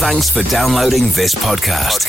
Thanks for downloading this podcast.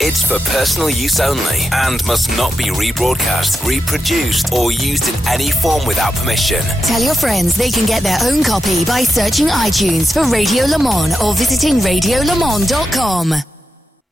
It's for personal use only and must not be rebroadcast, reproduced, or used in any form without permission. Tell your friends they can get their own copy by searching iTunes for Radio Le Mans or visiting radiolemans.com.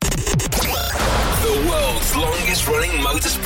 The world's longest running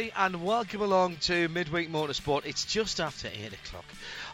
Everybody, and welcome along to Midweek Motorsport. It's just after 8 o'clock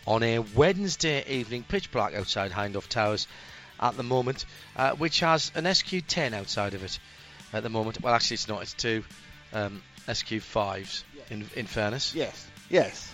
on a Wednesday evening, pitch black outside Hindhaugh Towers at the moment, uh, which has an SQ10 outside of it at the moment. Well, actually, it's not, it's two um, SQ5s, in, in fairness. Yes, yes,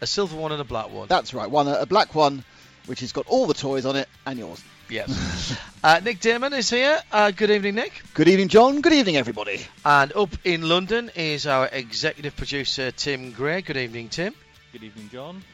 A silver one and a black one. that's right. One, a black one, which has got all the toys on it, and yours. Yes. uh, Nick Daman is here. Uh, good evening, Nick. Good evening, John. Good evening, everybody. And up in London is our executive producer, Tim Gray. Good evening, Tim. Good evening, John.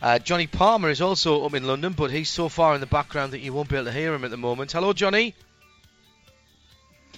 Uh, Jonny Palmer is also up in London, but he's so far in the background that you won't be able to hear him at the moment. Hello, Jonny.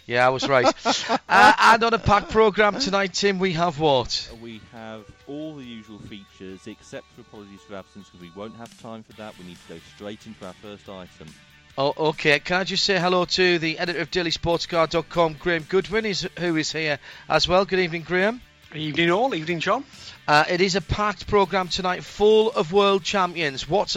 Yeah, I was right. uh, and on a packed programme tonight, Tim, we have what? We have all the usual features, except for apologies for absence, because we won't have time for that. We need to go straight into our first item. Oh, okay. Can I just say hello to the editor of dailysportscar.com, Graham Goodwin, is, who is here as well. Good evening, Graham. Evening all, evening John. Uh, it is a packed programme tonight, full of world champions. What's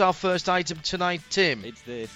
our first item tonight, Tim? It's this.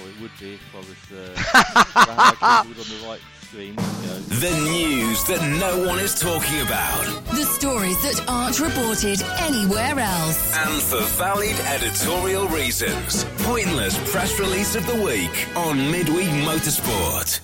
Or it would be if I was uh, if I had keyboard on the right screen. There we. The news that no one is talking about. The stories that aren't reported anywhere else. And for valid editorial reasons, pointless press release of the week on Midweek Motorsport.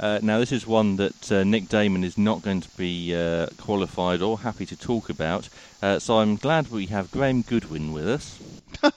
Uh, now, this is one that uh, Nick Daman is not going to be uh, qualified or happy to talk about. Uh, so I'm glad we have Graham Goodwin with us.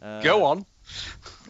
Uh, Go on.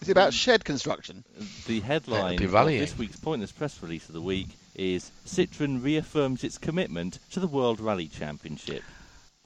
Is it about mm. shed construction? The headline of eh? this week's pointless press release of the week is Citroen reaffirms its commitment to the World Rally Championship.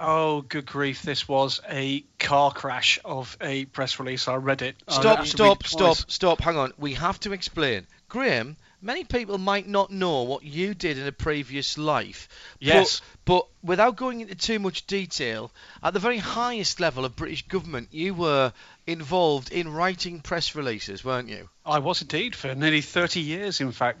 Oh, good grief! This was a car crash of a press release. I read it. Stop, stop, stop, stop. Hang on. We have to explain. Graham, many people might not know what you did in a previous life. but- Yes. But, without going into too much detail, at the very highest level of British government, you were involved in writing press releases, weren't you? I was indeed for nearly 30 years, in fact,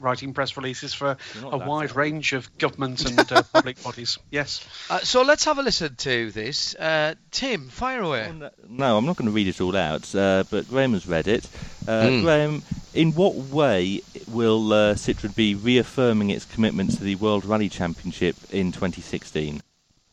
writing press releases for a wide old. range of governments and uh, public bodies. Yes. Uh, so let's have a listen to this. Uh, Tim, fire away. Oh, no, no, I'm not going to read it all out, uh, but Graham has read it. Uh, Mm. Graham, in what way will uh, Citroen be reaffirming its commitment to the World Rally Championship in 2016?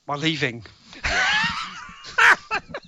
By leaving.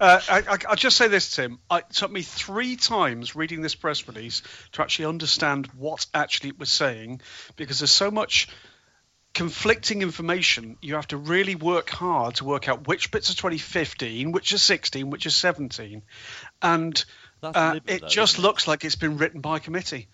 Uh, I, I, I'll just say this, Tim. It took me three times reading this press release to actually understand what actually it was saying, because there's so much conflicting information. You have to really work hard to work out which bits are 2015, which are 16, which are 17, and uh, liberal, it though, just isn't it? looks like it's been written by committee.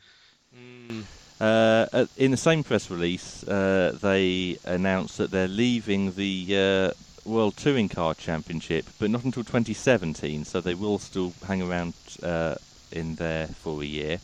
Uh, uh, in the same press release, uh, they announced that they're leaving the uh, World Touring Car Championship, but not until 2017, so they will still hang around uh, in there for a year.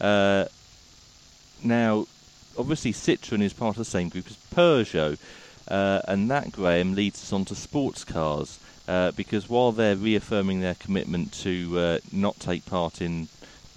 Uh, now, obviously, Citroen is part of the same group as Peugeot, uh, and that, Graham, leads us on to sports cars. Uh, because while they're reaffirming their commitment to uh, not take part in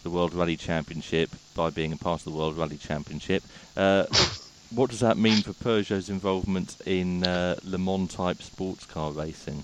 the World Rally Championship by being a part of the World Rally Championship. What does that mean for Peugeot's involvement in uh, Le Mans type sports car racing?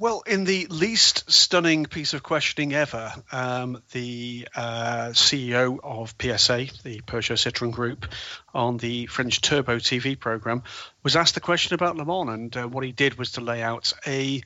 Well, in the least stunning piece of questioning ever, um, the uh, CEO of PSA, the Peugeot Citroën Group, on the French Turbo TV program, was asked the question about Le Mans, and uh, what he did was to lay out a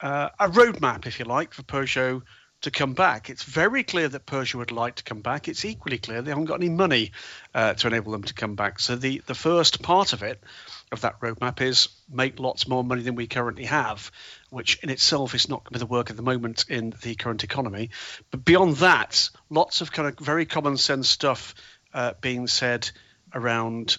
uh, a roadmap, if you like, for Peugeot to come back. It's very clear that PSA would like to come back. It's equally clear they haven't got any money uh, to enable them to come back. So the, the first part of it, of that roadmap, is make lots more money than we currently have, which in itself is not going to be the work at the moment in the current economy. But beyond that, lots of kind of very common sense stuff uh, being said around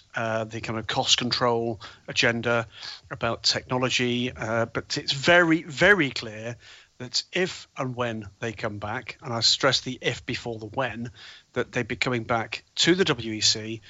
uh, the kind of cost control agenda, about technology. Uh, but it's very, very clear that if and when they come back, and I stress the if before the when, that they'd be coming back to the WEC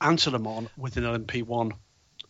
and to Le Mans with an LMP1.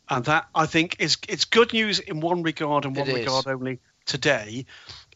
And that I think is it's good news in one regard and one regard only today,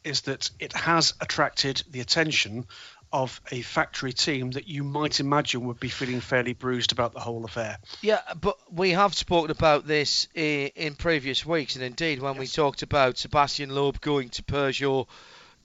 is that it has attracted the attention of a factory team that you might imagine would be feeling fairly bruised about the whole affair. Yeah, but we have spoken about this in, in previous weeks, and indeed when yes. we talked about Sebastian Loeb going to Peugeot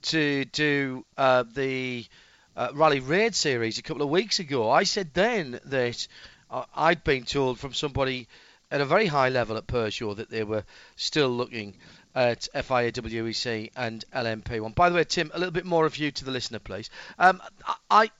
to do uh, the uh, Rally Raid series a couple of weeks ago, I said then that uh, I'd been told from somebody at a very high level at Peugeot that they were still looking at FIA WEC and LMP1. By the way, Tim, a little bit more of you to the listener, please. Um, I,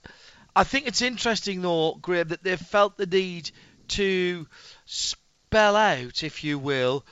I think it's interesting, though, Graham, that they've felt the need to spell out, if you will,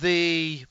the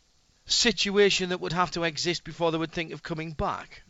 situation that would have to exist before they would think of coming back.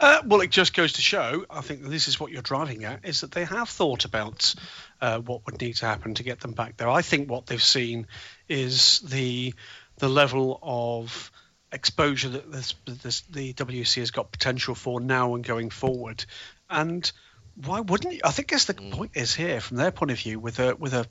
Uh, well, it just goes to show, I think this is what you're driving at, is that they have thought about uh, what would need to happen to get them back there. I think what they've seen is the the level of exposure that this, this, the WEC has got potential for now and going forward. And why wouldn't you? I think guess the mm. point is here from their point of view, with a with a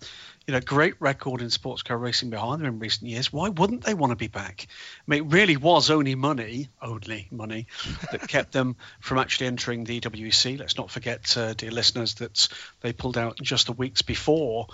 you know great record in sports car racing behind them in recent years, why wouldn't they want to be back? I mean, it really was only money, only money, that kept them from actually entering the WEC. Let's not forget, uh, dear listeners, that they pulled out just the weeks before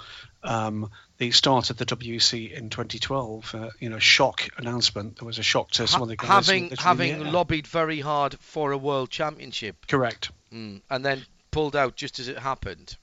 um, the start of the WEC in 2012. Uh, you know, shock announcement. There was a shock to some of the guys. Having having lobbied very hard for a world championship. Correct. Mm. And then pulled out just as it happened.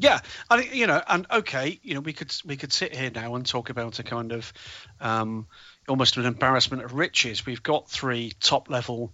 Yeah, think you know, and okay, you know, we could we could sit here now and talk about a kind of um, almost an embarrassment of riches. We've got three top level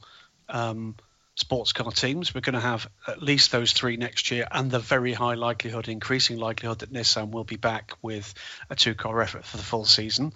um, sports car teams. We're going to have at least those three next year, and the very high likelihood, increasing likelihood, that Nissan will be back with a two car effort for the full season.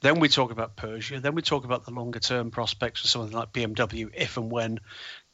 Then we talk about PSA. Then we talk about the longer term prospects for something like BMW, if and when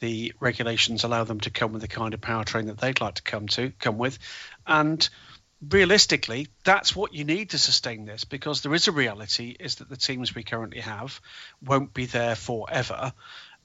the regulations allow them to come with the kind of powertrain that they'd like to come to come with, and realistically, that's what you need to sustain this because there is a reality is that the teams we currently have won't be there forever.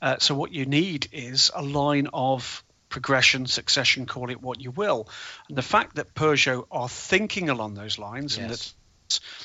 Uh, so what you need is a line of progression, succession, call it what you will. And the fact that Peugeot are thinking along those lines yes. and that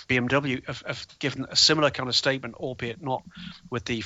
BMW have, have, given a similar kind of statement, albeit not with the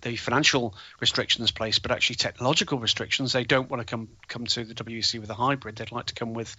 the financial restrictions placed, but actually technological restrictions. They don't want to come come to the WEC with a hybrid. They'd like to come with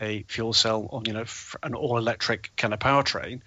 a fuel cell or you know an all electric kind of powertrain.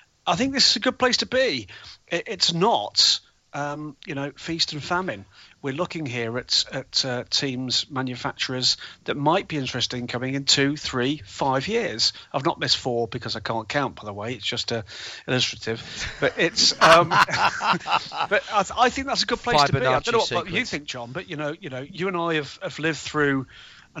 I think this is a good place to be. it's not um, you know, feast and famine. We're looking here at at uh, teams, manufacturers that might be interested in coming in two, three, five years. I've not missed four because I can't count, by the way. It's just uh, illustrative, but it's. Um, but I, th- I, think that's a good place Fibonacci to be. I don't know what, you think, John, but you know, you know, you and I have, have lived through a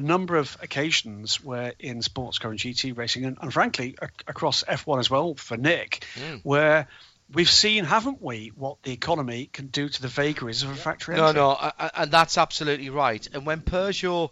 number of occasions where in sports car and GT racing, and, and frankly a- across F1 as well for Nick, mm. where we've seen, haven't we, what the economy can do to the vagaries of a factory. No, entry. no, and that's absolutely right. And when Peugeot,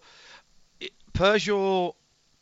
Peugeot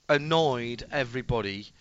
annoyed everybody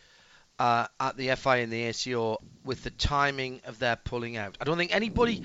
uh, at the FIA and the ACO with the timing of their pulling out. I don't think anybody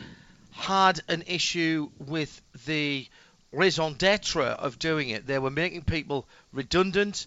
had an issue with the raison d'etre of doing it. They were making people redundant.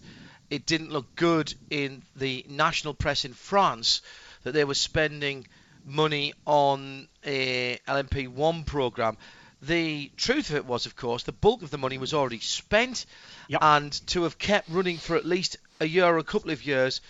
It didn't look good in the national press in France that they were spending money on uh, a LMP1 program. The truth of it was, of course, the bulk of the money was already spent, yep. and to have kept running for at least a year or a couple of years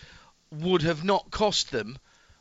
would have not cost them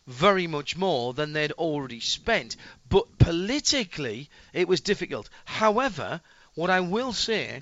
very much more than they'd already spent. But politically, it was difficult. However, what I will say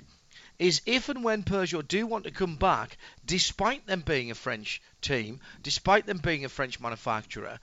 is if and when Peugeot do want to come back, despite them being a French team, despite them being a French manufacturer,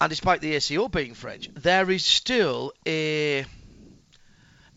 and despite the ACO being French, there is still a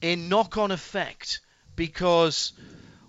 a knock-on effect because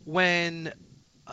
when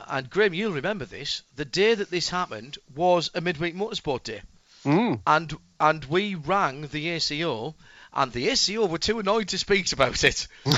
and Graham, you'll remember this. The day that this happened was a midweek motorsport day, Mm. and and we rang the ACO, and the ACO were too annoyed to speak about it.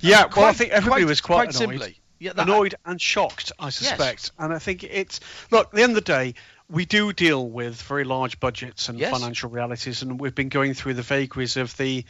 Yeah, well, I think everybody quite- was quite, quite annoyed. simply. Yeah, that- annoyed and shocked, I suspect. And I think it's look. At the end of the day, we do deal with very large budgets and Yes. financial realities, and we've been going through the vagaries of the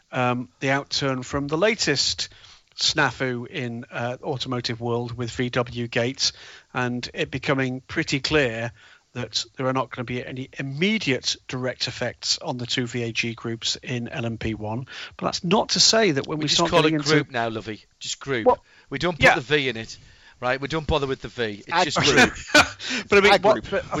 um, the outturn from the latest snafu in uh, automotive world with VW Gates, and it becoming pretty clear that there are not going to be any immediate direct effects on the two VAG groups in LMP1. But that's not to say that when we, We just start call it into group now, Lovey. Just group. Well, we don't put yeah. the V in it, right? We don't bother with the V. It's Ag just group. but I mean, Ag what, group. I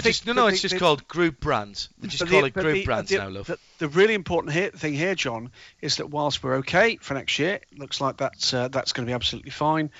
just, no, no, the- it's just the- called group brands. They just call the- it group brands now, love. The, really important here, thing here, John, is that whilst we're okay for next year, it looks like that's uh, that's going to be absolutely fine.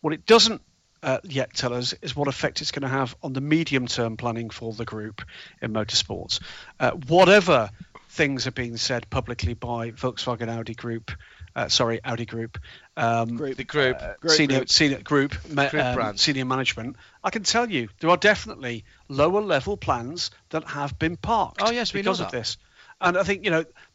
What it doesn't uh, yet tell us is what effect it's going to have on the medium-term planning for the group in motorsports. Uh, whatever things are being said publicly by Volkswagen Audi Group, uh, sorry, Audi Group, um, Group. the group. Group, senior group. senior group, ma- Group um, senior management. I can tell you there are definitely lower level plans that have been parked. Oh, yes, we know because of this. And I think you know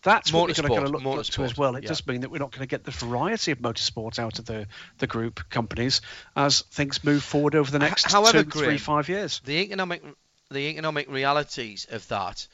that's what we're going to look, look to as well. It yeah. does mean that we're not going to get the variety of motorsports out of the, the group companies as things move forward over the next however, two, three, five years. the economic the economic realities of that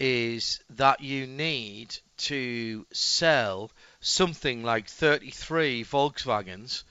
is that you need to sell something like 33 Volkswagens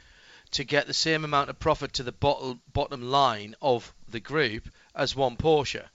to get the same amount of profit to the bottom line of the group as one Porsche,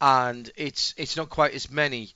and it's it's not quite as many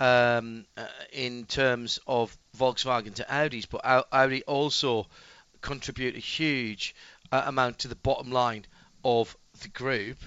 um, uh, in terms of Volkswagen to Audis, but Audi also contribute a huge uh, amount to the bottom line of the group,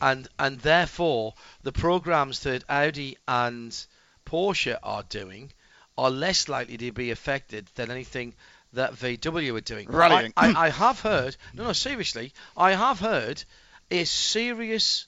and and therefore the programs that Audi and Porsche are doing are less likely to be affected than anything that VW are doing. Rallying. I, I, I have heard, no, no, seriously, I have heard a serious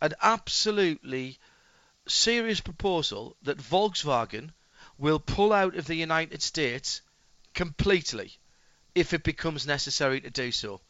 and absolutely serious proposal that Volkswagen will pull out of the United States completely if it becomes necessary to do so.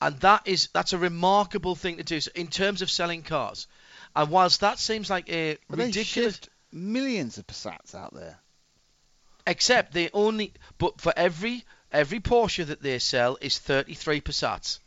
And that is that's a remarkable thing to do so in terms of selling cars. And whilst that seems like a But ridiculous millions of Passats out there. Except they only but for every every Porsche that they sell is 33 Passats.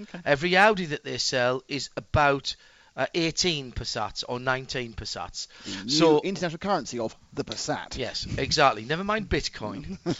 Okay. Every Audi that they sell is about uh, 18 Passats or 19 Passats. New So international currency of the Passat. Yes, exactly. Never mind Bitcoin.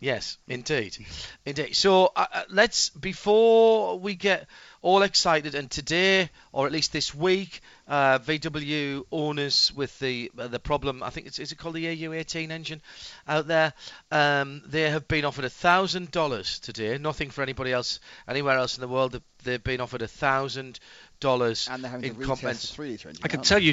yes, indeed, indeed. So uh, uh, let's before we get all excited, and today, or at least this week, uh, VW owners with the uh, the problem. I think it's is it called the AU18 engine out there. Um, they have been offered a thousand dollars today. Nothing for anybody else anywhere else in the world. They've- They've been offered a thousand dollars And they're having in to retest compens- the 3 litre engine. I can aren't tell you,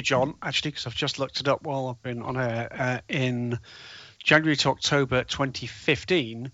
John, actually, because I've just looked it up while I've been on air. Uh, in January to October 2015,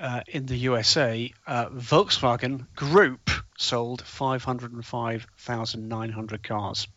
uh, in the USA, uh, Volkswagen Group sold 505,900 cars.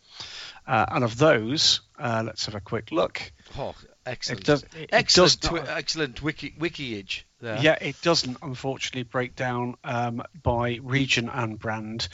Uh, and of those, uh, let's have a quick look. Oh, excellent! does- it- it excellent, does twi- excellent wiki wikiage there. Yeah, it doesn't unfortunately break down um, by region and brand,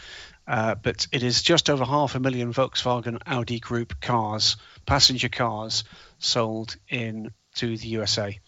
uh, but it is just over half a million Volkswagen Audi Group cars, passenger cars, sold in to the USA.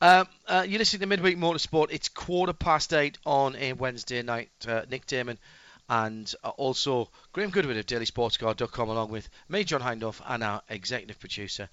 Um, uh, you're listening to Midweek Motorsport. It's quarter past eight on a Wednesday night. Uh, Nick Daman and uh, also Graham Goodwin of DailySportsCar.com, along with me, John Hindhaugh, and our executive producer,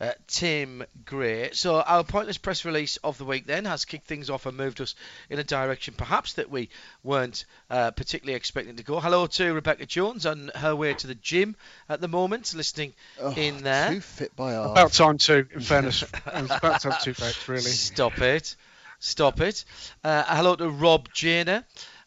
uh, Tim Gray. So our pointless press release of the week then has kicked things off and moved us in a direction perhaps that we weren't uh, particularly expecting to go. Hello to Rebecca Jones on her way to the gym at the moment, listening Oh, in there. Too fit by half. About time too, in fairness. about time too, folks, really. Stop it. Stop it. Uh, hello to Rob Jana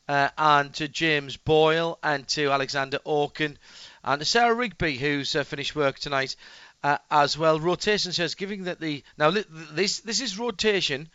uh, and to James Boyle and to Alexander Orkin and to Sarah Rigby, who's uh, finished work tonight uh, as well. Rotation says, giving that the. Now, this, this is rotation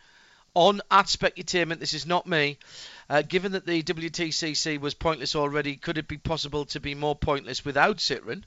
on at Specutainment. This is not me. Uh, given that the WTCC was pointless already, could it be possible to be more pointless without Citroen?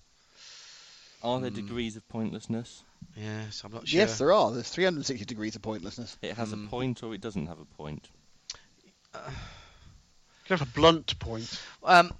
Are there degrees of pointlessness? Yes, I'm not sure. Yes, there are. There's 360 degrees of pointlessness. It has Mm. a point or it doesn't have a point. You have a blunt point. Um,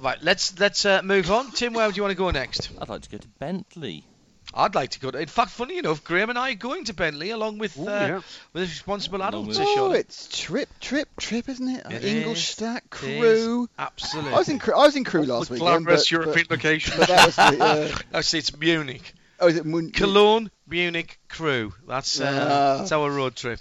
right, let's let's uh, move on. Tim, where do you want to go next? I'd like to go to Bentley. I'd like to go. To, in fact, funny enough, Graham and I are going to Bentley along with Ooh, uh, yeah. with responsible Along adults. Oh, short- it's trip, trip, trip, isn't it? It Ingolstadt is, it Crewe. Absolutely. I was in Crewe. I was in crew last week. glamorous but, European but, location. but that was the, uh, Actually, it's Munich. oh, is it Mun- Cologne, Munich, Crewe. That's uh, Ah. that's our road trip.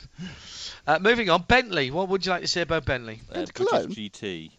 Uh, moving on, Bentley. What would you like to say about Bentley? Uh, Cologne? GT.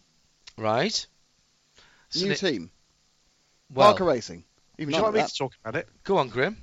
Right. new Sni- team? well, Parker Racing. Even Would you like like me that. to talk about it? go on, Graham.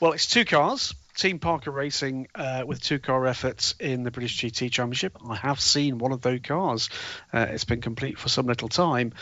Well, it's two cars. Team Parker Racing uh, with two car efforts in the British GT Championship. I have seen one of those cars. Uh, it's been complete for some little time.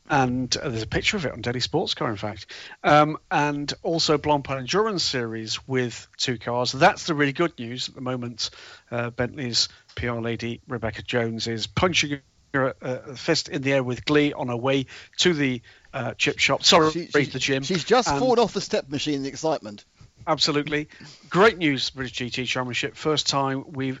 And uh, there's a picture of it on Daily Sports Car, in fact. Um, and also Blancpain Endurance Series with two cars. That's the really good news at the moment. Uh, Bentley's PR lady, Rebecca Jones, is punching her uh, fist in the air with glee on her way to the uh, chip shop. Sorry, She- she- the gym. She's just And- fallen off the step machine in the excitement. Absolutely. Great news, British GT Championship. First time we've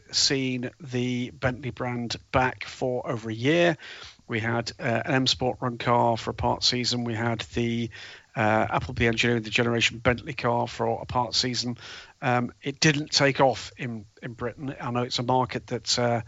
seen the Bentley brand back for over a year. We had uh, an M Sport run car for a part season. We had the uh, Appleby engineering the Generation Bentley car for a part season. Um, it didn't take off in, in Britain. I know it's a market that uh,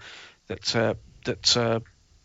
that uh, that uh,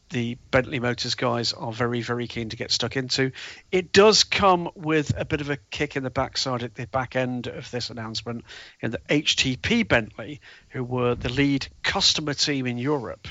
the Bentley Motors guys are very, very keen to get stuck into. It does come with a bit of a kick in the backside at the back end of this announcement in the HTP Bentley, who were the lead customer team in Europe.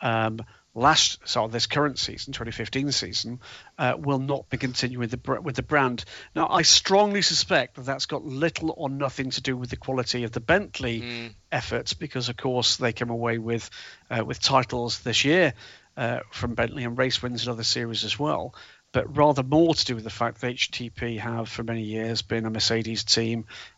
Um, last so this current season 2015 season uh, will not be continuing with the with the brand now i strongly suspect that that's got little or nothing to do with the quality of the bentley efforts because of course they came away with uh, with titles this year uh, from bentley and race wins and other series as well but rather more to do with the fact that HTP have for many years been a Mercedes team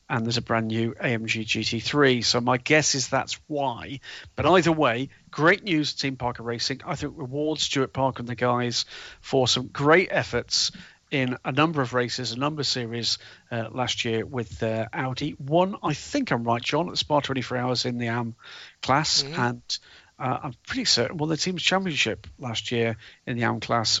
and there's a brand new AMG GT3. So my guess is that's why. But either way, great news, Team Parker Racing. I think rewards Stuart Parker and the guys for some great efforts in a number of races, a number of series uh, last year with uh, Audi. One, I think I'm right, John, at Spa 24 Hours in the AM class, and uh, I'm pretty certain won the team's championship last year in the AM class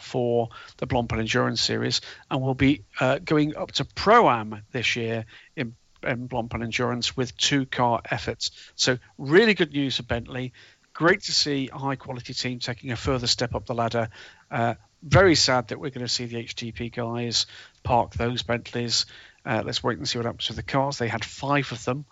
for the Blancpain Endurance Series, and will be uh, going up to Pro Am this year in, in Endurance with two car efforts. So really good news for Bentley. Great to see a high quality team taking a further step up the ladder. Uh, very sad that we're going to see the HTP guys park those Bentleys. Uh, let's wait and see what happens with the cars. They had five of them,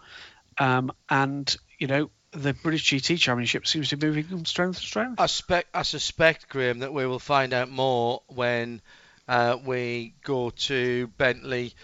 um, and you know the British GT Championship seems to be moving from strength to strength. I, spec- I suspect, Graham, that we will find out more when uh, we go to Bentley.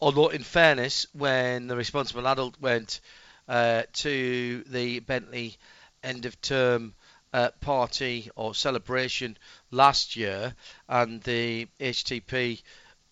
Although, in fairness, when the responsible adult went uh, to the Bentley end of term uh, party or celebration last year, and the HTP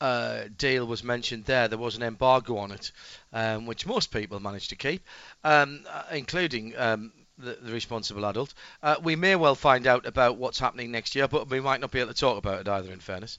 uh, deal was mentioned there, there was an embargo on it, um, which most people managed to keep, um, uh, including um, the, the responsible adult. Uh, we may well find out about what's happening next year, but we might not be able to talk about it either. In fairness,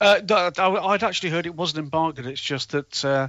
Uh, I'd actually heard it wasn't embargoed. It's just that uh,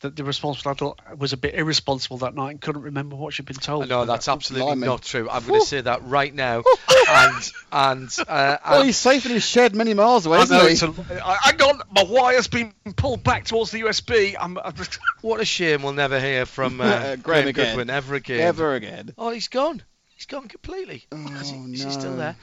that the responsible adult was a bit irresponsible that night and couldn't remember what she'd been told. no, that's absolutely blimey. not true. I'm going to say that right now, and and, uh, Well, he's safe in his shed many miles away, I isn't know he? it's a, I, I got my wire's been pulled back towards the USB. I'm, I'm what a shame we'll never hear from uh, Uh, Graham Graham again. Goodwin ever again. Ever again. Oh, he's gone. He's gone completely. Oh, Is, he, is he still there?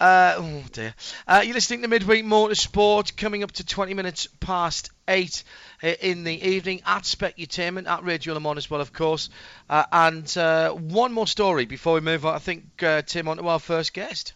Uh, oh dear. Uh, you're listening to Midweek Motorsport, coming up to 20 minutes past eight uh, in the evening at Specutainment at Radio Le Mans as well, of course. Uh, and uh, one more story before we move on. I think uh, Tim on to our first guest.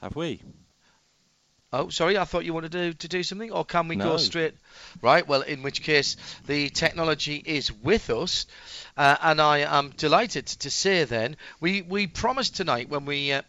Have we? Oh, sorry, I thought you wanted to, to do something, or can we go straight? Right, well, in which case, the technology is with us, uh, and I am delighted to say then, we, we promised tonight when we, uh,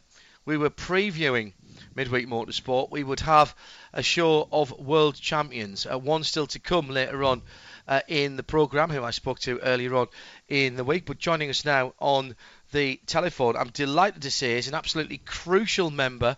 we were previewing Midweek Motorsport, we would have a show of world champions, uh, one still to come later on uh, in the programme, who I spoke to earlier on in the week, but joining us now on the telephone, I'm delighted to say is an absolutely crucial member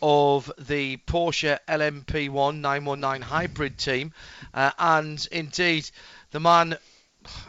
of the Porsche LMP1 919 hybrid team, uh, and indeed the man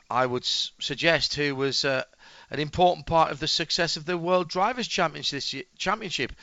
I would suggest who was uh, an important part of the success of the World Drivers' Championship this year, championship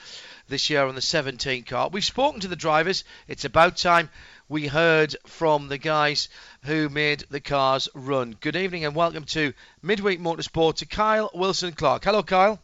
this year on the 17 car. We've spoken to the drivers. It's about time we heard from the guys who made the cars run. Good evening and welcome to Midweek Motorsport to Kyle Wilson Clark. Hello, Kyle.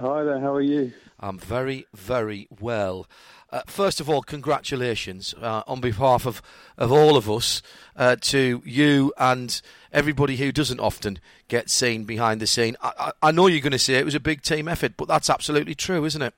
Hi there, how are you? I'm very, very well. Uh, first of all, congratulations uh, on behalf of, of all of us uh, to you and everybody who doesn't often get seen behind the scene. I, I, I know you're going to say it was a big team effort, but that's absolutely true, isn't it?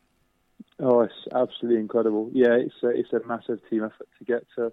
Oh, it's absolutely incredible. Yeah, it's a, it's a massive team effort to get to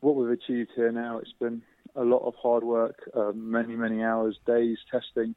what we've achieved here now. It's been a lot of hard work, uh, many, many hours, days testing,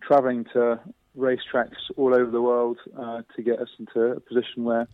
travelling to racetracks all over the world uh, to get us into a position where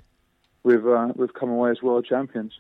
we've uh, we've come away as world champions.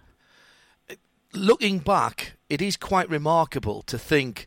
Looking back, it is quite remarkable to think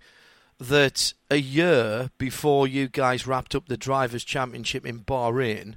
that a year before you guys wrapped up the drivers' championship in Bahrain,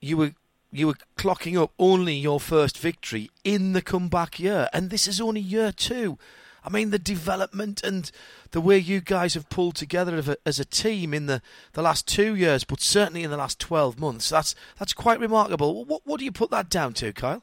you were you were clocking up only your first victory in the comeback year, and this is only year two. I mean, the development and the way you guys have pulled together as a team in the, the last two years, but certainly in the last 12 months, that's, that's quite remarkable. What, what do you put that down to, Kyle?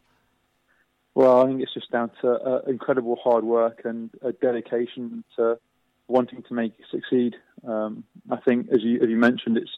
Well, I think it's just down to uh, incredible hard work and a dedication to wanting to make it succeed. Um, I think, as you, as you mentioned, it's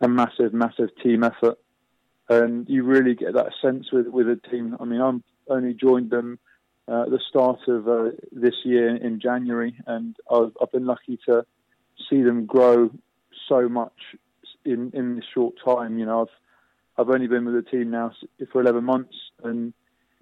a massive, massive team effort. And you really get that sense with, with a team. I mean, I'm only joined them uh, the start of uh, this year in January, and I've, I've, been lucky to see them grow so much in in this short time. You know, I've I've only been with the team now for 11 months, and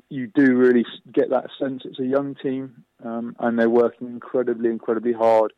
you do really get that sense it's a young team, um, and they're working incredibly, incredibly hard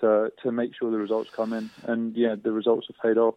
to to make sure the results come in. And yeah, the results have paid off.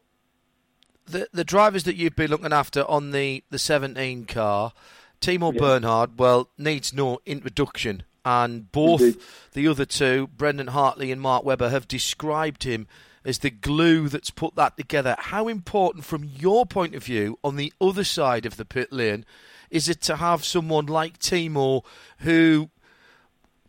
The the drivers that you've been looking after on the the 17 car Timo yeah. Bernhard, well, needs no introduction. And both Indeed. the other two, Brendan Hartley and Mark Webber, have described him as the glue that's put that together. How important, from your point of view, on the other side of the pit lane, is it to have someone like Timo who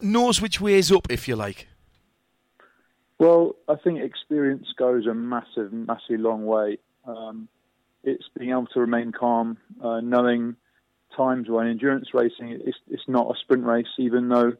knows which way is up, if you like? Well, I think experience goes a massive, massive long way. Um, it's being able to remain calm, uh, knowing times when endurance racing it's, it's not a sprint race, even though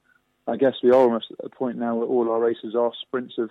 I guess we are almost at a point now where all our races are sprints of,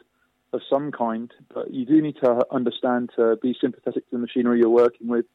of some kind. But you do need to understand to be sympathetic to the machinery you're working with,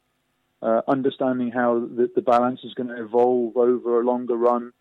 uh, understanding how the, the, balance is going to evolve over a longer run,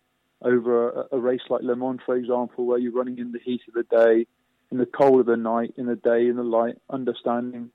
over a, a, race like Le Mans, for example, where you're running in the heat of the day, in the cold of the night, in the day, in the light, understanding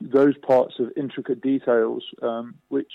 those parts of intricate details, um, which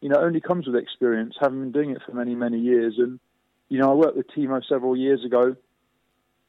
you know, only comes with experience, having been doing it for many, many years. And, you know, I worked with Timo several years ago,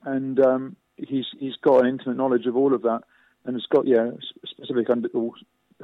and um, he's he's got an intimate knowledge of all of that, and has got yeah, specific, under,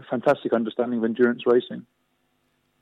fantastic understanding of endurance racing.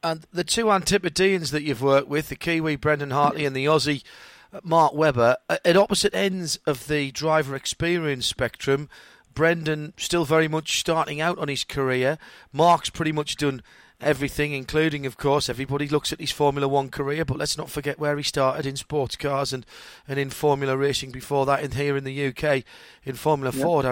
And the two Antipodeans that you've worked with, the Kiwi Brendan Hartley and the Aussie uh, Mark Webber, at opposite ends of the driver experience spectrum. Brendan still very much starting out on his career. Mark's pretty much done everything, including, of course, everybody looks at his Formula One career, but let's not forget where he started in sports cars and, and in Formula racing before that, and here in the UK in Formula yep. Ford. I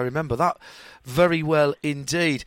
remember that very well indeed.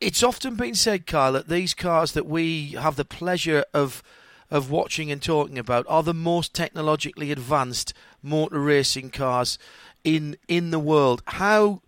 It's often been said, Kyle, that these cars that we have the pleasure of of watching and talking about are the most technologically advanced motor racing cars in in the world. How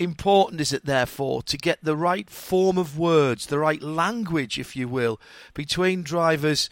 important is it, therefore, to get the right form of words, the right language, if you will, between drivers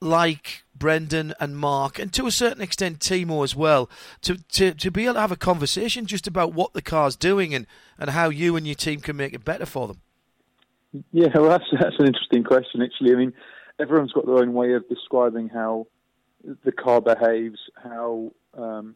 like Brendan and Mark, and to a certain extent Timo as well, to, to, to be able to have a conversation just about what the car's doing and, and how you and your team can make it better for them? Yeah, well, that's, that's an interesting question, actually. I mean, everyone's got their own way of describing how the car behaves, how um,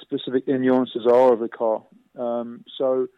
specific nuances are of the car. Um, so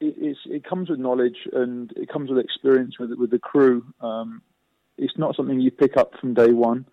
it, it, comes with knowledge and it comes with experience with with the crew. Um, it's not something you pick up from day one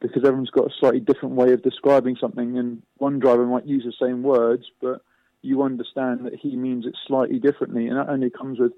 because everyone's got a slightly different way of describing something, and one driver might use the same words, but you understand that he means it slightly differently, and that only comes with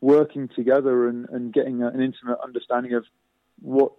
working together and, and getting an intimate understanding of what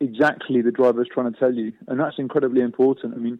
exactly the driver is trying to tell you, and that's incredibly important. I mean,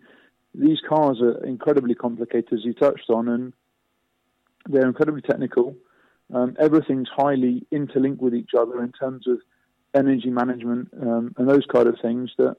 these cars are incredibly complicated, as you touched on, and they're incredibly technical. Um, everything's highly interlinked with each other in terms of energy management um, and those kind of things. That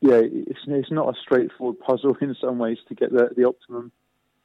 yeah, it's it's not a straightforward puzzle in some ways to get the the optimum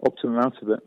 optimum out of it.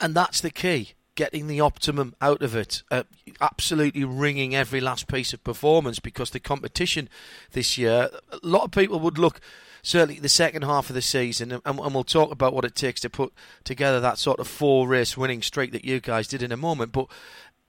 And that's the key getting the optimum out of it, uh, absolutely wringing every last piece of performance because the competition this year, a lot of people would look certainly the second half of the season, and, and, we'll talk about what it takes to put together that sort of four race winning streak that you guys did in a moment. But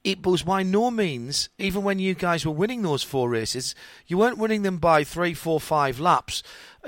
it was by no means, even when you guys were winning those four races, you weren't winning them by three, four, five laps.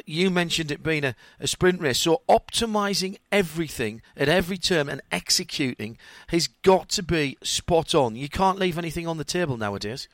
You mentioned it being a, a sprint race. So optimizing everything at every turn and executing has got to be spot on. You can't leave anything on the table nowadays.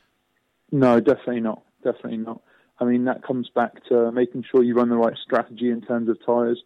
No, definitely not. Definitely not. I mean, that comes back to making sure you run the right strategy in terms of tyres,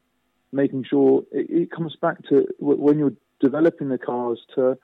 making sure it, it comes back to when you're developing the cars to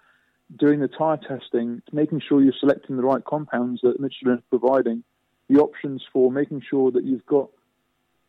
doing the tyre testing, making sure you're selecting the right compounds that Michelin is providing, the options for making sure that you've got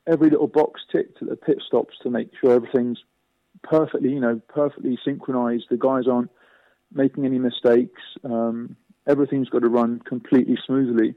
every little box ticked at the pit stops to make sure everything's perfectly, you know, perfectly synchronized. The guys aren't making any mistakes. Um, everything's got to run completely smoothly.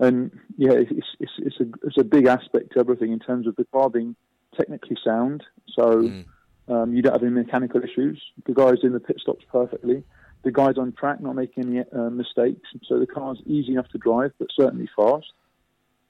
And yeah, it's, it's, it's, a, it's a big aspect to everything in terms of the car being technically sound. So mm. um, you don't have any mechanical issues. The guys in the pit stops perfectly the guys on track not making any uh, mistakes. So the car's easy enough to drive, but certainly fast.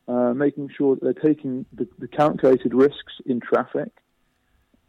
Uh, making sure that they're taking the, the, calculated risks in traffic.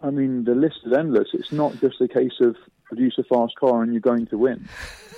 I mean, the list is endless. It's not just a case of produce a fast car and you're going to win.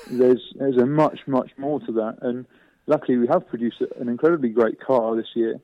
There's there's a much much more to that, and luckily we have produced an incredibly great car this year,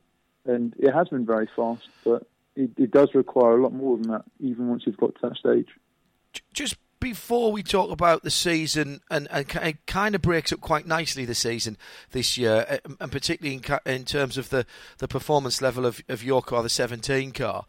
and it has been very fast, but it, it does require a lot more than that, even once you've got to that stage. Just before we talk about the season, and, and it kind of breaks up quite nicely the season this year, uh, and particularly in, in terms of the, the performance level of, of your car, the 17 car.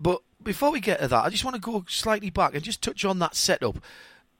But before we get to that, I just want to go slightly back and just touch on that setup.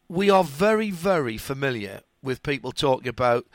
We are very, very familiar with people talking about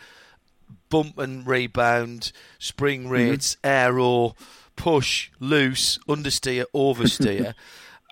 bump and rebound, spring mm-hmm. rates, mm-hmm. aero, push, loose, understeer, oversteer.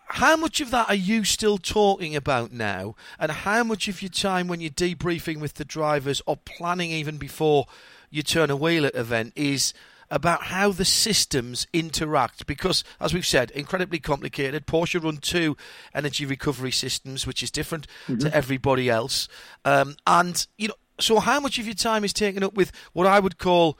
how much of that are you still talking about now? And how much of your time when you're debriefing with the drivers or planning even before you turn a wheel at event is about how the systems interact because as we've said incredibly complicated porsche run two energy recovery systems which is different mm-hmm. to everybody else um, and you know so how much of your time is taken up with what I would call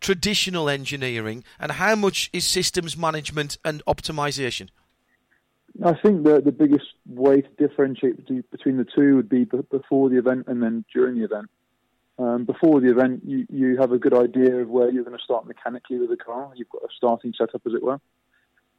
traditional engineering and how much is systems management and optimization? I think the the biggest way to differentiate between the two would be before the event and then during the event. Um, before the event, you, you have a good idea of where you're going to start mechanically with the car. You've got a starting setup, as it were.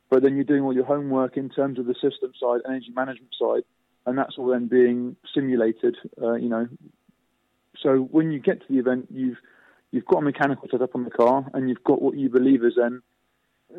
But then you're doing all your homework in terms of the system side, energy management side, and that's all then being simulated. Uh, you know, so when you get to the event, you've you've got a mechanical setup on the car, and you've got what you believe is then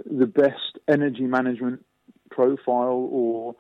the best energy management profile or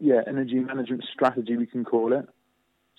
yeah energy management strategy we can call it.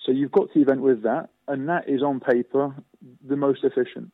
So you've got the event with that, and that is on paper the most efficient.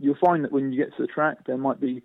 You'll find that when you get to the track, there might be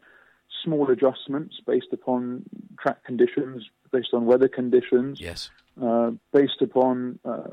small adjustments based upon track conditions, based on weather conditions, yes, uh, based upon uh,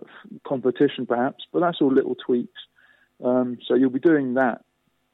competition perhaps, but that's all little tweaks. Um, so you'll be doing that,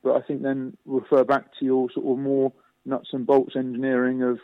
but I think then refer back to your sort of more nuts and bolts engineering of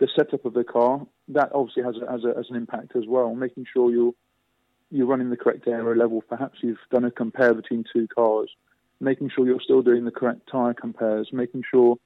the setup of the car, that obviously has, a, has, a, has an impact as well. Making sure you're you're running the correct aero level. Perhaps you've done a compare between two cars. Making sure you're still doing the correct tyre compares. Making sure,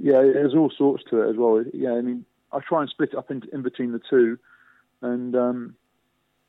yeah, there's all sorts to it as well. Yeah, I mean, I try and split it up in, in between the two, and um,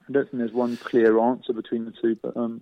I don't think there's one clear answer between the two. But um,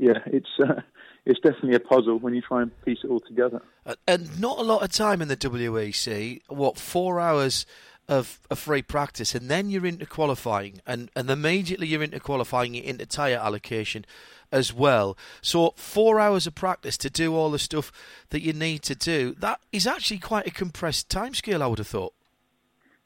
yeah, it's uh, it's definitely a puzzle when you try and piece it all together. And not a lot of time in the WEC. What four hours of, of free practice, and then you're into qualifying, and and immediately you're into qualifying into tyre allocation as well. So four hours of practice to do all the stuff that you need to do. That is actually quite a compressed timescale. I would have thought.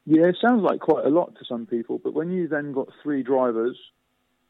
Yeah, it sounds like quite a lot to some people, but when you then got three drivers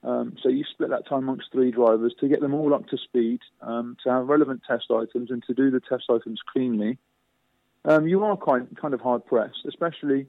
um, so you split that time amongst three drivers to get them all up to speed, um, to have relevant test items, and to do the test items cleanly. um, you are quite kind of hard pressed, especially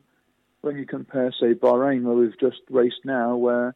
when you compare, say, Bahrain, where we've just raced now, where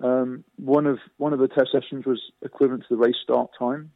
um, one of one of the test sessions was equivalent to the race start time,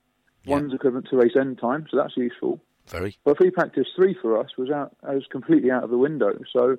yeah. one's equivalent to race end time, so that's useful. Very. But free practice three for us was out, was completely out of the window. So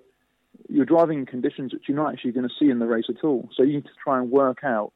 you're driving in conditions that you're not actually going to see in the race at all. So you need to try and work out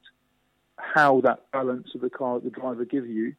how that balance of the car that the driver gives you,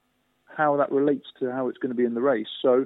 how that relates to how it's going to be in the race. So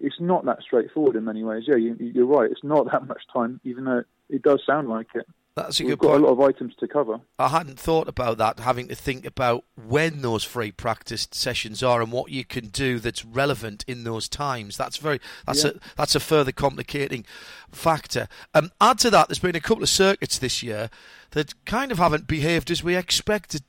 it's not that straightforward in many ways. Yeah, you, are right. It's not that much time, even though it does sound like it. That's a We've good got point. a lot of items to cover. I hadn't thought about that, having to think about when those free practice sessions are and what you can do that's relevant in those times. That's very that's yeah. a that's a further complicating factor. Um, add to that, there's been a couple of circuits this year that kind of haven't behaved as we expected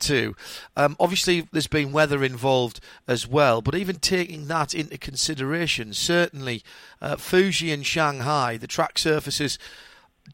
to. Um, obviously, there's been weather involved as well, but even taking that into consideration, certainly uh, Fuji and Shanghai, the track surfaces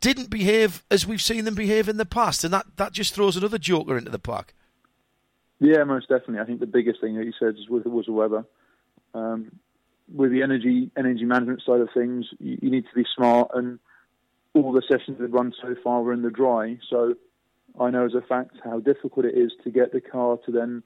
didn't behave as we've seen them behave in the past, and that, that just throws another joker into the pack. Yeah, most definitely. I think the biggest thing that you said was, was the weather. Um, with the energy energy management side of things, you, you, need to be smart, and all the sessions that run so far were in the dry. So I know as a fact how difficult it is to get the car to then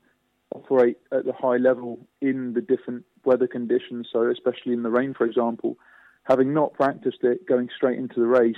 operate at the high level in the different weather conditions. So especially in the rain, for example, having not practiced it, going straight into the race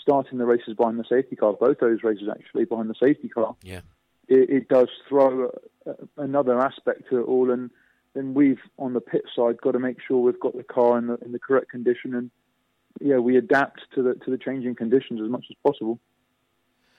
starting the races behind the safety car, both those races actually behind the safety car, yeah, it, it does throw a, a, another aspect to it all. And then we've on the pit side got to make sure we've got the car in the in the correct condition, and yeah, we adapt to the to the changing conditions as much as possible.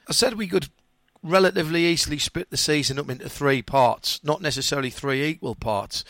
I said we could relatively easily split the season up into three parts, not necessarily three equal parts.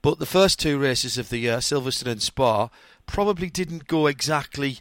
But the first two races of the year, Silverstone and Spa, probably didn't go exactly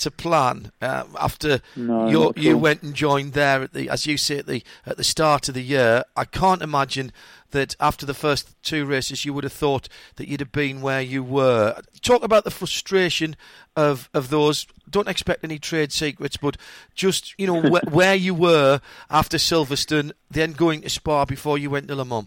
to plan uh, after no, you went and joined there at the, as you say, at the at the start of the year. I can't imagine that after the first two races you would have thought that you'd have been where you were. Talk about the frustration of of those. Don't expect any trade secrets, but just you know wh- where you were after Silverstone, then going to Spa before you went to Le Mans.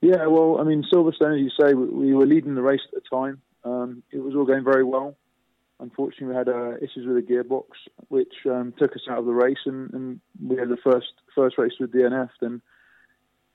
Yeah, well, I mean, Silverstone, as you say, we were leading the race at the time. Um, it was all going very well unfortunately, we had uh, issues with the gearbox, which um, took us out of the race, and, and, we had the first first race with DNF. Then,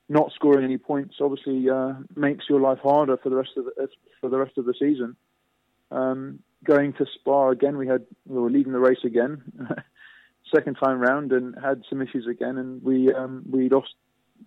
not scoring any points obviously uh, makes your life harder for the rest of the, uh, for the rest of the season. Um, going to Spa again, we had we were leading the race again, second time round, and had some issues again, and we um, we lost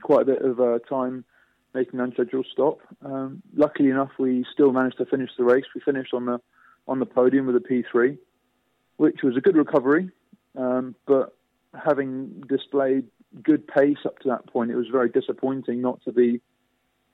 quite a bit of uh, time making an unscheduled stop. Um, luckily enough, we still managed to finish the race. We finished on the on the podium with a P3, which was a good recovery. Um, but having displayed good pace up to that point, it was very disappointing not to be,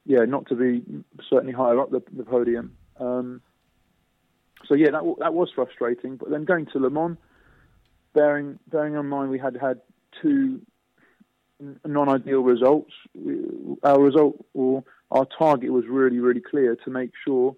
yeah, not to be certainly higher up the, the podium. Um, so yeah, that that was frustrating. But then going to Le Mans, bearing bearing in mind we had had two non-ideal results, our result or our target was really really clear to make sure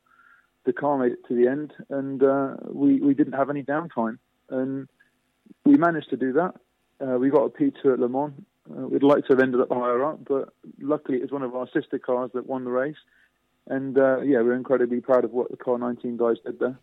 the car made it to the end, and uh, we we didn't have any downtime, and we managed to do that. Uh, we got a P2 at Le Mans. Uh, we'd like to have ended up higher up, but luckily it was one of our sister cars that won the race, and uh, yeah, we're incredibly proud of what the Car 19 guys did there.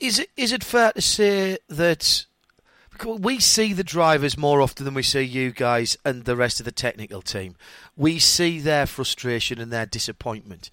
Is it is it fair to say that? we see the drivers more often than we see you guys and the rest of the technical team. We see their frustration and their disappointment.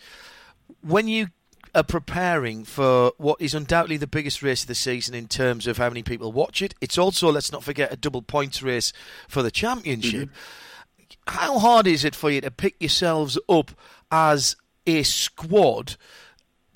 When you are preparing for what is undoubtedly the biggest race of the season in terms of how many people watch it. It's also, let's not forget, a double points race for the championship. Mm-hmm. How hard is it for you to pick yourselves up as a squad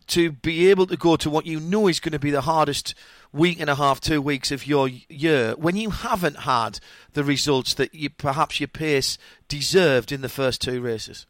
to be able to go to what you know is going to be the hardest week and a half, two weeks of your year when you haven't had the results that you perhaps your pace deserved in the first two races?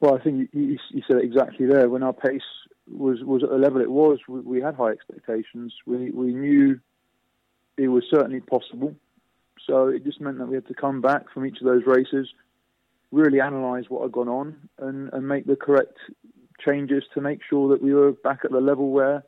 Well, I think you, you said it exactly there. When our pace was was at the level it was, we, we had high expectations. We we knew it was certainly possible. So it just meant that we had to come back from each of those races, really analyse what had gone on, and, and make the correct changes to make sure that we were back at the level where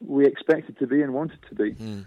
we expected to be and wanted to be. Mm.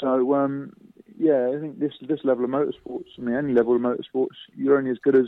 So um, yeah, I think this this level of motorsports, I mean any level of motorsports, you're only as good as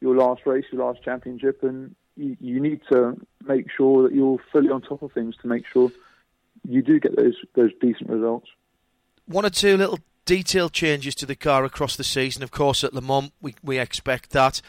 your last race, your last championship, and you, you need to make sure that you're fully on top of things to make sure you do get those those decent results. One or two little detail changes to the car across the season. Of course, at Le Mans, we, we expect that.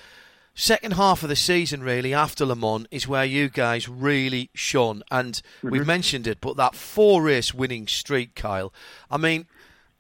Second half of the season, really, after Le Mans, is where you guys really shone. And mm-hmm. we've mentioned it, but that four race winning streak, Kyle, I mean,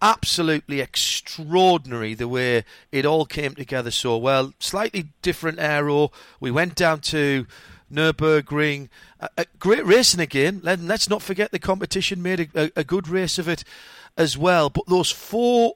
absolutely extraordinary the way it all came together so well. Slightly different aero. We went down to Nürburgring. A, a great racing again. Let, us not forget the competition made a, a, good race of it as well. But those four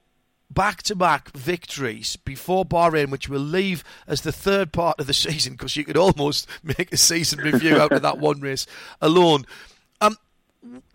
back-to-back victories before Bahrain, which we'll leave as the third part of the season, because you could almost make a season review out of that one race alone. Um,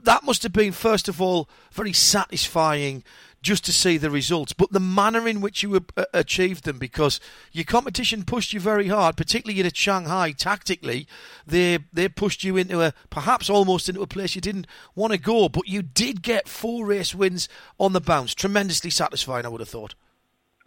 that must have been, first of all, very satisfying just to see the results, but the manner in which you achieved them, because your competition pushed you very hard, particularly in Shanghai. Tactically, they they pushed you into a perhaps almost into a place you didn't want to go, but you did get four race wins on the bounce. Tremendously satisfying, I would have thought.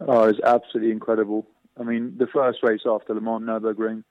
Oh, it's absolutely incredible. I mean, the first race after Le Mans Nürburgring,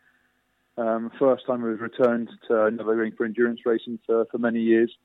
um, first time we've returned to Nürburgring for endurance racing for, for many years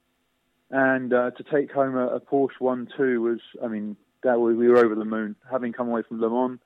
and uh, to take home a, a Porsche 1-2 was, I mean, that was, we were over the moon. Having come away from Le Mans,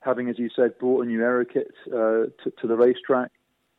having, as you said, brought a new aero kit uh, to, to, the racetrack,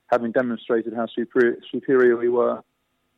having demonstrated how superior, superior we were,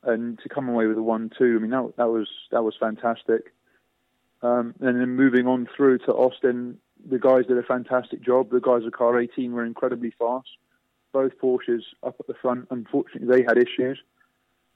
and to come away with a 1-2, I mean, that, that was that was fantastic. Um, and then moving on through to Austin, the guys did a fantastic job. The guys of Car 18 were incredibly fast. Both Porsches up at the front. Unfortunately, they had issues.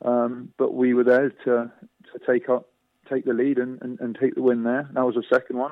Um, but we were there to to take up take the lead and, and, and take the win there. That was the second one.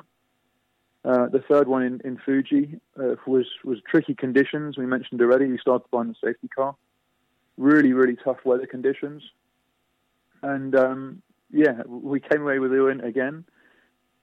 Uh, the third one in, in Fuji uh, was was tricky conditions. We mentioned already. We started behind the safety car. Really, really tough weather conditions. And um, yeah, we came away with the win again.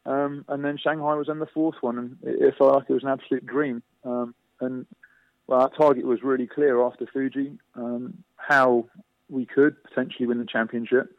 Um, and then Shanghai was in the fourth one, and it, felt like it was an absolute dream. Um, and well, our target was really clear after Fuji. Um, how we could potentially win the championship.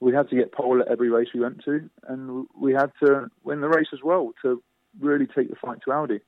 We had to get pole at every race we went to, and we had to win the race as well to really take the fight to Audi.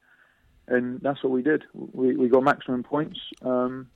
And that's what we did. We, we got maximum points, um,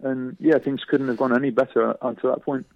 and yeah, things couldn't have gone any better until that point.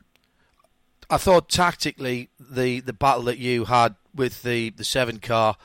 I thought tactically the, the battle that you had with the, the seven car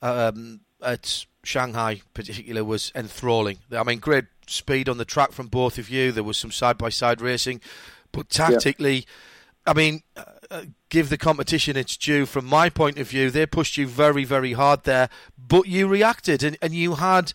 um, at Shanghai, particular, was enthralling. I mean, great speed on the track from both of you. There was some side by side racing, but tactically, yeah. I mean, uh, uh, give the competition its due. From my point of view, they pushed you very, very hard there, but you reacted and, and you had.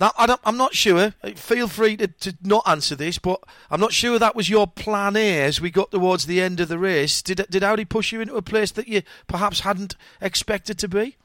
Now, I am not sure. Feel free to, to not answer this, but I'm not sure that was your plan A as we got towards the end of the race. Did did Audi push you into a place that you perhaps hadn't expected to be?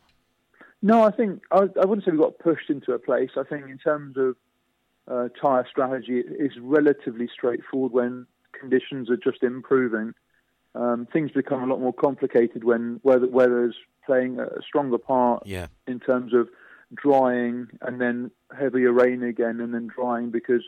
No, I think I, I wouldn't say we got pushed into a place. I think in terms of uh, tyre strategy it is relatively straightforward when conditions are just improving. Um, things become a lot more complicated when weather, weather's playing a stronger part yeah. in terms of drying and then heavier rain again and then drying because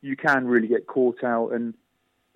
you can really get caught out and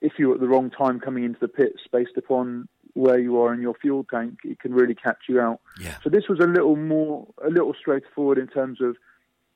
if you're at the wrong time coming into the pits based upon where you are in your fuel tank, it can really catch you out. Yeah. So this was a little more, a little straightforward in terms of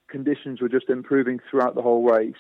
conditions were just improving throughout the whole race.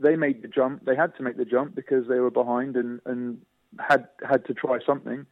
They made the jump. They had to make the jump because they were behind and, and had had to try something.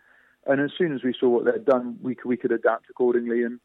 And as soon as we saw what they'd done, we could, we could adapt accordingly. And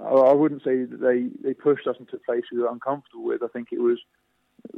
I wouldn't say that they, they pushed us into a place we were uncomfortable with. I think it was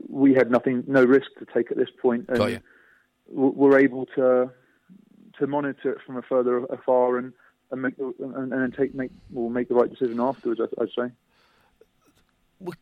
we had nothing, no risk to take at this point, and we're able to to monitor it from a further afar and and make and, and take make will we'll make the right decision afterwards. I'd say.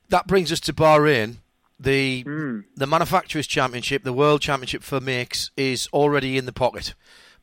That brings us to Bahrain. The mm. the manufacturers championship, the world championship for makes, is already in the pocket.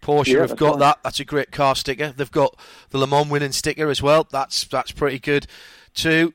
Porsche yeah, have got right. that. That's a great car sticker. They've got the Le Mans winning sticker as well. That's that's pretty good too.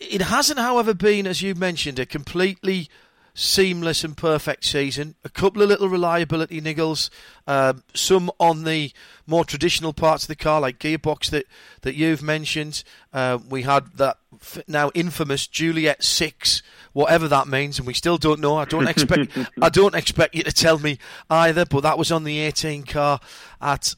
It hasn't, however, been as you mentioned a completely seamless and perfect season. A couple of little reliability niggles, um, some on the more traditional parts of the car, like gearbox that, that you've mentioned. Uh, we had that f- now infamous Juliet Six, whatever that means, and we still don't know. I don't expect I don't expect you to tell me either. But that was on the 18 car at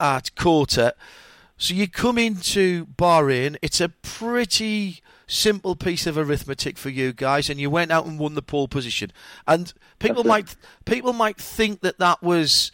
at COTA. So you come into Bahrain. It's a pretty simple piece of arithmetic for you guys, and you went out and won the pole position. And people might people might think that that was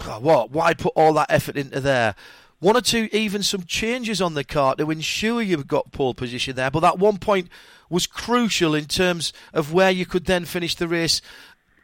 oh, what? Why put all that effort into there? One or two, even some changes on the car to ensure you've got pole position there. But that one point was crucial in terms of where you could then finish the race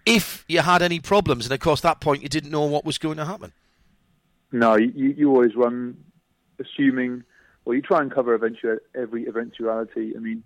if you had any problems. And of course, that point you didn't know what was going to happen. No, you, you always run assuming, well, you try and cover eventual, every eventuality. I mean,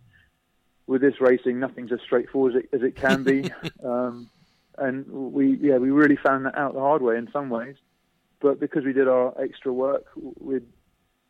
with this racing, nothing's as straightforward as it, as it can be. um, and we, yeah, we really found that out the hard way in some ways. But because we did our extra work, we'd,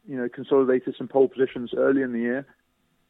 you know, consolidated some pole positions early in the year.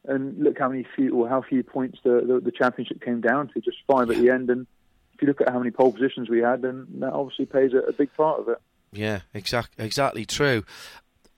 And look how many few or how few points the, the, the championship came down to, just five at the end. And if you look at how many pole positions we had, then that obviously plays a, a big part of it. Yeah, exact, exactly true.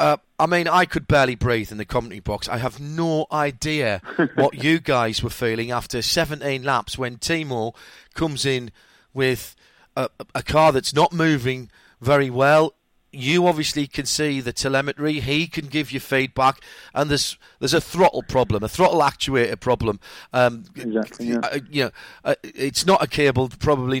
Uh, I mean, I could barely breathe in the commentary box. I have no idea what you guys were feeling after 17 laps when Timo comes in with a, a car that's not moving very well you obviously can see the telemetry. He can give you feedback, and there's there's a throttle problem, a throttle actuator problem. Um, exactly. Yeah. Uh, you know, uh, it's not a cable probably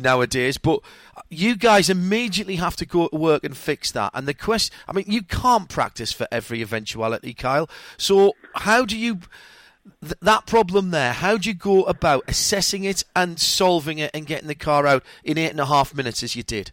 nowadays, but you guys immediately have to go to work and fix that. And the question, I mean, you can't practice for every eventuality, Kyle. So how do you? Th- that problem there, how do you go about assessing it and solving it and getting the car out in eight and a half minutes as you did?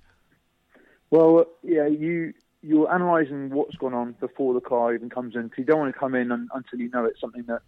Well, yeah, you you're analysing what's gone on before the car even comes in because you don't want to come in un, until you know it's something that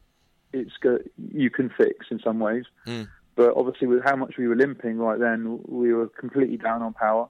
it's go, you can fix in some ways. Mm. But obviously, with how much we were limping right then, we were completely down on power.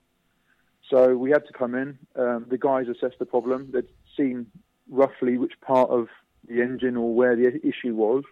So we had to come in. Um, the guys assessed the problem. They'd seen roughly which part of the engine or where the issue was.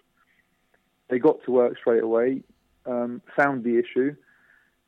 They got to work straight away, um, found the issue,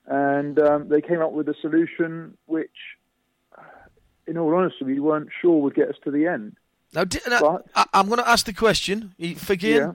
and um, they came up with a solution which, in all honesty, we weren't sure would get us to the end. Now, did, now I, am going to ask the question. Forgive. Yeah.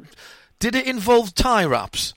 Did it involve tie wraps?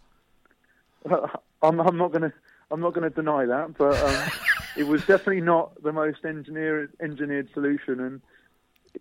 I'm, I'm, not going to. I'm not going to deny that, but um, it was definitely not the most engineered engineered solution, and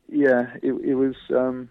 yeah, it, it was. Um,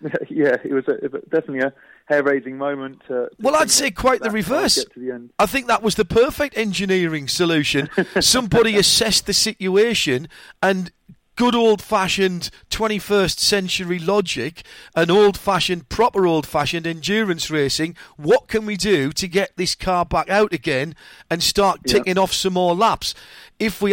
yeah, it was a, definitely a hair-raising moment. To, to well, I'd say quite the reverse. The I think that was the perfect engineering solution. Somebody assessed the situation and good old fashioned 21st century logic and old fashioned, proper old fashioned endurance racing. What can we do to get this car back out again and start ticking yeah. off some more laps? If we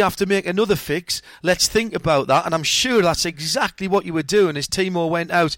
have to make another fix, let's think about that. And I'm sure that's exactly what you were doing as Timo went out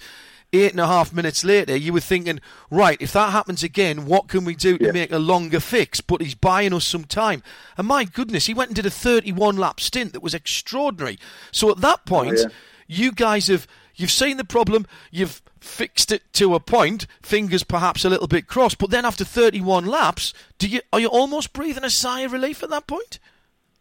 eight and a half minutes later, you were thinking, right, if that happens again, what can we do to yeah. make a longer fix? But he's buying us some time. And my goodness, he went and did a 31 lap stint that was extraordinary. So at that point, oh, yeah. you guys have. You've seen the problem, you've fixed it to a point, fingers perhaps a little bit crossed, but then after 31 laps, do you are you almost breathing a sigh of relief at that point?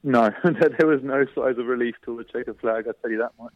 No, there was no sigh of relief till the checkered flag. I tell you that much.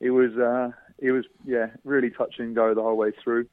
It was uh, it was yeah really touch and go the whole way through.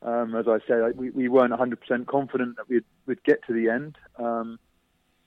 Um, as I said, we, we weren't 100% confident that we'd, we'd get to the end. Um,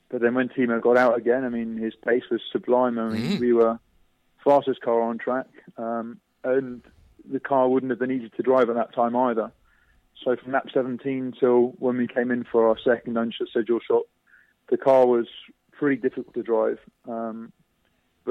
but then when Timo got out again, I mean, his pace was sublime. I mean, mm. we were fastest car on track, um, and the car wouldn't have been easy to drive at that time either. So from lap 17 till when we came in for our second unscheduled shot, the car was pretty difficult to drive. Um,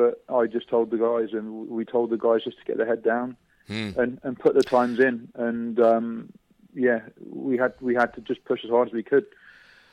but I just told the guys, and we told the guys just to get their head down hmm. and, and put the times in. And um, yeah, we had we had to just push as hard as we could.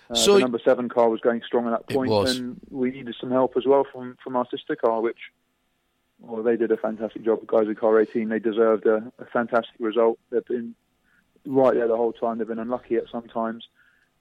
Uh, so the number seven car was going strong at that point, and we needed some help as well from from our sister car, which well, they did a fantastic job. The guys at Car 18, they deserved a, a fantastic result. They've been right there the whole time. They've been unlucky at some times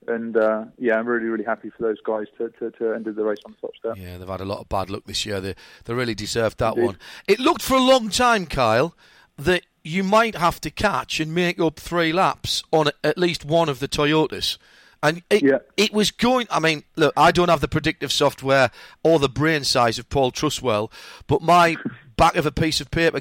and uh, yeah, I'm really, really happy for those guys to, to, to end the race on the top step. Yeah, they've had a lot of bad luck this year. They they really deserved that Indeed. one. It looked for a long time, Kyle, that you might have to catch and make up three laps on at least one of the Toyotas. And it, yeah. it was going. I mean, look, I don't have the predictive software or the brain size of Paul Truswell, but my back of a piece of paper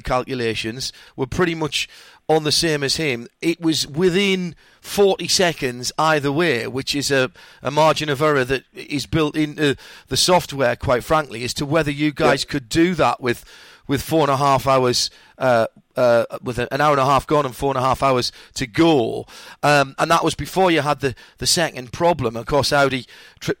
calculations were pretty much on the same as him. It was within 40 seconds either way, which is a, a margin of error that is built into the software, quite frankly, as to whether you guys yeah. could do that with with four and a half hours, uh, uh, with an hour and a half gone and four and a half hours to go, um, and that was before you had the, the second problem. Of course, Audi tripped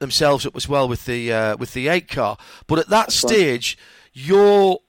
themselves up as well with the uh, with the eight car. But at that stage, your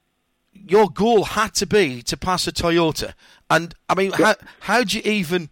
your goal had to be to pass a Toyota, and I mean, how how do you even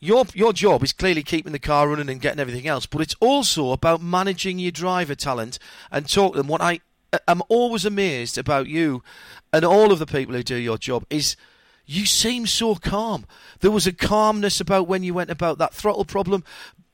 your your job is clearly keeping the car running and getting everything else, but it's also about managing your driver talent and talk to them. What I am always amazed about you and all of the people who do your job is you seem so calm. There was a calmness about when you went about that throttle problem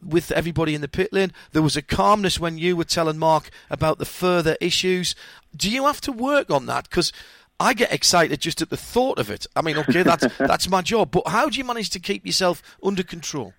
with everybody in the pit lane. There was a calmness when you were telling Mark about the further issues. Do you have to work on that? Because I get excited just at the thought of it. I mean, okay, that's that's my job, but how do you manage to keep yourself under control?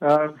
Um,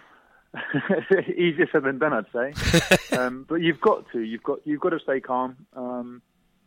easier said than done, I'd say. um, but you've got to, you've got, you've got to stay calm. Um,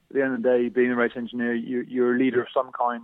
at the end of the day, being a race engineer, you, are a leader of some kind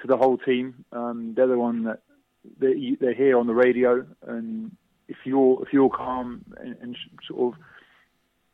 to the whole team. Um, they're the one that they, they're here on the radio, and if you're if you're calm and, and sort of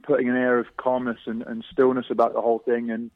putting an air of calmness and, and stillness about the whole thing, and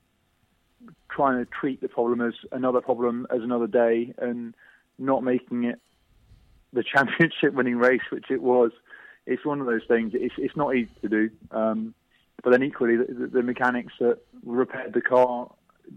trying to treat the problem as another problem as another day and not making it the championship winning race, which it was. It's one of those things. It's, it's not easy to do. Um, but then equally, the, the, mechanics that repaired the car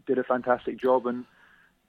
did a fantastic job, and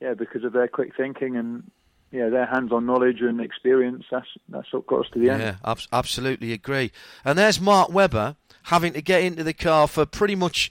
yeah, because of their quick thinking and yeah, their hands-on knowledge and experience, that's that's what got us to the end. Yeah, ab- absolutely agree. And there's Mark Webber having to get into the car for pretty much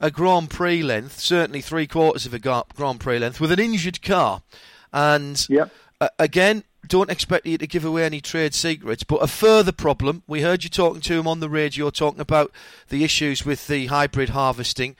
a Grand Prix length, certainly three quarters of a Grand Prix length, with an injured car. And yep. uh, again, don't expect you to give away any trade secrets, but a further problem. We heard you talking to him on the radio, talking about the issues with the hybrid harvesting.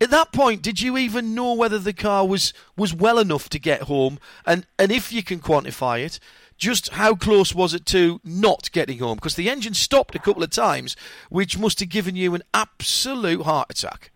At that point, did you even know whether the car was, was well enough to get home? And, and if you can quantify it, just how close was it to not getting home? Because the engine stopped a couple of times, which must have given you an absolute heart attack.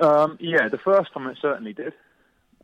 Um, yeah, the first time it certainly did.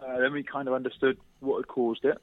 Uh, then we kind of understood what had caused it.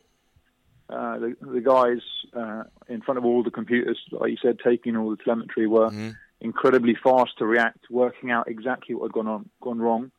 Uh, the, the, guys uh, in front of all the computers, like you said, taking all the telemetry, were mm-hmm. incredibly fast to react, working out exactly what had gone on, gone wrong.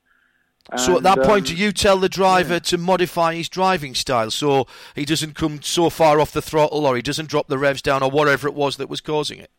And, so at that um, point, do you tell the driver yeah. to modify his driving style so he doesn't come so far off the throttle, or he doesn't drop the revs down, or whatever it was that was causing it?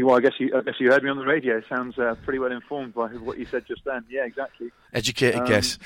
Well, I guess you, I guess you heard me on the radio. Sounds uh, pretty well informed by what you said just then. Yeah, exactly. Educated um, guess.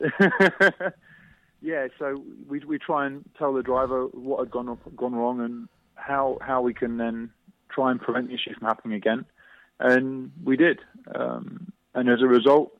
yeah, so we we try and tell the driver what had gone gone wrong and how how we can then try and prevent the issue from happening again, and we did. Um, and as a result,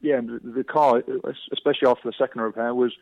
yeah, the, the car, especially after the second repair, was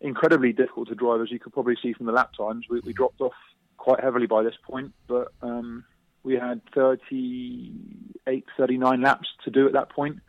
incredibly difficult to drive, as you could probably see from the lap times. We, we dropped off quite heavily by this point, but um, we had 38, 39 laps to do at that point.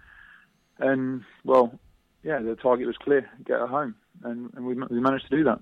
And, well, yeah, the target was clear get her home. And, and we, we managed to do that.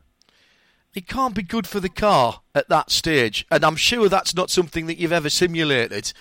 It can't be good for the car at that stage. And I'm sure that's not something that you've ever simulated.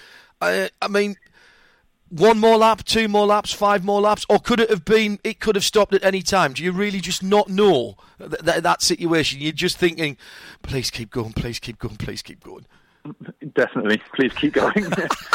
I, I mean, one more lap, two more laps, five more laps, or could it have been? It could have stopped at any time. Do you really just not know that situation? You're just thinking, please keep going, please keep going, please keep going. Definitely. Please keep going.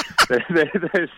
there, there, there's,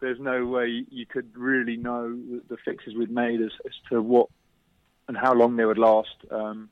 there's no way you could really know the fixes we'd made as, as to what and how long they would last. Um,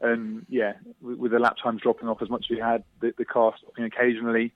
and yeah, with, with, the lap times dropping off as much as we had, the, the car stopping occasionally,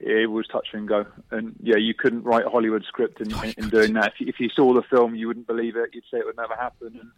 it was touch and go. And yeah, you couldn't write a Hollywood script in, in, in doing that. If you, if you, saw the film, you wouldn't believe it. You'd say it would never happen. And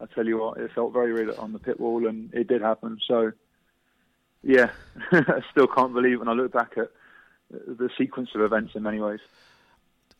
I tell you what, it felt very real on the pit wall, and it did happen. So yeah, I still can't believe when I look back at the sequence of events in many ways.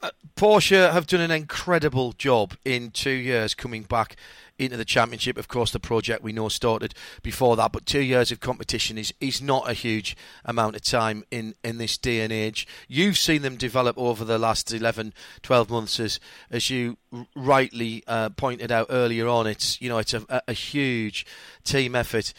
Uh, Porsche have done an incredible job in two years coming back into the championship. Of course, the project we know started before that, but two years of competition is, is not a huge amount of time in, in this day and age. You've seen them develop over the last 11, 12 months, as as you rightly uh, pointed out earlier on. It's you know it's a, a huge team effort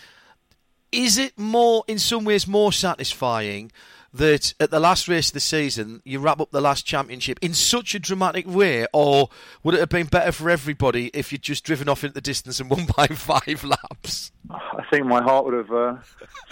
is it more, in some ways, more satisfying that at the last race of the season you wrap up the last championship in such a dramatic way, or would it have been better for everybody if you'd just driven off into the distance and won by five laps? I think my heart would have uh,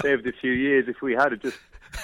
saved a few years if we had just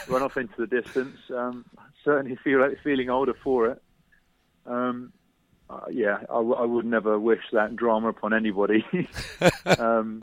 run off into the distance. Um, certainly feel like feeling older for it. Um, uh, yeah, I, w- I would never wish that drama upon anybody. um,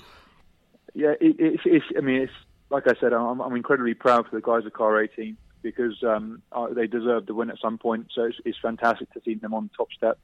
yeah, it, it's, it's. I mean, it's like I said, I'm, I'm incredibly proud for the guys at Car 18 because um, they deserve the win at some point. So it's, it's fantastic to see them on top step.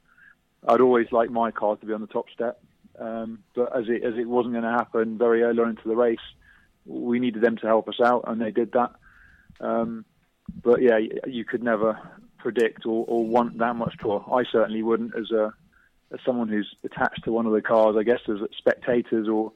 I'd always like my car to be on the top step, um, but as it as it wasn't going to happen very early on into the race, we needed them to help us out, and they did that. Um, but yeah, you could never predict or, or want that much tour. I certainly wouldn't, as a as someone who's attached to one of the cars. I guess as spectators or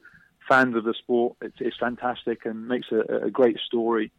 fans of the sport, it's, it's fantastic and makes a, a great story.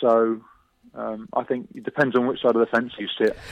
So um, I think it depends on which side of the fence you sit.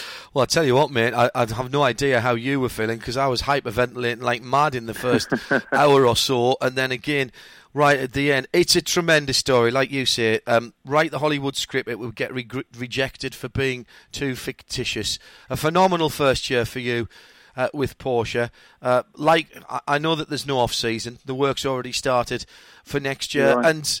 Well, I tell you what, mate, I, I have no idea how you were feeling because I was hyperventilating like mad in the first hour or so, and then again, right at the end. It's a tremendous story, like you say. Um, write the Hollywood script, it would get re- rejected for being too fictitious. A phenomenal first year for you. Uh, with Porsche, uh, like I know that there's no off season, the work's already started for next year, Right. and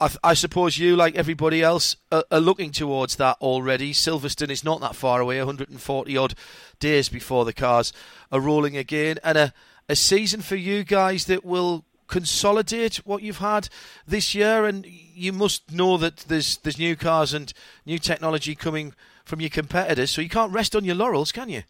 I, I suppose you, like everybody else, are, are looking towards that already. Silverstone is not that far away, 140 odd days before the cars are rolling again, and a, a season for you guys that will consolidate what you've had this year. And you must know that there's there's new cars and new technology coming from your competitors, so you can't rest on your laurels, can you?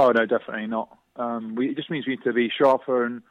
Oh no, definitely not. Um, we, it just means we need to be sharper in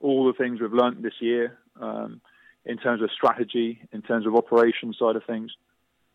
all the things we've learnt this year, um, in terms of strategy, in terms of operation side of things.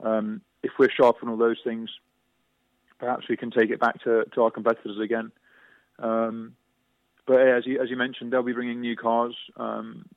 Um, if we're sharp on all those things, perhaps we can take it back to, to our competitors again. Um, but yeah, as you as you mentioned, they'll be bringing new cars. Um,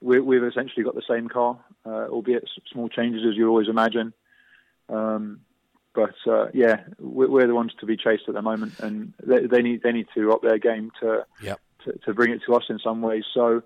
we, we've essentially got the same car, uh, albeit small changes as you always imagine. Um, but uh, yeah, we're, the ones to be chased at the moment, and they, they need they need to up their game to, Yep. to to bring it to us in some ways. So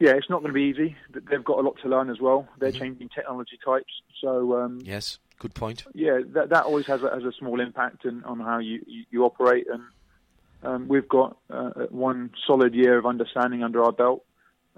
yeah, it's not going to be easy. But They've got a lot to learn as well. They're changing technology types, so um, Yes, good point. yeah, that that always has a, has a small impact in, on how you, you, you operate. And um, we've got uh, one solid year of understanding under our belt,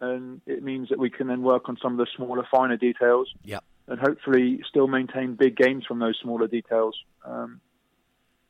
and it means that we can then work on some of the smaller, finer details, Yep. And hopefully still maintain big gains from those smaller details. Um,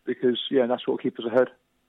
because yeah, that's what will keep us ahead.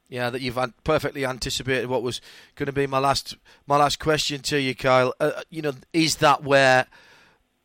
Yeah, that you've perfectly anticipated what was going to be my last my last question to you, Kyle. Uh, you know, is that where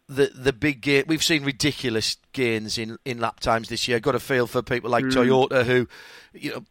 the the big gain? We've seen ridiculous gains in in lap times this year. Got a feel for people like Toyota who, you know.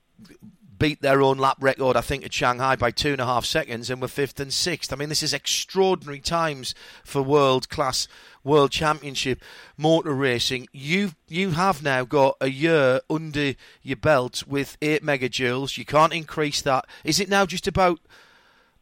Beat their own lap record, I think, at Shanghai by two and a half seconds, and were fifth and sixth. I mean, this is extraordinary times for world class, world championship motor racing. You you have now got a year under your belt with eight megajoules. You can't increase that. Is it now just about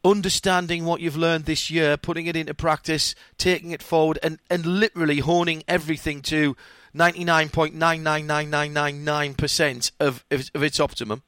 understanding what you've learned this year, putting it into practice, taking it forward, and, and literally honing everything to 99.999999% of, of, of its optimum?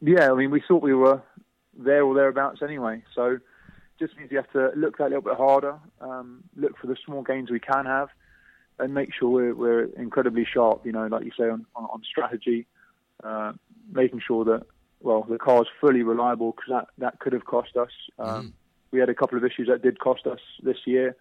Yeah, I mean, we thought we were there or thereabouts anyway. So just means you have to look that a little bit harder, um, look for the small gains we can have, and make sure we're, we're incredibly sharp. You know, like you say on, on, on strategy, uh, making sure that well the car's fully reliable because that that could have cost us. Um, We had a couple of issues that did cost us this year.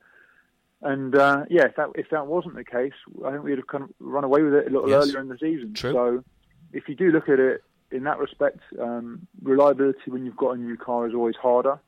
And uh, yeah, if that if that wasn't the case, I think we'd have kind of run away with it a little Yes. earlier in the season. True. So if you do look at it in that respect, um, reliability when you've got a new car is always harder.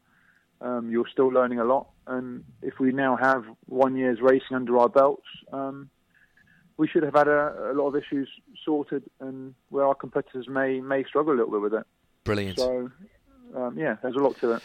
Um, you're still learning a lot, and if we now have one year's racing under our belts, um, we should have had a, a lot of issues sorted, and where our competitors may may struggle a little bit with it. Brilliant. So um, yeah, there's a lot to it.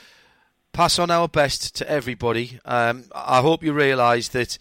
pass on our best to everybody. Um, I hope you realise that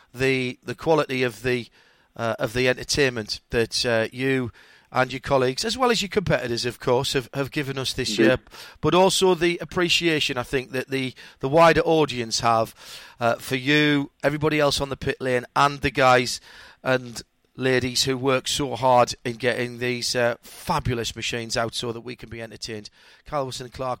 the the quality of the uh, of the entertainment that uh, you and your colleagues, as well as your competitors, of course, have, have given us this Indeed. year, but also the appreciation I think that the the wider audience have uh, for you, everybody else on the pit lane, and the guys and ladies who work so hard in getting these uh, fabulous machines out so that we can be entertained. Kyle Wilson Clark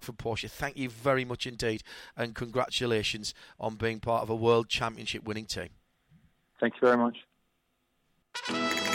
from Porsche, thank you very much indeed, and congratulations on being part of a World Championship winning team. Thank you very much.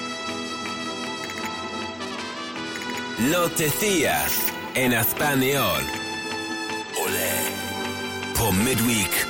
Noticias en español. Ole. På Midweek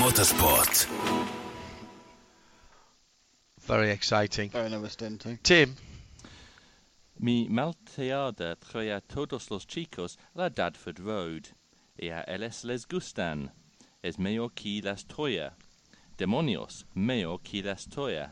Motorsport. Very exciting. Very nervous, didn't he? Tim, Mi malteada trae a todos los chicos la Dadford Road, y a ellos les gustan. Es mejor que las toya. Demonios, mejor que las toya.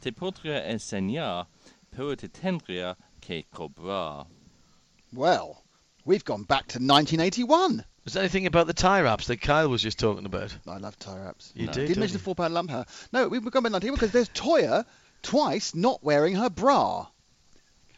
Te podría enseñar, pero te tendría que cobrar. Well, we've gone back to 1981. Was there anything about the tie wraps that Kyle was just talking about? I love tie wraps. You No. do, Didn't don't mention you? the four pound lump her. No, we've gone back to 1981 because there's Toyah twice not wearing her bra.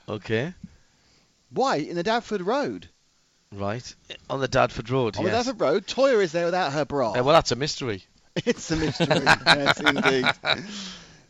Okay, Why? In the Dadford Road. right. On the Dadford Road, On the yes. Dadford Road, Toyah is there without her bra. Uh, well, that's a mystery. It's a mystery. yes, indeed.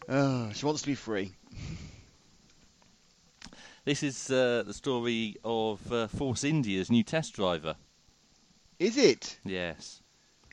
Oh, she wants to be free. This is uh, the story of uh, Force India's new test driver. Is it? Yes.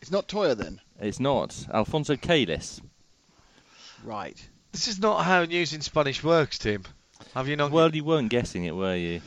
It's not Toyah then. It's not. Alfonso Celis. Right. This is not how news in Spanish works, Tim. Have you not? Well, you weren't guessing it, were you?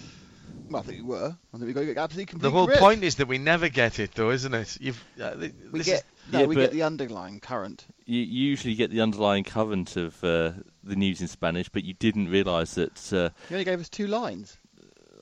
Well, I think we were. I think we got absolutely complete the whole correct. point is that we never get it, though, isn't it? You've. Uh, th- we get is- no, Yeah, we but- get the underlying current. You usually get the underlying current of uh, the news in Spanish, but you didn't realise that uh, You only gave us two lines.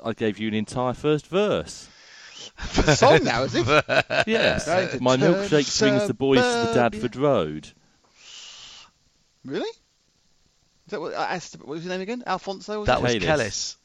I gave you an entire first verse. It's a song now, is it? Yes. Going My milkshake brings the boys to the. Dadford Road. Really? Is that what, uh, Astor, what was his name again? Alfonso? Was that it? was Kellis.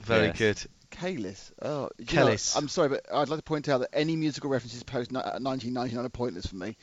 Very Yes. good. Kalis. Oh, do you know? Kellis. I'm sorry, but I'd like to point out that any musical references post 1999 are pointless for me.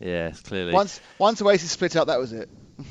Yes, clearly. Once once Oasis split up, that was it. uh,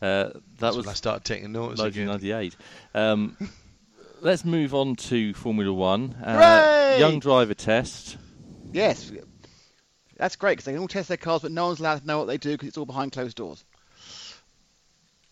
that That's was when I started taking notice again. 1998. Um, let's move on to Formula One. Uh, young driver test. Yes. That's great because they can all test their cars, but no one's allowed to know what they do because it's all behind closed doors.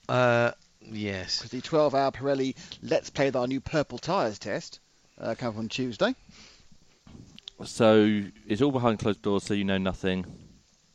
Uh, yes. Because the 12-hour Pirelli Let's Play with Our New Purple Tyres test uh, come on Tuesday. So it's all behind closed doors, so you know nothing.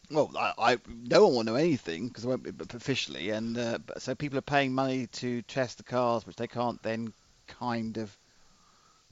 Well, I, I no one will know anything because it won't be officially, and uh, so people are paying money to test the cars, which they can't then kind of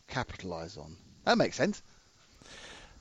capitalise on. That makes sense.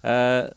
Uh,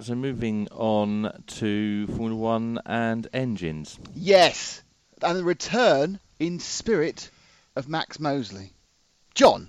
so moving on to Formula One and engines. Yes, and the return in spirit of Max Mosley. John,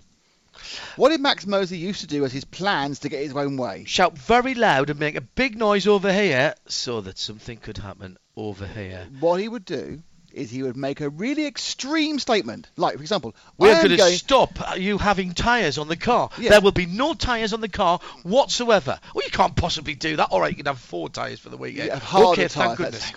what did Max Mosley used to do as his plans to get his own way? Shout very loud and make a big noise over here so that something could happen over here. What he would do is he would make a really extreme statement, like for example, We're I going to going. stop you having tyres on the car. Yeah. There will be no tyres on the car whatsoever. Well, you can't possibly do that. All right, you can have four tyres for the weekend. Yeah, okay, thank goodness.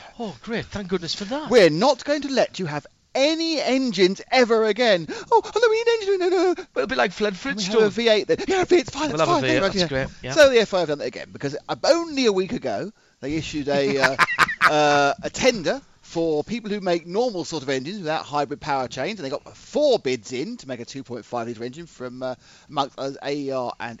Oh, great. Thank goodness for that. We're not going to let you have any engines ever again. Oh, oh no, we need engines. No, no, no. Well, it'll be like Fled Can we have a V8 then? Yeah, a V8's fine. We'll that's fine. thank V8, that's yeah. great, yeah. So the FIA have done that again because uh, only a week ago they issued a uh, uh, a tender for people who make normal sort of engines without hybrid power chains, and they got four bids in to make a 2.5 litre engine from uh, amongst AER and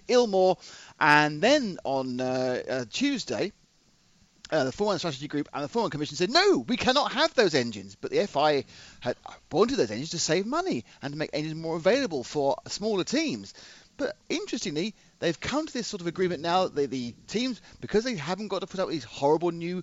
Ilmor. And then on uh, uh, Tuesday, uh, the Formula Strategy Group and the Formula Commission said, no, we cannot have those engines. But the FI had wanted those engines to save money and to make engines more available for smaller teams. But interestingly, they've come to this sort of agreement now that the, teams, because they haven't got to put up these horrible new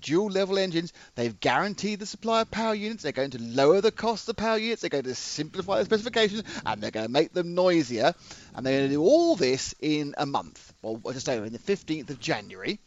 dual level engines, they've guaranteed the supply of power units. They're going to lower the cost of power units. They're going to simplify the specifications and they're going to make them noisier. And they're going to do all this in a month. Well, just over in the 15th of January.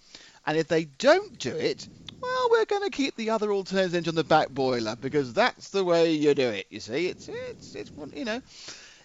And if they don't do it, well, we're going to keep the other alternatives engine on the back boiler because that's the way you do it. You see, it's it's it's you know,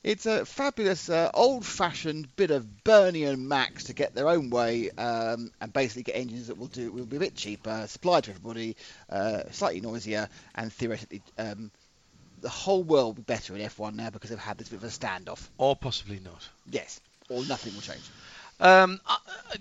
it's a fabulous uh, old-fashioned bit of Bernie and Max to get their own way um, and basically get engines that will do will be a bit cheaper, supplied to everybody, uh, slightly noisier, and theoretically. Um, the whole world will be better in F1 now because they've had this bit of a standoff. Or possibly not. Yes, or nothing will change. Um, uh, uh,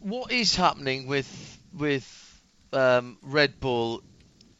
what is happening with with um, Red Bull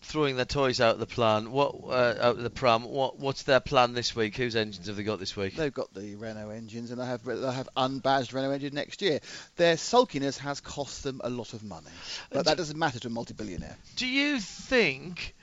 throwing their toys out of the plan? What uh, out of the pram? What what's their plan this week? Whose engines have they got this week? They've got the Renault engines, and they have they have unbadged Renault engine next year. Their sulkiness has cost them a lot of money, but that doesn't matter to a multi-billionaire. Do you think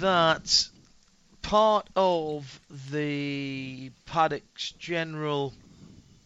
that part of the paddock's general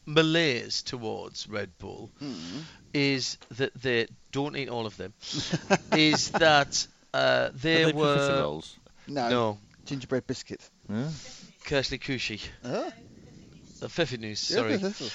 malaise towards Red Bull Hmm. Is that they don't eat all of them? is that uh, Are they they were profiterolles? No, no gingerbread biscuits. Yeah. Kersley Cushy, Huh? the Fifi News. Sorry, that's all.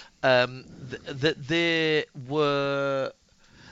um, th- th- they were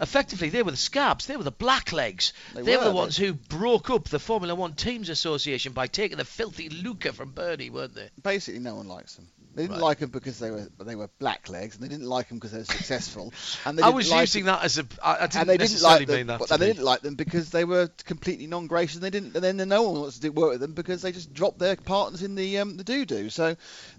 effectively they were the scabs. They were the blacklegs. They They, were, were, the they- ones who broke up the Formula One Teams Association by taking the filthy lucre from Bernie, weren't they? Basically, no one likes them. They didn't Right. like them because they were they were blacklegs, and they didn't like them because they were successful. And they I was like using them, that as a. I, I didn't and they didn't like them. mean that. but- to and they didn't like them because they were completely non-gracious. And they didn't. And then no one wants to do work with them because they just dropped their partners in the um, the doo-doo. So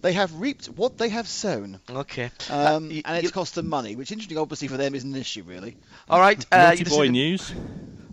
they have reaped what they have sown, Okay. um, Uh, y- and it's you- cost them money, which interesting, obviously for them, isn't an issue really. all right. Uh, Naughty you boy to- news.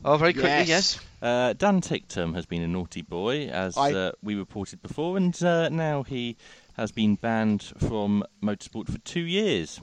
Oh, very quickly, Yes. yes. Uh, Dan Ticktum has been a naughty boy, as I- uh, we reported before, and uh, now he has been banned from motorsport for two years.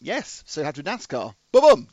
Yes. So you have to NASCAR. Boom.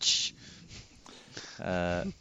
Uh,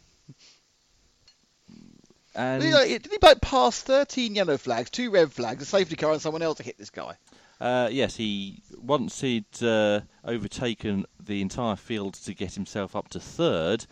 Did he, like, did he like pass 13 yellow flags, two red flags, a safety car, and someone else to hit this guy? uh, yes, he once he'd uh, overtaken the entire field to get himself up to third.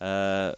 Uh,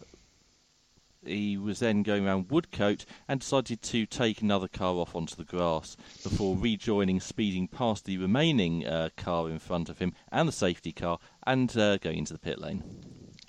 he was then going around Woodcote and decided to take another car off onto the grass before rejoining, speeding past the remaining uh, car in front of him and the safety car and uh, going into the pit lane.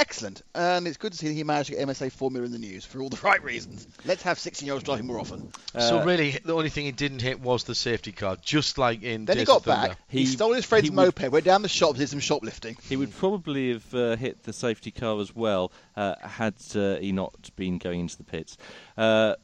Excellent. And it's good to see that he managed to get MSA Formula in the news for all the right reasons. Let's have 16 year olds driving more often. so Uh, really, the only thing he didn't hit was the safety car, just like in. Then he Days got of Thunder. back, he, He- stole his friend's he would- moped, went down the shop, did some shoplifting. He would probably have uh, hit the safety car as well uh, had uh, he not been going into the pits. Uh,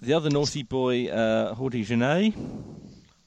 the other naughty boy, uh, Jordi Gené,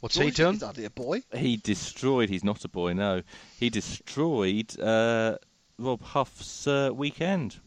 What's George he done? is hardly a boy. he destroyed. He's not a boy, no. He destroyed uh, Rob Huff's uh, weekend.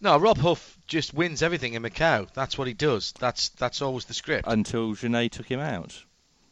No, Rob Huff just wins everything in Macau. That's what he does. That's that's always the script. until Gené took him out.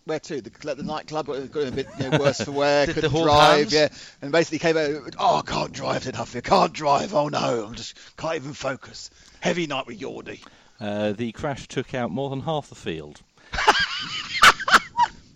Where to? The, the nightclub got, got a bit you know, worse for wear, Did couldn't hold drive, hands? yeah. And basically came out, oh, I can't drive, said Huffy, I can't drive, oh no, I'm just can't even focus. Heavy night with Yordi. Uh, the crash took out more than half the field.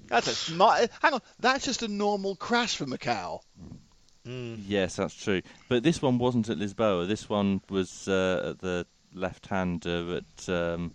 That's a smart. Hang on, that's just a normal crash for Macau. Mm. Yes, that's true. But this one wasn't at Lisboa. This one was uh, at the left-hander at um,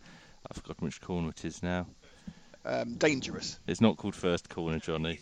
I've forgotten which corner it is now. Um, dangerous. It's not called first corner, Jonny.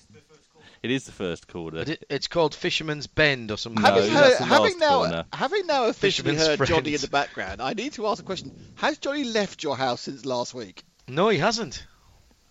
It is the first corner. It, it's called Fisherman's Bend or something. No, having, that's heard, the having last now, corner. having now officially Fisherman's heard Jonny in the background, I need to ask a question. Has Jonny left your house since last week? No, he hasn't.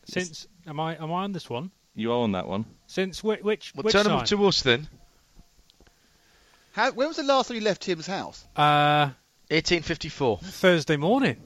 Since am I am I on this one? You are on that one. Since which which, Well, which turn him time? up to us then. How, when was the last time you left Tim's house? uh, 1854. Thursday morning.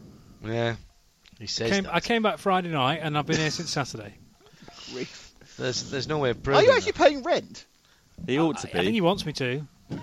Yeah, he says Came, that. I came back Friday night and I've been here since Saturday. Grief. There's there's no way of Are proving you actually that. paying rent? He ought to I, I think be. he wants me to. So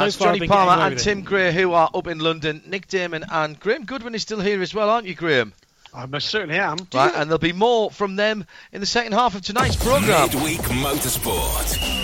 That's far I've Jonny been Palmer away and with it. Tim Gray who are up in London. Nick Daman and Graham Goodwin is still here as well, aren't you, Graham? I most certainly am. Right, and there'll be more from them in the second half of tonight's programme. Midweek Motorsport.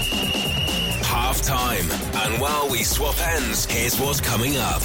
Time. And while we swap ends, here's what's coming up.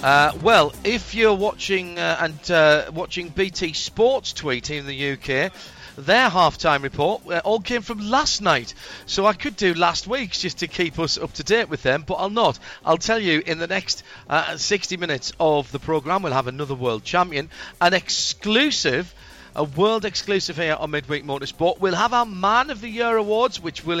Uh, well, if you're watching uh, and uh, watching BT Sports tweet in the UK, their halftime report uh, all came from last night. So I could do last week's just to keep us up to date with them, but I'll not. I'll tell you in the next uh, 60 minutes of the programme, we'll have another world champion, an exclusive. A world exclusive here on Midweek Motorsport. We'll have our Man of the Year awards, which will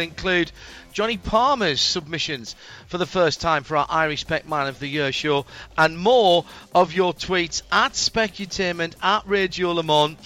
include Jonny Palmer's submissions for the first time for our Irish Spec Man of the Year show, and more of your tweets at Specutainment, at Radio Le Mans.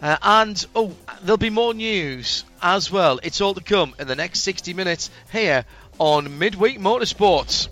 Uh, and oh, there'll be more news as well. It's all to come in the next 60 minutes here on Midweek Motorsports.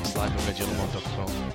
It's live radiolemans.com.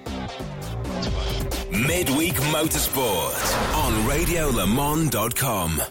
That's right. Midweek Motorsport on RadioLeMans.com.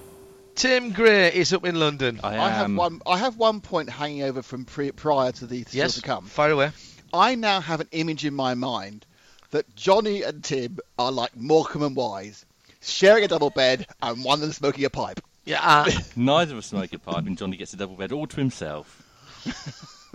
Tim Gray is up in London. I, I have am. one. I have one point hanging over from pre, prior to the still yes, to come. fire away. I now have an image in my mind that Jonny and Tim are like Morecambe and Wise, sharing a double bed and one of them smoking a pipe. Yeah, uh, Neither of us smoke a pipe, and Jonny gets a double bed all to himself.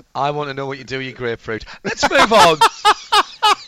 I want to know what you do with your grapefruit. Let's move on.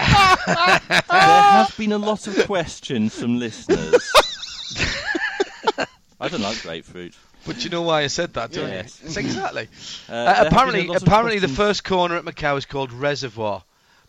there have been a lot of questions from listeners. I don't like grapefruit. But you know why I said that, don't Yes. you? It's exactly. Uh, Uh, there have been apparently, lot of apparently the questions- first corner at Macau is called Reservoir,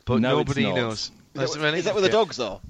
but No, it's nobody not. knows. Is that, really- is that where the yeah. dogs are?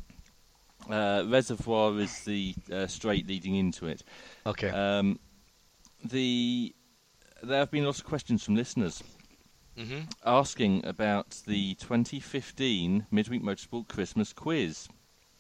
Uh, Reservoir is the uh, straight leading into it. Okay. Um, the there have been lots of questions from listeners hmm asking about the 2015 Midweek Motorsport Christmas quiz,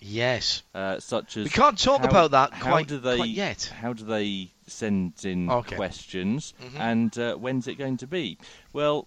Yes. uh, such as We can't talk how- about that how quite, do they, quite yet. How do they send in Okay. questions, Mhm. and uh, when's it going to be? Well,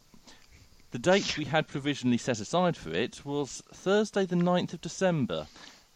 the date we had provisionally set aside for it was Thursday, the 9th of December.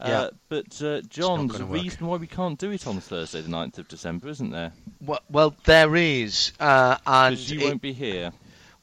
Uh, Yeah. But uh, John, there's a work. reason why we can't do it on Thursday, the 9th of December, isn't there? Well, well there is, uh, and you it- won't be here,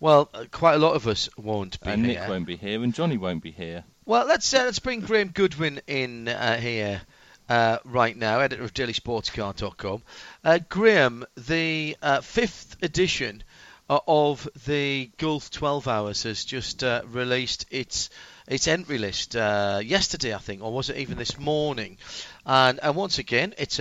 well, uh, quite a lot of us won't be and here. Nick won't be here, and Jonny won't be here. Well, let's uh, let's bring Graham Goodwin in uh, here uh, right now, editor of DailySportsCar.com. Uh, Graham, the uh, fifth edition uh, of the Gulf 12 Hours has just uh, released its its entry list uh, yesterday, I think, or was it even this morning? And, and once again, it's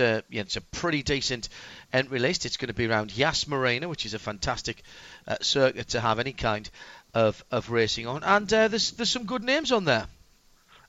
a yeah, it's a pretty decent entry list. It's going to be around Yas Marina, which is a fantastic uh, circuit to have any kind of, of racing on, and uh, there's there's some good names on there.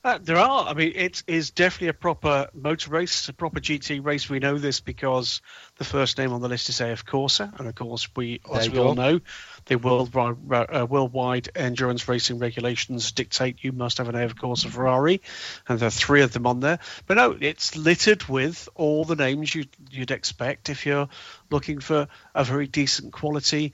Uh, there are. I mean, it is definitely a proper motor race, a proper GT race. We know this because the first name on the list is AF Corse, and of course, we, as we all know, the worldwide, uh, worldwide endurance racing regulations dictate you must have an AF Corse Ferrari, and there are three of them on there. But no, it's littered with all the names you, you'd expect if you're looking for a very decent quality,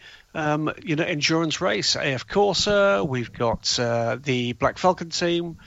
um, you know, endurance race. AF Corse, we've got uh, the Black Falcon team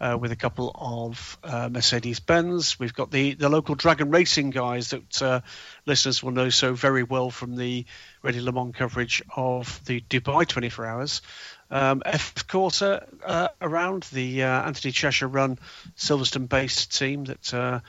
uh, with a couple of uh, Mercedes Benz. We've got the, the local Dragon Racing guys that uh, listeners will know so very well from the Radio Le Mans coverage of the Dubai 24 Hours. Um, F Corsa uh, around the uh, Anthony Cheshire run Silverstone based team that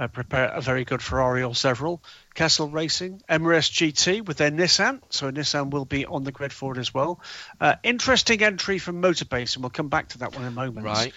uh, prepare a very good Ferrari or several. Castle Racing, MRS GT with their Nissan, so Nissan will be on the grid for it as well. Uh, interesting entry from Motorbase, and we'll come back to that one in a moment. Right.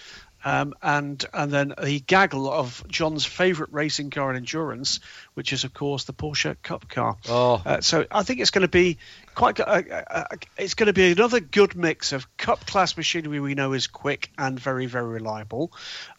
Um, and and then the gaggle of John's favourite racing car in endurance, which is of course the Porsche Cup car. Oh. Uh, so I think it's going to be quite. Uh, uh, uh, it's going to be another good mix of Cup class machinery we know is quick and very very reliable,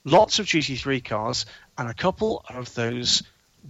lots of GT3 cars, and a couple of those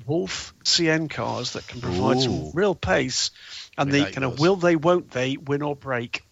Wolf CN cars that can provide some real pace. And the kind of will they, won't they, win or break.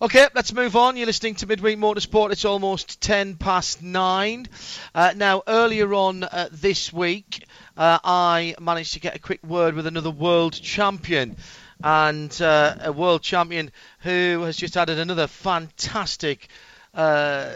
Okay, let's move on. You're listening to Midweek Motorsport. It's almost 10 past 9. Uh, now, earlier on uh, this week, uh, I managed to get a quick word with another world champion. And uh, a world champion who has just added another fantastic uh,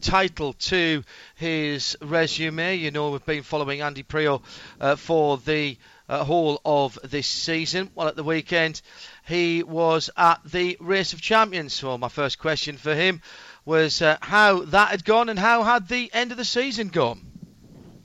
title to his resume. You know, we've been following Andy Priaulx uh, for the uh, whole of this season. Well, at the weekend, he was at the Race of Champions. So, my first question for him was uh, how that had gone and how had the end of the season gone?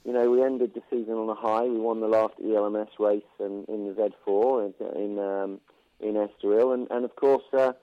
you know, we ended the season on a high. We won the last ELMS race in, in the Z4 in in, um, in Estoril, and, and of course, uh,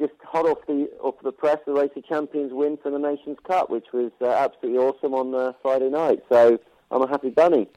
just hot off the off the press, the Race of Champions win for the Nations Cup, which was uh, absolutely awesome on uh, Friday night. So I'm a happy bunny.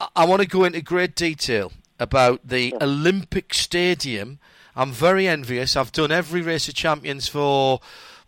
I- I want to go into great detail about the Olympic Stadium. I'm very envious. I've done every race of champions for,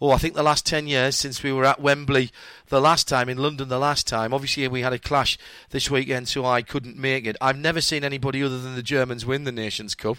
oh, I think the last 10 years since we were at Wembley the last time, in London the last time. Obviously, we had a clash this weekend, so I couldn't make it. I've never seen anybody other than the Germans win the Nations Cup.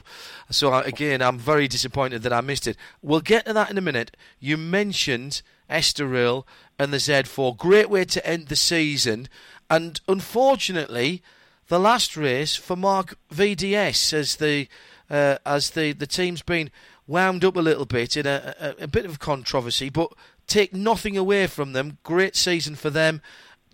So, I- again, I'm very disappointed that I missed it. We'll get to that in a minute. You mentioned Estoril and the Z4. Great way to end the season. And unfortunately, the last race for Marc VDS as the uh, as the, the team's been wound up a little bit in a, a, a bit of controversy, but take nothing away from them. Great season for them.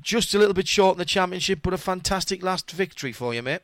Just a little bit short in the championship, but a fantastic last victory for you, mate.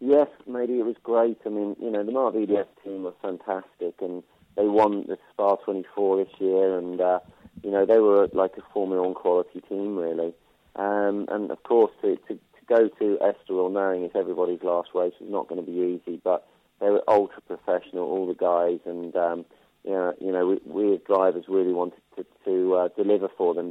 Yes, maybe it was great. I mean, you know, the Marc VDS team was fantastic, and they won the Spa 24 this year, and uh, you know they were like a Formula One quality team, really. Um, and of course, to, to, to go to Estoril knowing it's everybody's last race is not going to be easy, but they were ultra professional, all the guys, and um, you know, you know, we, we as drivers really wanted to, to uh, deliver for them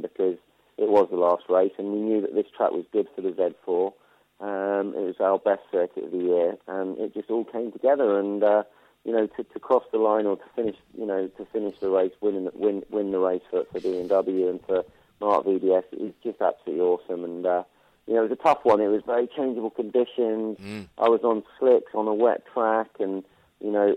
because it was the last race, and we knew that this track was good for the Z4. Um, it was our best circuit of the year, and it just all came together. And uh, you know, to, to cross the line or to finish, you know, to finish the race, winning, win, win the race for, for BMW and for Marc VDS is just absolutely awesome. And uh, you know, it was a tough one. It was very changeable conditions. I was on slicks on a wet track, and you know,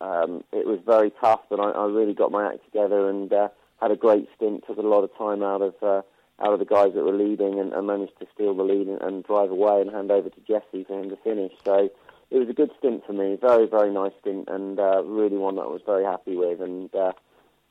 um, it was very tough. But I, I really got my act together and uh, had a great stint. Took a lot of time out of uh, out of the guys that were leading, and, and managed to steal the lead and, and drive away and hand over to Jesse for him to finish. So it was a good stint for me. Very very nice stint, and uh, really one that I was very happy with. And uh,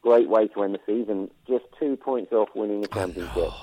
great way to end the season. Just two points off winning the championship.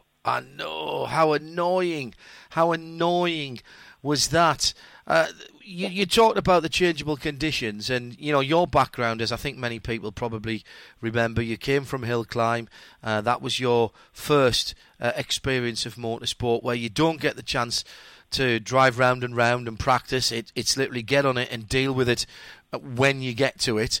I know how annoying, how annoying was that. Uh, you, you talked about the changeable conditions, and you know your background, as I think many people probably remember. You came from hill climb. Uh, that was your first uh, experience of motorsport, where you don't get the chance to drive round and round and practice. It, it's literally get on it and deal with it uh, when you get to it.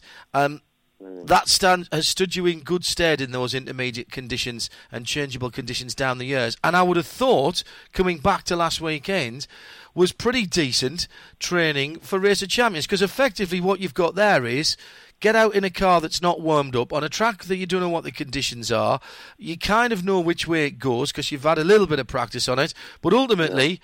Um, Mm. that stand has stood you in good stead in those intermediate conditions and changeable conditions down the years. And I would have thought, coming back to last weekend, was pretty decent training for Race of Champions because effectively what you've got there is get out in a car that's not warmed up on a track that you don't know what the conditions are. You kind of know which way it goes because you've had a little bit of practice on it, but ultimately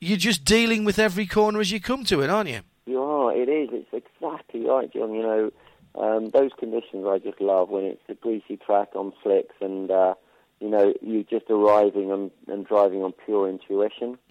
you're just dealing with every corner as you come to it, aren't you? You are. It is. It's exactly right, John. You know, um, those conditions I just love when it's a greasy track on slicks and uh, you know you're just arriving on, and driving on pure intuition.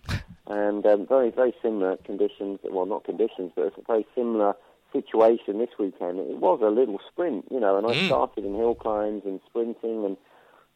And um, very very similar conditions. Well, not conditions, but it's a very similar situation this weekend. It was a little sprint, you know, and I Mm. started in hill climbs and sprinting and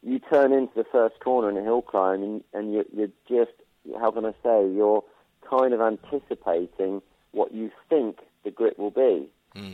you turn into the first corner in a hill climb and, and you're, you're just, how can I say, you're kind of anticipating what you think the grip will be.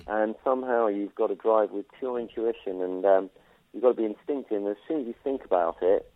And somehow you've got to drive with pure intuition and um, you've got to be instinctive. And as soon as you think about it,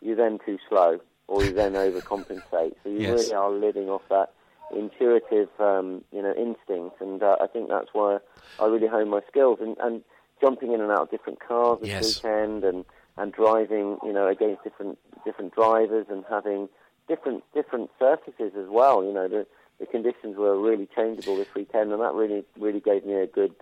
you're then too slow or you then overcompensate. So you Yes. really are living off that intuitive, um, you know, instinct. And uh, I think that's why I really hone my skills. And, and jumping in and out of different cars this Yes. weekend and, and driving, you know, against different different drivers and having different different surfaces as well. You know, the the conditions were really changeable this weekend, and that really really gave me a good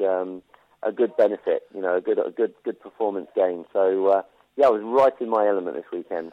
um, a good benefit. You know, a good a good good performance gain. So uh, yeah, I was right in my element this weekend.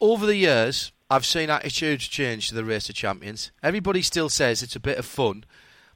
over the years, I've seen attitudes change to the Race of Champions. Everybody still says it's a bit of fun,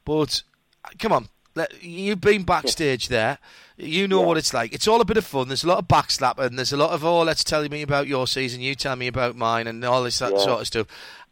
but uh, come on, let, you've been backstage there. You know what it's like. It's all a bit of fun. There's a lot of backslapping. There's a lot of oh, let's tell me about your season. You tell me about mine, and all this that Yeah. sort of stuff.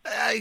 Uh,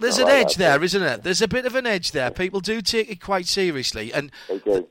there's an edge there, isn't it? There's a bit of an edge there. People do take it quite seriously, and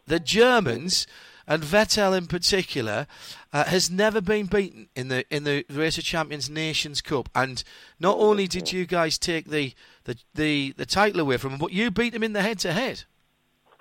the Germans and Vettel in particular uh, has never been beaten in the in the Race of Champions Nations Cup. And not only did you guys take the the, the, the title away from him, but you beat him in the head to head.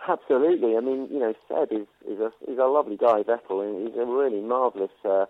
Absolutely. I mean, you know, Seb is is a is a lovely guy, Vettel, and he's a really marvellous, uh,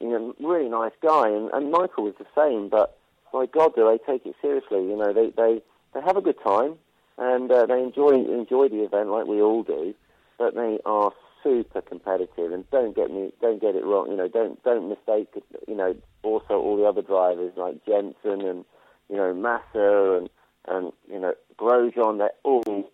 you know, really nice guy. And, and Michael was the same, but my God, do they take it seriously? You know, they they, they have a good time and uh, they enjoy enjoy the event like we all do, but they are super competitive. And don't get me don't get it wrong. You know, don't don't mistake. You know, also all the other drivers like Jenson and you know Massa and and you know Grosjean. They're all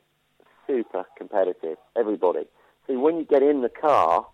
super competitive, everybody. So when you get in the car,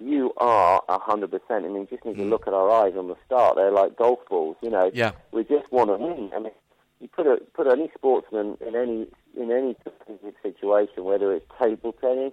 you are a hundred percent. I mean, you just need to look at our eyes on the start. They're like golf balls, you know. Yeah. We just want to win. I mean, you put a put any sportsman in any in any situation, whether it's table tennis,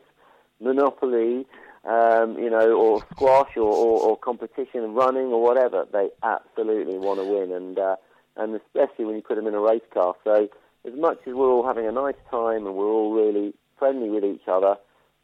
monopoly, um, you know, or squash, or, or, or competition, running, or whatever, they absolutely want to win, and uh, and especially when you put them in a race car. So as much as we're all having a nice time and we're all really friendly with each other,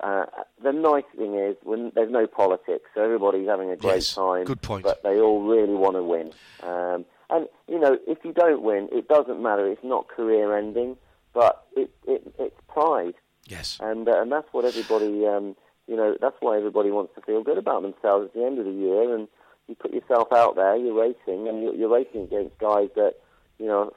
uh, the nice thing is when there's no politics, so everybody's having a great Yes, time. good point. But they all really want to win. Um, and you know, if you don't win, it doesn't matter. It's not career ending, but it, it it's pride, Yes. and uh, and that's what everybody, um, you know, that's why everybody wants to feel good about themselves at the end of the year. And you put yourself out there, you're racing, and you're, you're racing against guys that, you know,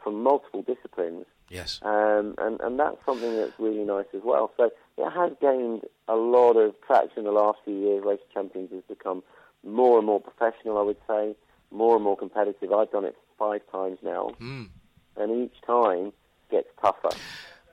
from multiple disciplines. Yes. Um, and, and that's something that's really nice as well. So it has gained a lot of traction in the last few years. Race Champions has become more and more professional, I would say, more and more competitive. I've done it five times now, Mm. and each time gets tougher.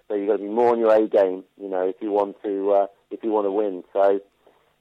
So you've got to be more on your A game, you know, if you want to uh, if you want to win. So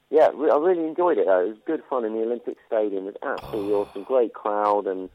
yeah, I really enjoyed it. Though. It was good fun in the Olympic Stadium. It was absolutely awesome. Great crowd and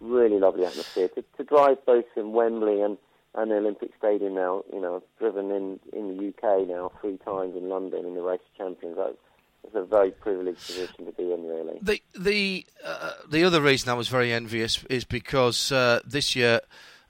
really lovely atmosphere. To, to drive both in Wembley and, and the Olympic Stadium now, you know, I've driven in, in the UK now three times in London in the Race of Champions. That's, that's a very privileged position to be in, really. The the uh, the other reason I was very envious is because uh, this year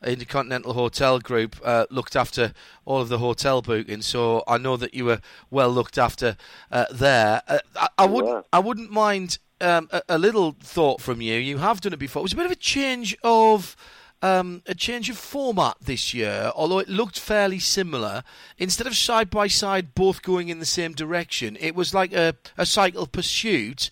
Intercontinental Hotel Group uh, looked after all of the hotel bookings, so I know that you were well looked after uh, there. Uh, I, I wouldn't were. I wouldn't mind um, a, a little thought from you. You have done it before. It was a bit of a change of. Um, a change of format this year, although it looked fairly similar. Instead of side by side, both going in the same direction, it was like a, a cycle pursuit.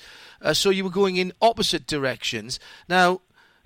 Uh, so you were going in opposite directions. Now,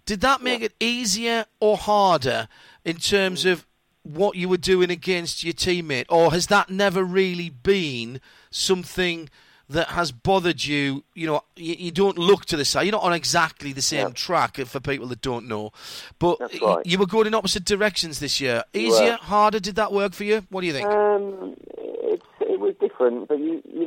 did that make it easier or harder in terms of what you were doing against your teammate, or has that never really been something that has bothered you? You know, you, you don't look to the side. You're not on exactly the same Yeah. track uh, for people that don't know, but right. you were going in opposite directions this year. Easier, harder? Did that work for you? What do you think? Um, it's, it was different, but you you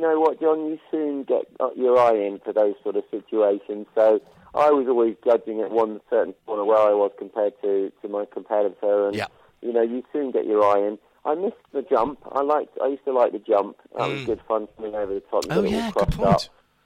know what, John, you soon get uh, your eye in for those sort of situations. So I was always judging at one certain corner where I was compared to, to my competitor, and Yeah. you know you soon get your eye in. I missed the jump. I liked. I used to like the jump. That was Mm. good fun coming over the top and Oh, get it all yeah, good point. up.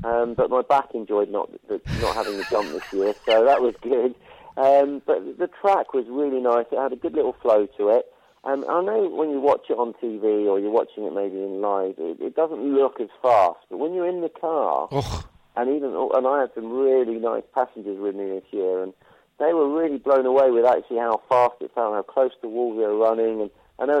Um, but my back enjoyed not the, not having the jump this year, so that was good. Um, but the track was really nice. It had a good little flow to it. Um, I know when you watch it on TV or you're watching it maybe in live, it, it doesn't look as fast. But when you're in the car, Oh, and even and I had some really nice passengers with me this year, and they were really blown away with actually how fast it felt, how close the walls they were running. And I know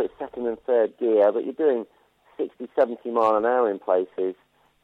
it's second and third gear, but you're doing 60, 70 mile an hour in places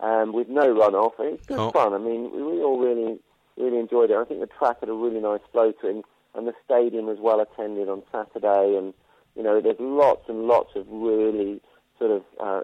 um, with no runoff. And it's good Oh. fun. I mean, we, we all really, really enjoyed it. I think the track had a really nice flow to it, and, the stadium was well attended on Saturday. And you know, there's lots and lots of really sort of. Uh,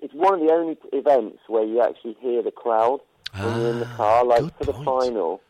it's one of the only events where you actually hear the crowd when you're in the Ah, car. Like for the point. final,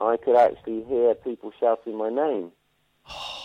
I could actually hear people shouting my name.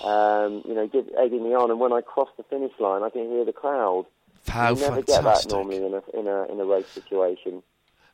Um, you know, give, egging me on, and when I crossed the finish line, I can hear the crowd. how you never fantastic! get that normally in a in a in a race situation.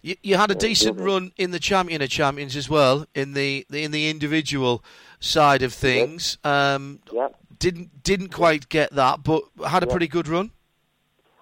You, you had a Yeah, decent run in the champion of champions as well in the, the in the individual side of things. Um, Yep. didn't didn't quite get that, but had a Yeah. pretty good run.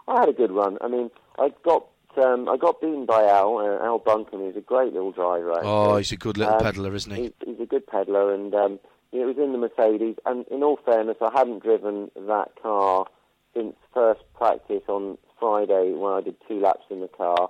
I had a good run. I mean, I got um, I got beaten by Al. Uh, Al Buncombe, who's a great little driver. Actually. Oh, he's a good little Um, peddler, isn't he? He's, he's a good peddler, and um, it was in the Mercedes. And in all fairness, I hadn't driven that car since first practice on Friday when I did two laps in the car.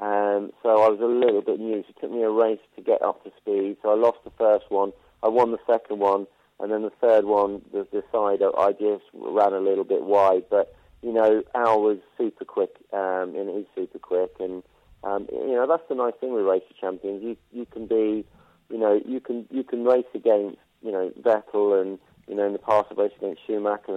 Um, so I was a little bit new. So it took me a race to get up to speed. So I lost the first one. I won the second one, and then the third one, the, the side, I just ran a little bit wide. But you know, Al was super quick, um, and he's super quick, and um, you know that's the nice thing with racer champions. You you can be, you know, you can you can race against you know Vettel and you know in the past I've raced against Schumacher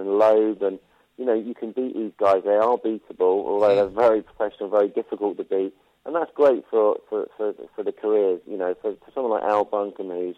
and Loeb, and you know you can beat these guys. They are beatable, although they're very professional, very difficult to beat, and that's great for for for, for the careers. You know, for, for someone like Al Buncombe who's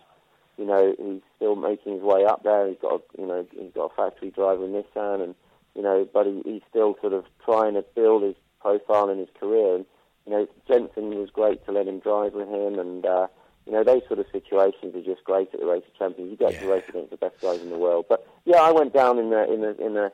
you know, he's still making his way up there. He's got, a, you know, he's got a factory driver in Nissan, and you know, but he, he's still sort of trying to build his profile in his career. And you know, Jenson was great to let him drive with him, and uh, you know, those sort of situations are just great at the race of champions. You get to Yeah. race against the best guys in the world. But yeah, I went down in the in the in the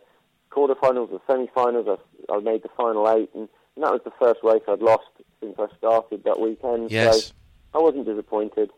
quarterfinals or semi-finals. I, I made the final eight, and, and that was the first race I'd lost since I started that weekend. Yes. So I wasn't disappointed.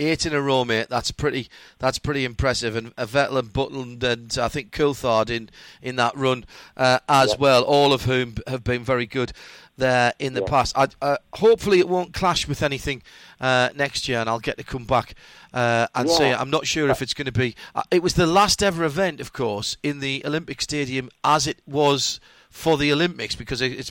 Eight in a row, mate. That's pretty. That's pretty impressive. And uh, Vettel and Button and I think Coulthard in in that run uh, as Yeah. well. All of whom have been very good there in the Yeah. past. I, uh, hopefully, it won't clash with anything uh, next year, and I'll get to come back uh, and Yeah. say I'm not sure if it's going to be. Uh, it was the last ever event, of course, in the Olympic Stadium as it was for the Olympics because it, it's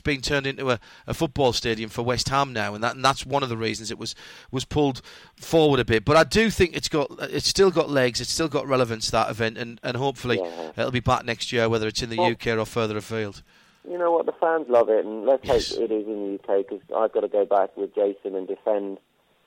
been turned into a, a football stadium for West Ham now, and that and that's one of the reasons it was was pulled forward a bit. But I do think it's got it's still got legs, it's still got relevance that event, and, and hopefully Yeah. it'll be back next year, whether it's in the Well- UK or further afield. You know what? The fans love it, and let's Yes. hope it is in the UK because I've got to go back with Jason and defend,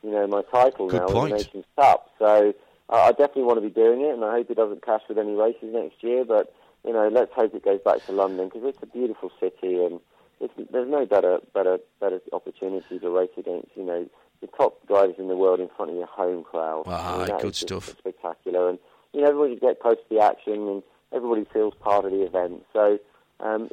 you know, my title Good now point. in the Nations Cup. So uh, I definitely want to be doing it, and I hope it doesn't clash with any races next year. But you know, let's hope it goes back to London because it's a beautiful city, and it's, there's no better better better opportunity to race against you know the top drivers in the world in front of your home crowd. Ah, I good stuff. Spectacular, and you know everybody gets close to the action, and everybody feels part of the event. So um,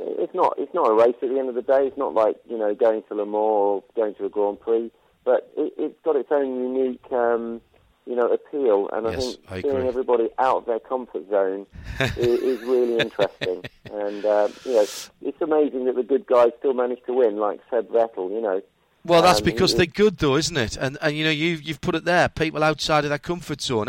it's not it's not a race at the end of the day. It's not like you know going to Le Mans or going to a Grand Prix, but it, it's got its own unique. Um, you know, appeal, and I think I seeing everybody out of their comfort zone is, is really interesting. And uh, you know, it's amazing that the good guys still manage to win, like Seb Vettel. You know, Well, that's Um, because they're good, though, isn't it? And and you know you you've put it there. People outside of their comfort zone.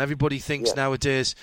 Everybody thinks Yeah. nowadays.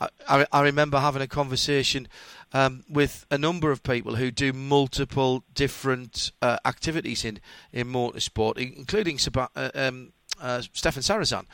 I, I, I remember having a conversation um, with a number of people who do multiple different uh, activities in in motorsport, including uh, um, uh, Stefan Sarrazin,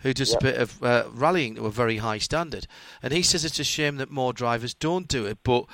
who does a bit of uh, rallying to a very high standard. And he says it's a shame that more drivers don't do it, but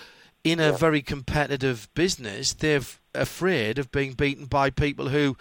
in a very competitive business, they're afraid of being beaten by people who,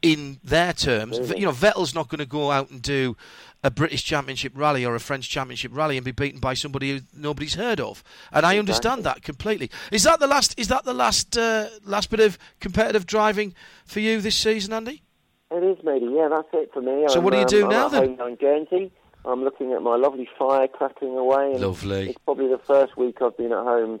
in their terms, you know, Vettel's not going to go out and do a British Championship rally or a French Championship rally and be beaten by somebody who nobody's heard of. And I understand that completely. Is that the last? Is that the last uh, last bit of competitive driving for you this season, Andy? it is, matey. Yeah, that's it for me. So I'm, what do you um, do I'm now, then? home now in Guernsey. I'm looking at my lovely fire crackling away. And Lovely. It's probably the first week I've been at home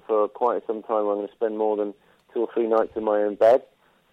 for quite some time. I'm going to spend more than two or three nights in my own bed.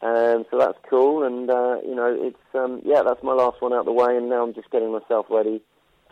Um, so that's cool, and uh, you know, it's um, yeah, that's my last one out the way, and now I'm just getting myself ready,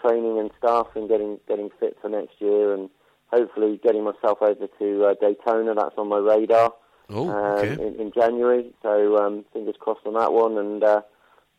training and stuff, and getting getting fit for next year, and hopefully getting myself over to uh, Daytona. That's on my radar Oh, um, in, in January. So um, fingers crossed on that one, and uh,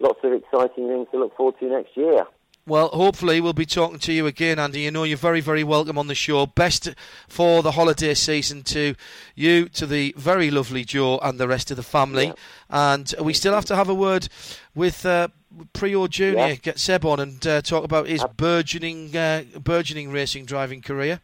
lots of exciting things to look forward to next year. Well, hopefully we'll be talking to you again, Andy. You know you're very, very welcome on the show. Best for the holiday season to you, to the very lovely Joe, and the rest of the family. Yeah. And we still have to have a word with uh, Priaulx Junior. Yeah. Get Seb on and uh, talk about his burgeoning, uh, burgeoning racing driving career.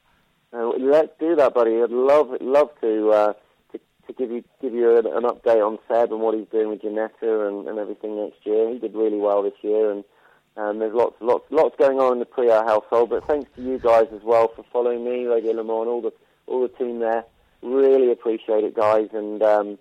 Uh, let's do that, buddy. I'd love love to uh, to, to give you give you an, an update on Seb and what he's doing with Ginetta and, and everything next year. He did really well this year, and um, there's lots lots lots going on in the Priaulx household. But thanks to you guys as well for following me, Radio Le Mans, all the all the team there. Really appreciate it, guys, and um,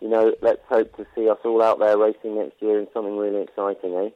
you know, let's hope to see us all out there racing next year in something really exciting, eh?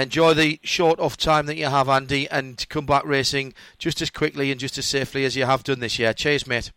Enjoy the short off time that you have, Andy, and come back racing just as quickly and just as safely as you have done this year. Cheers, mate.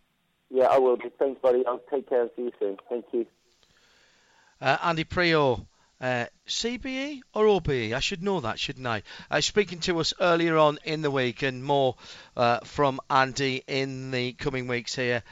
Yeah, I will. Thanks, buddy. I'll take care and see you soon. Thank you. Uh, Andy Priaulx, uh, CBE or OBE? I should know that, shouldn't I? Uh, speaking to us earlier on in the week, and more uh, from Andy in the coming weeks here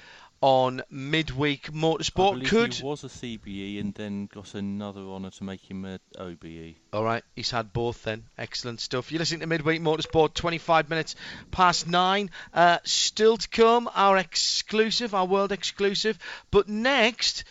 on midweek motorsport. Could he was a CBE and then got another honour to make him an OBE. all right, he's had both then. Excellent stuff. You're listening to midweek motorsport, 25 minutes past nine. Uh, still to come, our exclusive, our world exclusive. But next,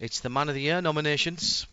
it's the Man of the Year nominations.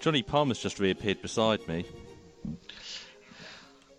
Jonny Palmer's just reappeared beside me.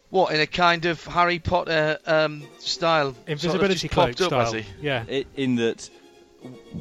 What in a kind of Harry Potter um, style? sort of Invisibility just cloak up, style. Yeah. I in that,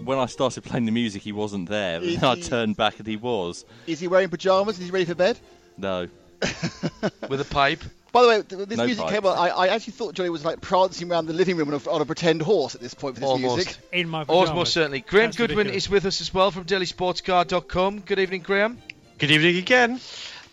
when I started playing the music, he wasn't there. Is And I he- turned back and he was. Is he wearing pajamas? Is he ready for bed? No. with a pipe. By the way, this No music pipe. came on. I, I actually thought Jonny was like prancing around the living room on a, on a pretend horse at this point for this Almost. music. In my pajamas. Almost certainly. Graham That's Goodwin ridiculous. is with us as well from DailySportsCar.com. Good evening, Graham. Good evening again.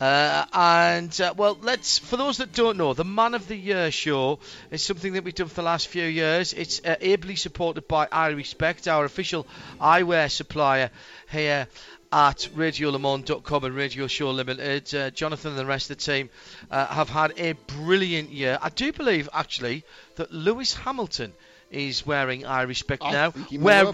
Uh, and uh, well, let's for those that don't know, the Man of the Year show is something that we've done for the last few years. It's uh, ably supported by I Respect, our official eyewear supplier here at RadioLeMans.com and Radio Show Limited. Uh, Jonathan and the rest of the team uh, have had a brilliant year. I do believe actually that Lewis Hamilton is wearing I Respect I now. think he may Where.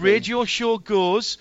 Radio Show goes,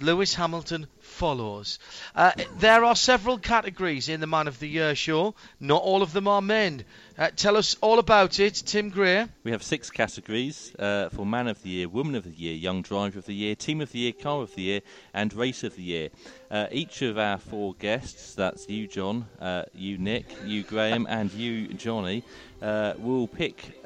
Lewis Hamilton follows. Uh, there are several categories in the Man of the Year show. Not all of them are men. Uh, tell us all about it, Tim Gray. We have six categories uh, for Man of the Year, Woman of the Year, Young Driver of the Year, Team of the Year, Car of the Year, and Race of the Year. Uh, each of our four guests, that's you, John, uh, you, Nick, you, Graham, and you, Jonny, uh, will pick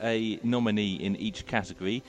a nominee in each category,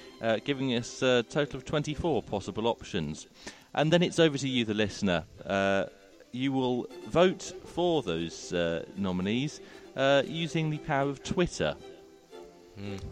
giving us a total of 24 possible options. And then it's over to you, the listener. Uh, you will vote for those uh, nominees uh, using the power of Twitter.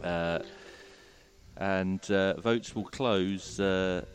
Uh, and uh, votes will close uh,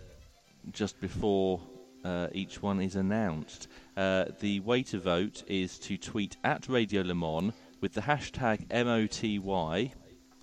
just before uh, each one is announced. Uh, the way to vote is to tweet at Radio Le Mans with the hashtag MOTY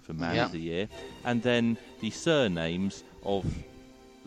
for Man Yeah. of the Year, and then the surnames of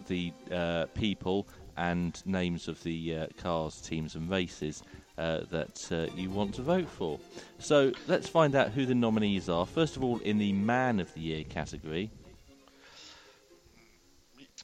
the uh, people and names of the uh, cars, teams, and races uh, that uh, you want to vote for. So let's find out who the nominees are. First of all, in the Man of the Year category.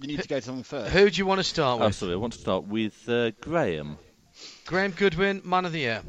You need to go to someone first. Who do you want to start Oh, with? sorry, I want to start with uh, Graham. Graham Goodwin, Man of the Year.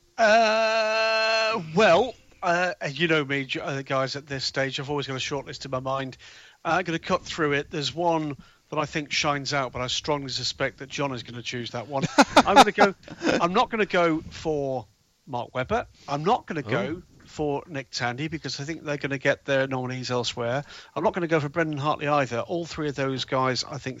Uh, well, uh, you know me, uh, guys. At this stage, I've always got a short list in my mind. Uh, I'm going to cut through it. There's one that I think shines out, but I strongly suspect that John is going to choose that one. I'm going to go. I'm not going to go for Mark Webber. I'm not going to go for Nick Tandy because I think they're going to get their nominees elsewhere. I'm not going to go for Brendan Hartley either. All three of those guys, I think,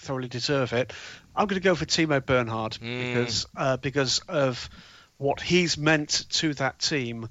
thoroughly deserve it. I'm going to go for Timo Bernhard because uh, because of what he's meant to that team.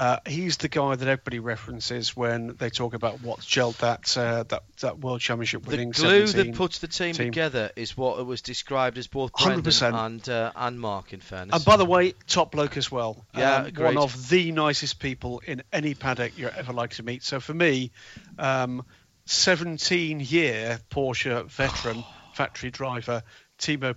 Uh, he's the guy that everybody references when they talk about what's gelled that uh, that that World Championship winning. The glue that puts the team, team. together is what it was described as both Brendan 100%. and uh, and Mark. In fairness, And by the way, top bloke as well. Yeah, Um, one of the nicest people in any paddock you're ever likely to meet. So for me, um, 17 year Porsche veteran factory driver Timo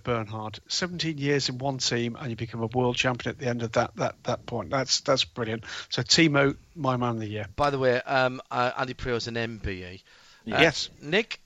Bernhard, 17 years in one team, and you become a world champion at the end of that that that point. That's that's brilliant. So Timo, my man of the year. by the way, um, uh, Andy Priaulx's an MBE. Uh, Yes. Nick.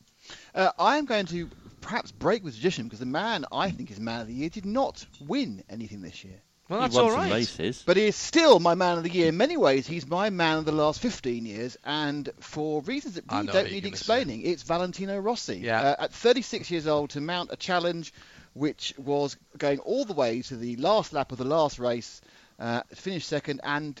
Uh, I am going to perhaps break with tradition because the man I think is man of the year did not win anything this year. Well, He that's won all some races. But he is still my man of the year. In many ways, he's my man of the last 15 years, and for reasons that I really don't need you're gonna explaining, it's Valentino Rossi. Yeah. Uh, at 36 years old, to mount a challenge which was going all the way to the last lap of the last race, uh, finish second, and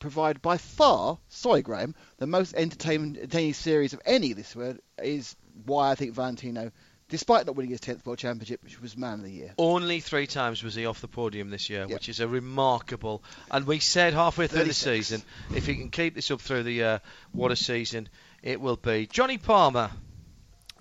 provide by far, sorry Graham, the most entertaining, entertaining series of any this year is why I think Valentino, despite not winning his 10th World Championship, which was man of the year. Only three times was he off the podium this year, Yeah. which is a remarkable. And we said halfway through the season, if he can keep this up through the year, what a season it will be. Jonny Palmer.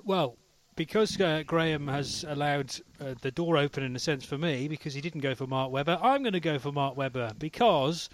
Well, because uh, Graham has allowed uh, the door open in a sense for me, because he didn't go for Mark Webber, I'm going to go for Mark Webber because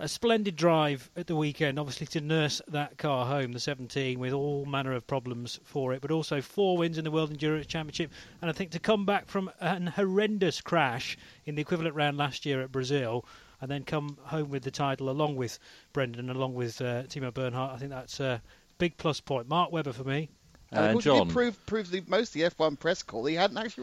a splendid drive at the weekend, obviously to nurse that car home, the 17, with all manner of problems for it, but also four wins in the World Endurance Championship, and I think to come back from an horrendous crash in the equivalent round last year at Brazil. And then come home with the title along with Brendan, along with uh, Timo Bernhard. I think that's a big plus point. Mark Webber for me. And of And course, John. he did prove, prove the, most of the F1 press call he hadn't actually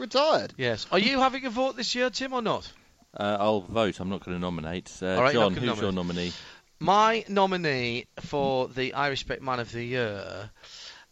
retired. Yes. Are you having a vote this year, Tim, or not? Uh, I'll vote. I'm not going to nominate. Uh, right, John, who's gonna your nominee? My nominee for the I Respect Man of the Year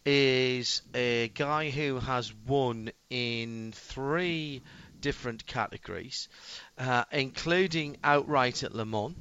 is a guy who has won in three different categories, uh, including outright at Le Mans,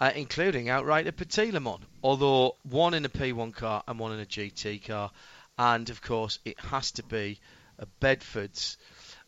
uh, including outright at Petit Le Mans, although one in a P1 car and one in a GT car. And of course, it has to be a Bedford's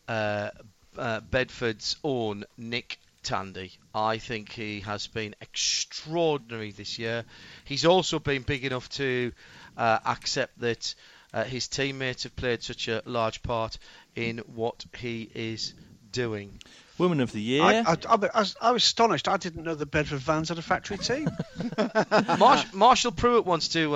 uh, uh, Bedford's own Nick Tandy. I think he has been extraordinary this year. He's also been big enough to uh, accept that uh, his teammates have played such a large part in what he is doing. Woman of the Year. I, I, I, was, I was astonished. I didn't know the Bedford Vans had a factory team. Marsh, Marshall Pruett wants to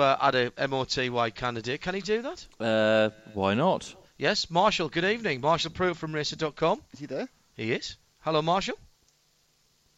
uh, add a MOTY candidate. Can he do that? Uh, why not? Yes, Marshall. Good evening, Marshall Pruett from Racer.com. Is he there? He is. Hello, Marshall.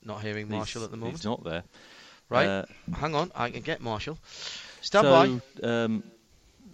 Not hearing Marshall He's- at the moment. He's not there. Right. Uh, Hang on, I can get Marshall. Stand by. um,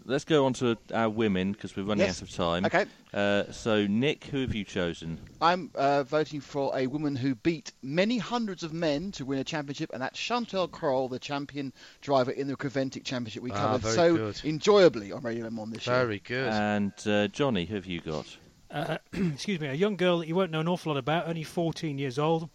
let's go on to our women because we're running Yes. out of time. Okay. Uh, so, Nick, who have you chosen? I'm uh, voting for a woman who beat many hundreds of men to win a championship, and that's Chantal Kroll, the champion driver in the Creventic Championship we Ah, covered very so good. enjoyably on Radio Le Mans this year. Very good. And uh, Jonny, who have you got? uh, excuse me, a young girl that you won't know an awful lot about, only 14 years old.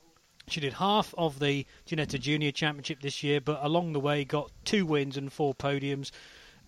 She did half of the Ginetta Junior Championship this year, but along the way got two wins and four podiums,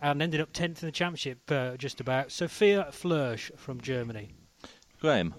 and ended up 10th in the championship, uh, just about. Sophia Flörsch from Germany. Graham.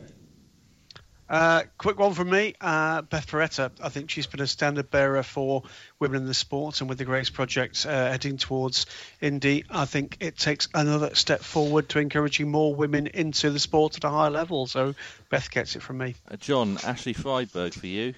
Uh, quick one from me. Uh, Beth Paretta. I think she's been a standard bearer for women in the sport, and with the Grace Project uh, heading towards Indy, I think it takes another step forward to encouraging more women into the sport at a higher level. So Beth gets it from me. Uh, John, Ashley Freiberg for you.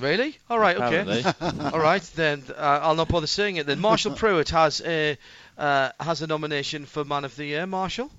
Really? All right. Okay. All right. Then uh, I'll not bother saying it. Then Marshall Pruett has a uh, has a nomination for Man of the Year. Marshall.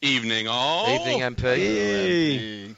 Evening all. Evening MP. Hey.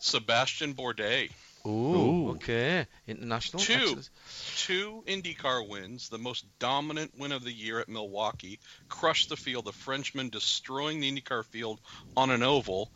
Sebastian Bourdais. Ooh, Ooh. Okay. International. Two. Excellent. Two IndyCar wins, the most dominant win of the year at Milwaukee, crushed the field. The Frenchman destroying the IndyCar field on an oval.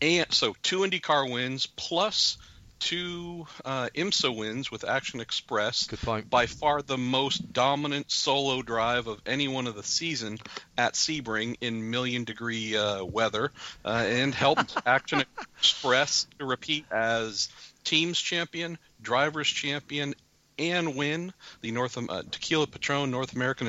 And so two IndyCar wins plus two uh, IMSA wins with Action Express. Good point. By far the most dominant solo drive of anyone of the season at Sebring in million degree uh, weather, uh, and helped Action Express to repeat as teams champion, drivers champion, and win the North uh, Tequila Patron North American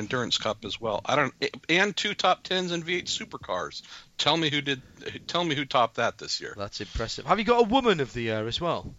Endurance Cup as well. I don't and two top tens in V8 supercars. Tell me who did. Tell me who topped that this year. That's impressive. Have you got a Woman of the Year as well?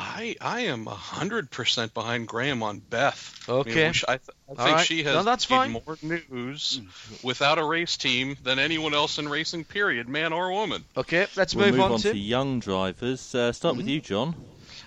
I I am hundred percent behind Graham on Beth. I mean, Okay. we sh- I, th- I think right. she has No, that's fine. more news without a race team than anyone else in racing. Period, man or woman. Okay. Let's We'll move, move on, on to, to young drivers. Uh, start with you, John.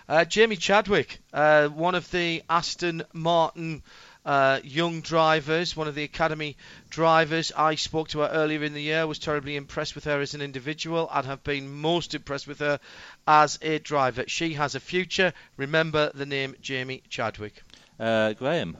uh, Jamie Chadwick, uh, one of the Aston Martin. Uh, young drivers, one of the academy drivers. I spoke to her earlier in the year, was terribly impressed with her as an individual, and have been most impressed with her as a driver. She has a future. Remember the name Jamie Chadwick. Uh, Graham.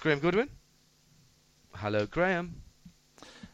Graham Goodwin. Hello, Graham.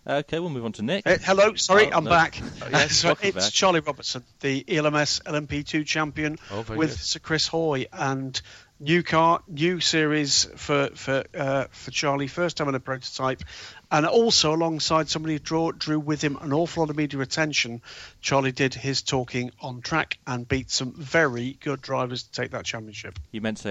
Okay, we'll move on to Nick. Uh, hello, sorry, Oh, I'm no. back. yes, So it's back. Charlie Robertson, the ELMS LMP2 champion, Oh, with good. Sir Chris Hoy, and new car, new series for for uh, for Charlie, first time in a prototype, and also alongside somebody who drew, drew with him an awful lot of media attention. Charlie did his talking on track and beat some very good drivers to take that championship. You meant to say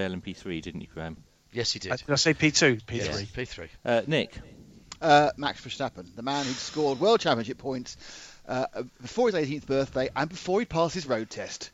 LMP3, didn't you, Graham? Yes, he did. Uh, did I say P2? P3. Yes, P3. Uh, Nick. Uh, Max Verstappen, the man who'd scored World Championship points uh, before his 18th birthday and before he passed his road test.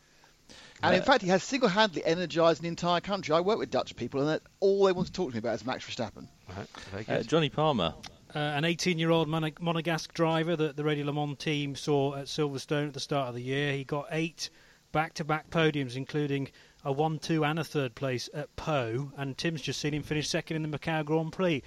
And in Uh, fact, he has single-handedly energised an entire country. I work with Dutch people, and that all they want to talk to me about is Max Verstappen. Right, very Uh. Jonny Palmer. Uh, an 18-year-old Mon- Monegasque driver that the Radio Le Mans team saw at Silverstone at the start of the year. He got eight back-to-back podiums, including a 1-2 and a third place at Pau. And Tim's just seen him finish second in the Macau Grand Prix.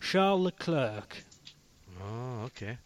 Charles Leclerc. Oh, okay.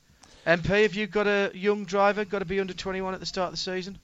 MP, have you got a young driver? Got to be under 21 at the start of the season?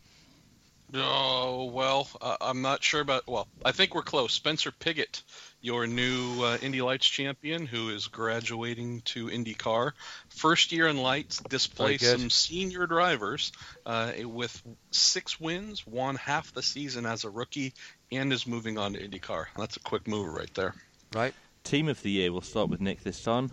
Oh well, uh, I'm not sure about. Well, I think we're close. Spencer Pigot, your new uh, Indy Lights champion, who is graduating to IndyCar, first year in Lights, displaced some senior drivers uh, with six wins, won half the season as a rookie, and is moving on to IndyCar. That's a quick move right there. Right. Team of the year. We'll start with Nick this time.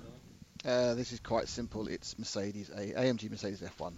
Uh, this is quite simple. It's Mercedes, a AMG Mercedes F1.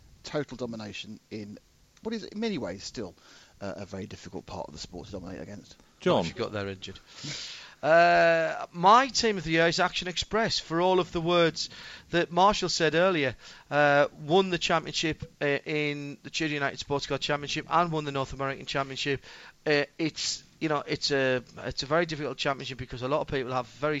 Total domination in what is in many ways still uh, a very difficult part of the sport to dominate against. John. If you got there injured. Uh, my team of the year is Action Express for all of the words that Marshall said earlier. Uh, won the championship uh, in the Tudor United Sports Car Championship and won the North American Championship. Uh, it's you know it's a it's a very difficult championship because a lot of people have very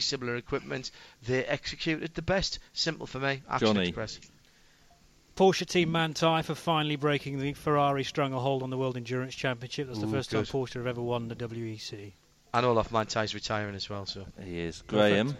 similar equipment. They executed the best. Simple for me. Action Jonny. Express. Porsche team Manthey for finally breaking the Ferrari stranglehold on the World Endurance Championship. That's the Ooh, first good. time Porsche have ever won the WEC. And Olaf Manthey's retiring as well. So He is. Graham.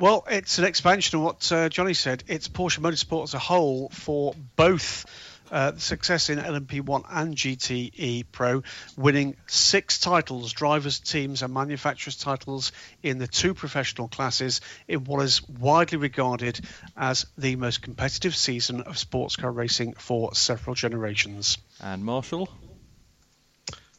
Well, it's an expansion of what uh, Jonny said. It's Porsche Motorsport as a whole for both uh, success in LMP1 and GTE Pro, winning six titles, drivers, teams, and manufacturers' titles in the two professional classes in what is widely regarded as the most competitive season of sports car racing for several generations. And Marshall.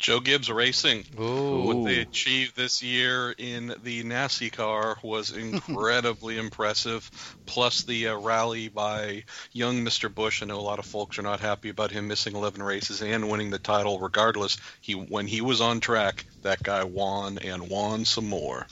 Joe Gibbs Racing. Ooh. What they achieved this year in the NASCAR car was incredibly impressive. Plus the uh, rally by young Mr. Busch. I know a lot of folks are not happy about him missing 11 races and winning the title. Regardless, he when he was on track, that guy won and won some more.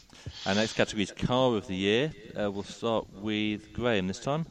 Our next category is Car of the Year. Uh, we'll start with Graham this time.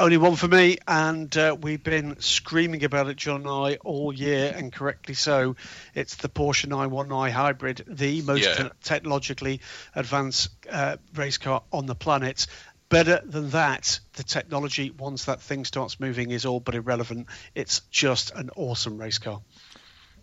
Only one for me, and uh, we've been screaming about it, John and I, all year, and correctly so. It's the Porsche 919 Hybrid, the most Yeah. te- technologically advanced uh, race car on the planet. Better than that, the technology, once that thing starts moving, is all but irrelevant. It's just an awesome race car.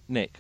Nick.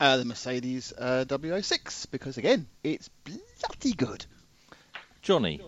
Uh, the Mercedes uh, W06 because again, it's bloody good. Jonny.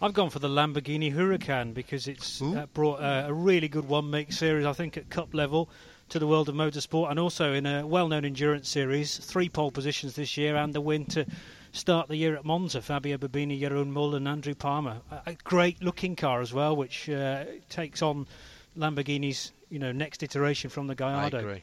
I've gone for the Lamborghini Huracan because it's uh, brought uh, a really good one-make series, I think, at cup level to the world of motorsport, and also in a well-known endurance series. Three pole positions this year, and the win to start the year at Monza. Fabio Babini, Jeroen Mul, and Andrew Palmer. A, a great-looking car as well, which uh, takes on Lamborghini's, you know, next iteration from the Gallardo. I agree.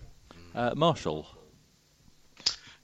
Uh, Marshall.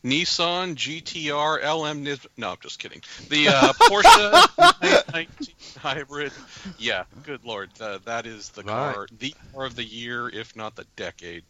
Nissan GTR LM Nis- No, I'm just kidding. The uh, Porsche 919 hybrid. Yeah, good lord, uh, that is the Right. car, the car of the year, if not the decade.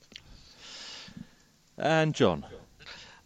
And John.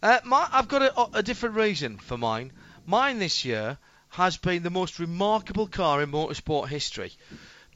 Uh, my, I've got a, a different reason for mine. Mine this year has been the most remarkable car in motorsport history.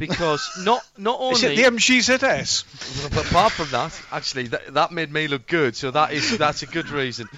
Because not not only Is it the MGZS? But apart from that, actually, that, that made me look good. So that is that's a good reason.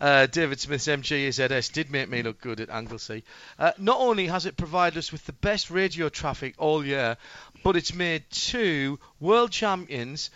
Uh, David Smith's MG ZS did make me look good at Anglesey. Uh, not only has it provided us with the best radio traffic all year, but it's made two world champions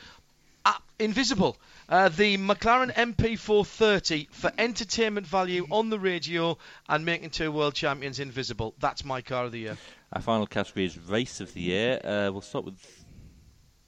invisible. Uh, the McLaren MP4-30 for entertainment value on the radio and making two world champions invisible. That's my car of the year. Our final category is Race of the Year. Uh, we'll start with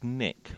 Nick.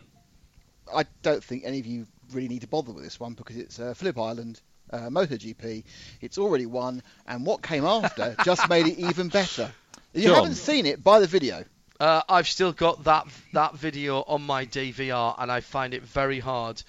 I don't think any of you really need to bother with this one because it's uh, Phillip Island uh, MotoGP. It's already won, and what came after just made it even better. If you John. haven't seen it, buy the video. Uh, I've still got that that video on my DVR, and I find it very hard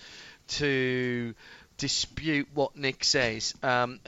to dispute what Nick says. Um,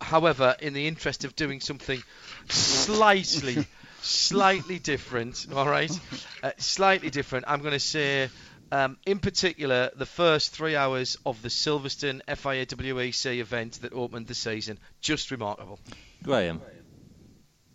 however, in the interest of doing something slightly, slightly different, all right, uh, slightly different, I'm going to say. Um, in particular, the first three hours of the Silverstone FIA WEC event that opened the season, just remarkable. Graham.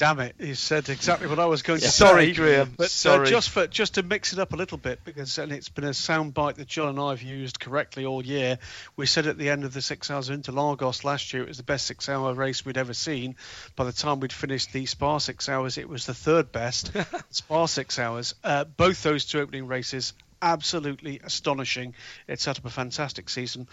Damn it! You said exactly what I was going to say. Sorry, Graham. But uh, Sorry. just for just to mix it up a little bit, because and it's been a soundbite that John and I have used correctly all year. We said at the end of the six hours of Interlagos last year, it was the best six-hour race we'd ever seen. By the time we'd finished the Spa six hours, it was the third best Spa six hours. Uh, both those two opening races, absolutely astonishing. It set up a fantastic season.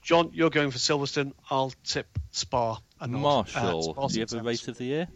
John, you're going for Silverstone. I'll tip Spa. And nod. Uh, Marshall. Spa do you have a. Race of the Year?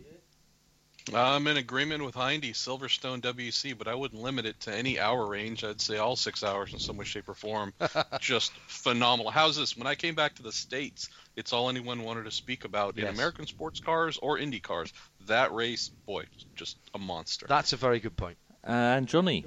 I'm in agreement with Hindy, Silverstone WC, but I wouldn't limit it to any hour range. I'd say all six hours in some way, shape, or form. just phenomenal. How's this? When I came back to the States, it's all anyone wanted to speak about in American sports cars or Indy cars. That race, boy, just a monster. That's a very good point. Uh, and Jonny.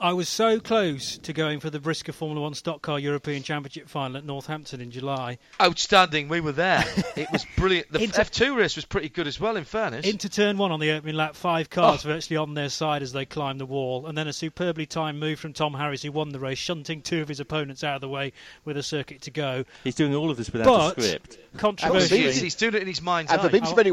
I was so close to going for the BriSCA Formula One Stock Car European Championship final at Northampton in July. Outstanding. We were there. It was brilliant. The Inter- F2 race was pretty good as well, in fairness. Into turn one on the opening lap, five cars virtually on their side as they climbed the wall, and then a superbly timed move from Tom Harris, who won the race, shunting two of his opponents out of the way with a circuit to go. He's doing all of this without But- a script. Controversially, he's, he's doing it in his mind's And eye. the BBC Radio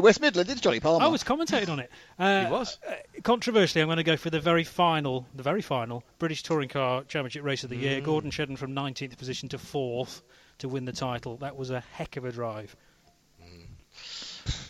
West Midland, did Jonny Palmer? I was commentating on it. Uh, He was. uh, controversially, I'm going to go for the very final, the very final British Touring Car Championship race of the Mm. year. Gordon Shedden from 19th position to fourth to win the title. That was a heck of a drive.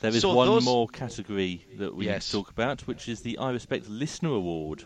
There is So one those- more category that we need to talk about, which is the I Respect Listener Award.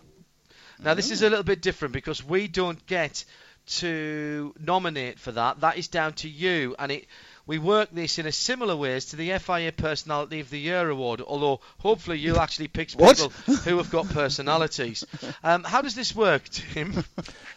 Now, this is a little bit different because we don't get to nominate for that. That is down to you, and it. We work this in a similar way as to the FIA Personality of the Year award, although hopefully you'll actually pick people who have got personalities. Um, how does this work, Tim?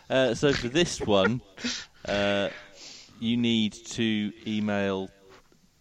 Uh, so for this one, uh, you need to email,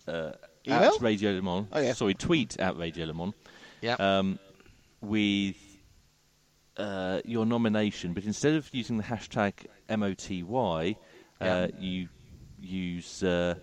uh, Email? at Radio Le Mans. Oh, yeah. Sorry, tweet at Radio Le Mans Yeah. um, with uh, your nomination, but instead of using the hashtag MOTY, uh, Yeah. you use uh,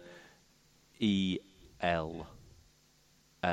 EL.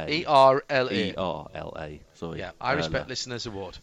E R L A. E R L A. Sorry. Yeah, I respect listeners award.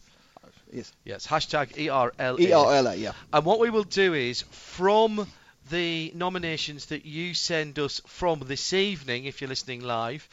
Yes. Yes, hashtag E R L A. E R L A, yeah. And what we will do is, from the nominations that you send us from this evening, if you're listening live,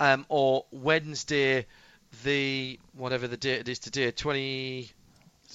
um, or Wednesday, the whatever the date it is today, 20.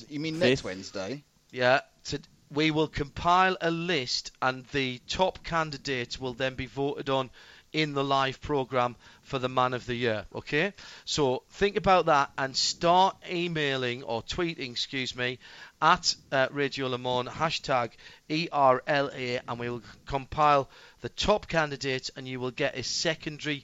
You mean next Fifth. Wednesday? Yeah, to, we will compile a list, and the top candidates will then be voted on in the live program for the man of the year. Okay, so think about that and start emailing or tweeting, excuse me, at uh, Radio Le hashtag ERLA, and we will compile the top candidates, and you will get a secondary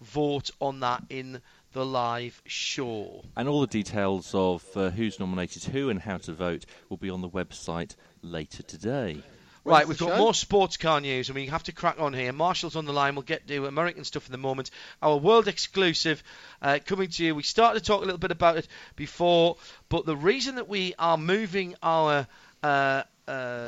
vote on that in the live show. And all the details of uh, who's nominated who and how to vote will be on the website later today. Right, we've got show? more sports car news, and we have to crack on here. Marshall's on the line. We'll get to American stuff in the moment. Our world exclusive uh, coming to you. We started to talk a little bit about it before, but the reason that we are moving our uh, uh,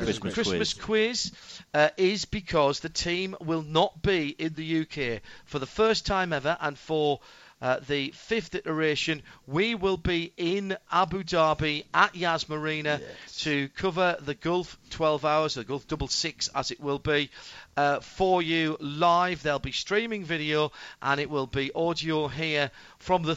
Christmas quiz, uh, is because the team will not be in the UK for the first time ever, and for uh, the fifth iteration, we will be in Abu Dhabi at Yas Marina to cover the Gulf 12 hours, the Gulf Double Six as it will be, uh, for you live. There'll be streaming video and it will be audio here from the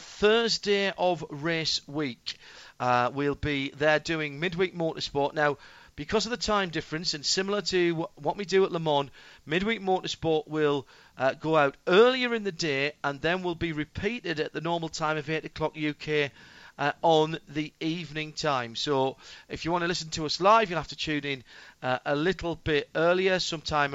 Thursday of race week. Uh, we'll be there doing midweek motorsport. Now, because of the time difference and similar to what we do at Le Mans, midweek motorsport will uh, go out earlier in the day and then will be repeated at the normal time of 8 o'clock UK uh, on the evening time. So if you want to listen to us live, you'll have to tune in uh, a little bit earlier, sometime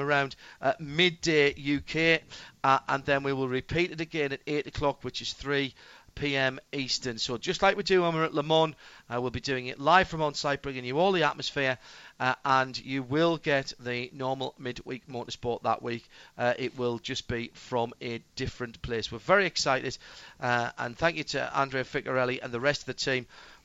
around uh, midday UK, uh, and then we will repeat it again at 8 o'clock, which is 3 p.m. Eastern. So just like we do when we're at Le Mans, uh, we'll be doing it live from on site, bringing you all the atmosphere, uh, and you will get the normal midweek motorsport that week. Uh, it will just be from a different place. We're very excited, uh, and thank you to Andrea Ficarelli and the rest of the team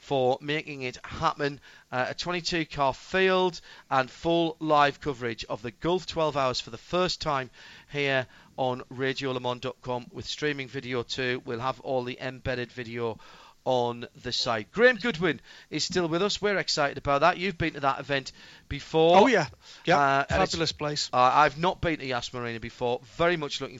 for making it happen. Uh, a 22 car field and full live coverage of the Gulf 12 hours for the first time here on RadioLeMans.com with streaming video too. We'll have all the embedded video on the site. Graham Goodwin is still with us. We're excited about that. You've been to that event before. Oh yeah, yeah, Uh, fabulous place. Uh, I've not been to Yas Marina before. Very much looking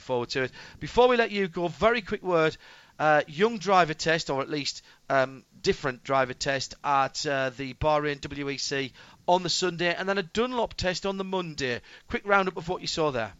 forward to it. Before we let you go, very quick word. Uh, young driver test, or at least um, different driver test at uh, the Bahrain WEC on the Sunday, and then a Dunlop test on the Monday. Quick roundup of what you saw there.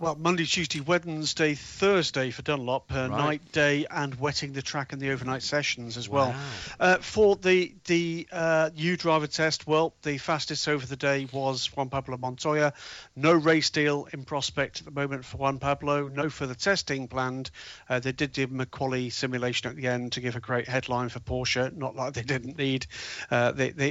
Well, Monday, Tuesday, Wednesday, Thursday for Dunlop, uh, Right. night, day, and wetting the track in the overnight sessions as well. Uh, for the the uh, U driver test, well, the fastest over the day was Juan Pablo Montoya. No race deal in prospect at the moment for Juan Pablo. No further testing planned. Uh, they did a quali simulation at the end to give a great headline for Porsche. Not like they didn't need. Uh, they they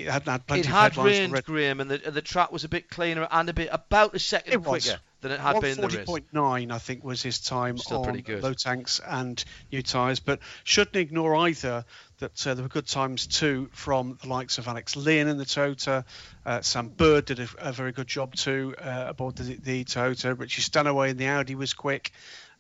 hadn't had plenty It of had headlines rained. Graham, and the, and the track was a bit cleaner and a bit about a second It was. Than it had been in the race. 140.9, I think, was his time Still on low tanks and new tyres. But shouldn't ignore either that uh, there were good times too from the likes of Alex Lynn in the Toyota. Uh, Sam Bird did a, a very good job too uh, aboard the, the Toyota. Richie Stanaway in the Audi was quick.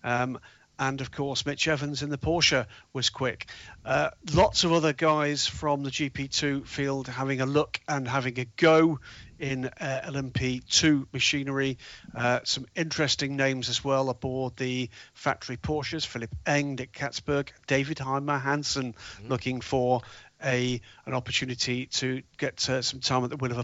Um, and of course, Mitch Evans in the Porsche was quick. Uh, lots of other guys from the GP2 field having a look and having a go in uh, LMP2 machinery. Uh, some interesting names as well aboard the factory Porsches. Philipp Eng, Nick Catsburg, David Heimer, Hansen looking for a an opportunity to get uh, some time at the wheel of a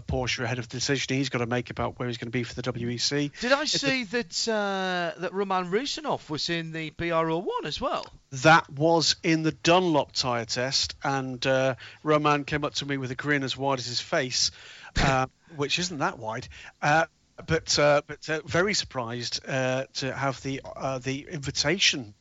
Porsche ahead of the decision he's got to make about where he's going to be for the WEC. Did I see that uh, that Roman Rusinov was in the BR01 as well? That was in the Dunlop tyre test, and uh, Roman came up to me with a grin as wide as his face, uh, which isn't that wide. Uh, but uh, but uh, very surprised uh, to have the uh, the invitation.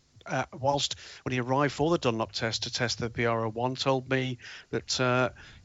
Whilst when he arrived for the Dunlop test to test the BR01, told me that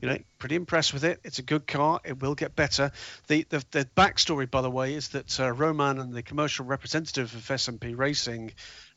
you know pretty impressed with it. It's a good car. It will get better. The the, the backstory, by the way, is that Roman and the commercial representative of SMP Racing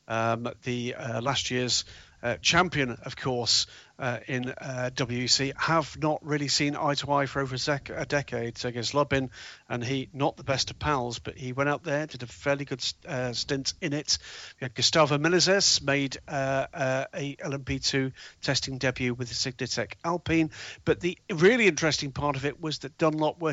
um, the last year's uh, champion, of course, uh, in uh, WEC, have not really seen eye to eye for over a, sec- a decade. Sergei Zlobin and he, not the best of pals, but he went out there, did a fairly good uh, stint in it. We had Gustavo Menezes made uh, uh, a LMP2 testing debut with the Alpine. But the really interesting part of it was that Dunlop were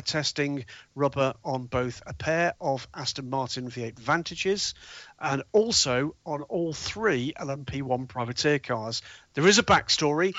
testing rubber on both a pair of Aston Martin V8 Vantages and also on all three LMP1 privateer cars. There is a backstory.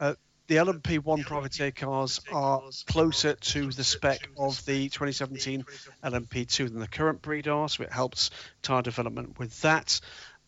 Uh, the LMP1 privateer cars are closer to the spec of the 2017 LMP2 than the current breed are, so it helps tyre development with that.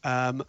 Um,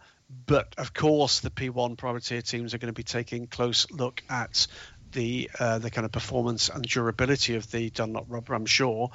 but of course, the P1 privateer teams are going to be taking close look at the uh, the kind of performance and durability of the Dunlop rubber. I'm sure.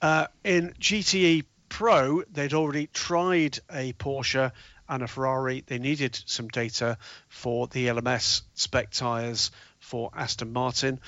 Uh, in GTE Pro, they'd already tried a Porsche and a Ferrari. They needed some data for the LMS spec tyres for Aston Martin.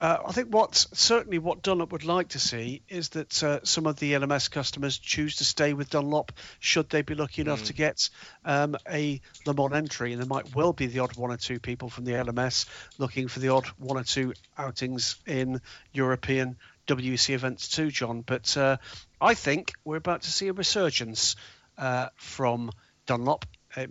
Uh, I think what certainly what Dunlop would like to see is that uh, some of the LMS customers choose to stay with Dunlop should they be lucky enough mm. to get um, a Le Mans entry, and there might well be the odd one or two people from the LMS looking for the odd one or two outings in European WEC events too, John. But uh, I think we're about to see a resurgence uh, from Dunlop. It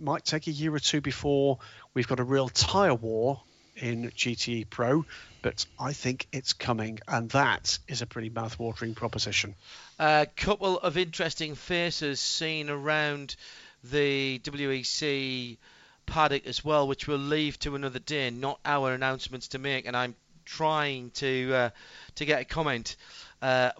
might take a year or two before we've got a real tyre war in GTE Pro, but I think it's coming, and that is a pretty mouth-watering proposition. A couple of interesting faces seen around the WEC paddock as well, which we'll leave to another day, not our announcements to make, and I'm trying to uh, to get a comment uh,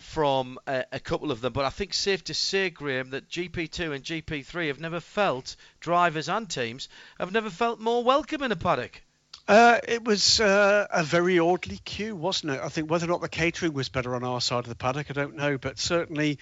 from a, a, couple of them. But I think safe to say, Graham, that GP2 and GP3 have never felt drivers and teams have never felt more welcome in a paddock. Uh, it was uh, a very orderly queue, wasn't it? I think whether or not the catering was better on our side of the paddock, I don't know, but certainly,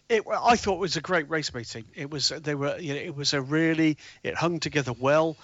it. I thought it was a great race meeting. It was. They were. You know, it was a really. It hung together well.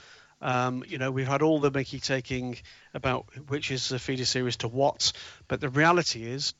Um, you know, we've had all the Mickey taking about which is the feeder series to what, but the reality is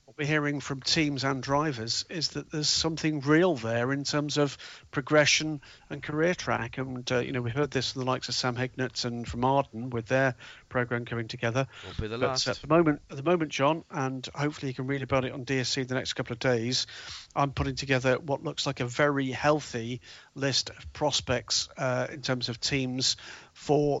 we're hearing from teams and drivers is that there's something real there in terms of progression and career track. And uh, you know, we heard this from the likes of Sam Hignett and from Arden with their program coming together. Will be the but last. at the moment, at the moment, John, and hopefully you can read about it on DSC in the next couple of days. I'm putting together what looks like a very healthy list of prospects uh, in terms of teams for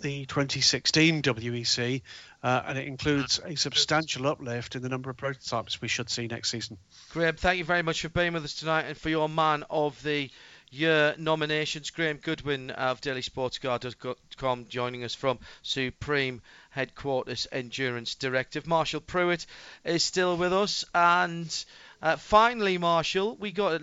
the 2016 WEC uh, and it includes a substantial uplift in the number of prototypes we should see next season. Graham, thank you very much for being with us tonight and for your man of the year nominations. Graham Goodwin of dailysportscar.com joining us from Supreme Headquarters Endurance Directive. Marshall Pruett is still with us and. Uh, finally, Marshall, we got at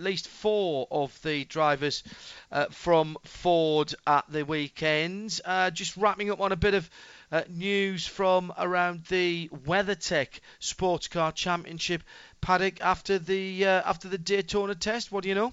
least four of the drivers uh, from Ford at the weekend. Uh, just wrapping up on a bit of uh, news from around the WeatherTech Sports Car Championship paddock after the uh, after the Daytona test. What do you know?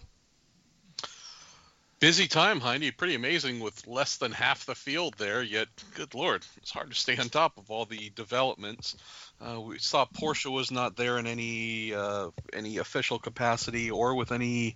Busy time, Hindy. Pretty amazing with less than half the field there. Yet, good lord, it's hard to stay on top of all the developments. Uh, we saw Porsche was not there in any uh, any official capacity or with any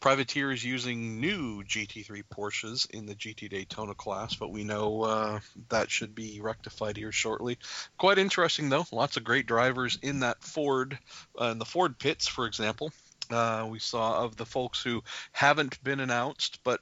privateers using new GT3 Porsches in the GT Daytona class, but we know uh, that should be rectified here shortly. Quite interesting though, lots of great drivers in that Ford, uh, in the Ford pits, for example. Uh, we saw of the folks who haven't been announced, but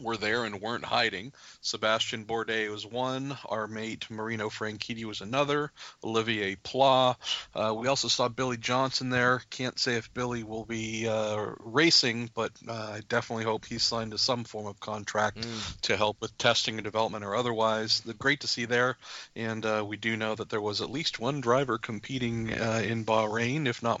were there and weren't hiding. Sébastien Bourdais was one. Our mate Marino Franchitti was another. Olivier Pla. Uh, we also saw Billy Johnson there. Can't say if Billy will be uh, racing, but uh, I definitely hope he's signed to some form of contract mm. to help with testing and development or otherwise. The, great to see there. And uh, we do know that there was at least one driver competing uh, in Bahrain, if not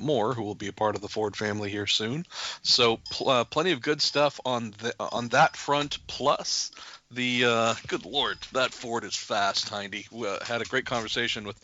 more, who will be a part of the Ford family here soon. So pl- uh, plenty of good stuff on the, on that front front plus the uh, good lord that ford is fast hindy we uh, had a great conversation with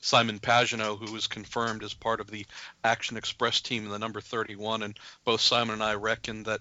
simon pagenaud who was confirmed as part of the action express team in the number 31 and both simon and i reckon that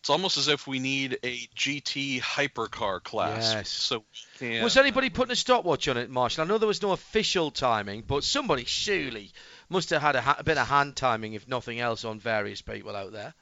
it's almost as if we need a GT hypercar class. Yes. So can... was anybody putting a stopwatch on it, Marshall? I know there was no official timing, but somebody surely must have had a, ha- a bit of hand timing, if nothing else, on various people out there.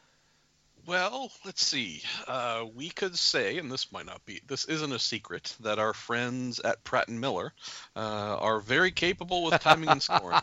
Well, let's see. Uh, we could say, and this might not be, this isn't a secret, that our friends at Pratt and Miller uh, are very capable with timing and scoring,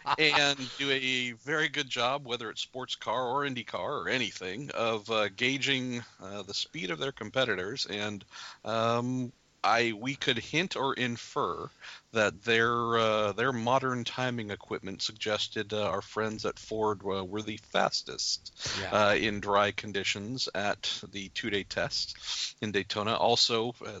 and do a very good job, whether it's sports car or IndyCar or anything, of uh, gauging uh, the speed of their competitors. And um, I we could hint or infer that their uh, their modern timing equipment suggested uh, our friends at Ford uh, were the fastest Yeah. uh, in dry conditions at the two-day test in Daytona. Also, uh,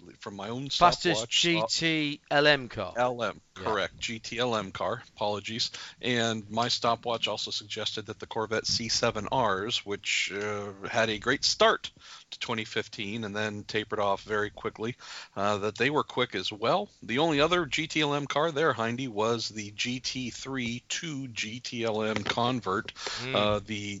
from my own Fastest stopwatch, saw- GT LM car. LM, Yeah. correct. GTLM car. Apologies. And my stopwatch also suggested that the Corvette C7Rs, which uh, had a great start to 2015 and then tapered off very quickly, uh, that they were quick as well. The only other GTLM car there, Hindy, was the GT3 to GTLM convert, uh, the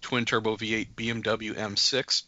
twin turbo V8 BMW M6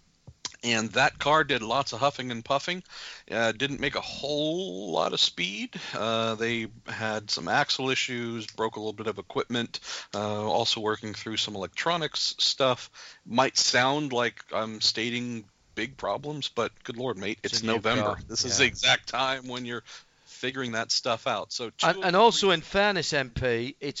and that car did lots of huffing and puffing. Uh, didn't make a whole lot of speed. Uh, they had some axle issues, broke a little bit of equipment. Uh, also working through some electronics stuff. Might sound like I'm stating big problems, but good lord, mate, It's it's, November. car. This is the exact time when you're figuring that stuff out. So two And, and also, in fairness, MP, its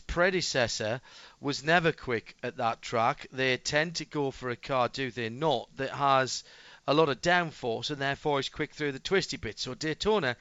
predecessor was never quick at that track. They tend to go for a car, do they not, that has a lot of downforce and therefore is quick through the twisty bits. So Daytona,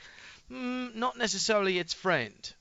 mm, not necessarily its friend.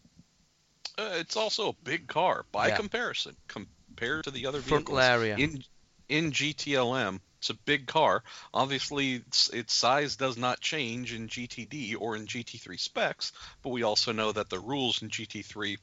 Uh, it's also a big car by Yeah. comparison compared to the other Frontal vehicles area. in in GTLM. It's a big car. Obviously, its, its size does not change in GTD or in GT3 specs, but we also know that the rules in GT3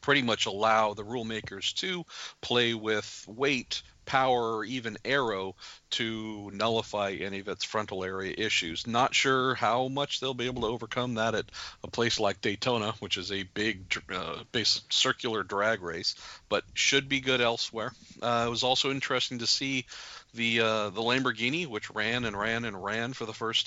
pretty much allow the rulemakers to play with weight, power, or even aero to nullify any of its frontal area issues. Not sure how much they'll be able to overcome that at a place like Daytona, which is a big uh, base circular drag race, but should be good elsewhere. Uh, it was also interesting to see the uh, the Lamborghini, which ran and ran and ran for the first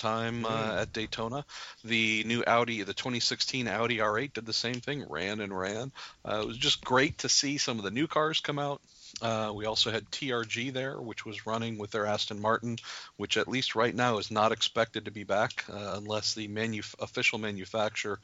time uh, at Daytona. The new Audi, the 2016 Audi R8, did the same thing, ran and ran. Uh, it was just great to see some of the new cars come out. Uh, we also had TRG there, which was running with their Aston Martin, which at least right now is not expected to be back uh, unless the manu- official manufacturer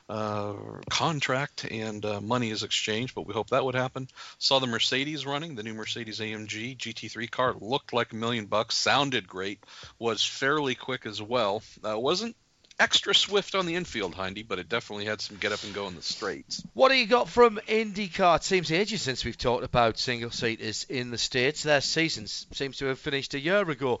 uh, contract and uh, money is exchanged. But we hope that would happen. Saw the Mercedes running, the new Mercedes AMG GT3 car looked like a million bucks, sounded great, was fairly quick as well. Wasn't extra swift on the infield, Hindy, but it definitely had some get up and go in the straights. What do you got from IndyCar? It seems ages since we've talked about single seaters in the states. Their season seems to have finished a year ago.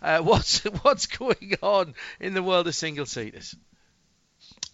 Uh, what's what's going on in the world of single seaters?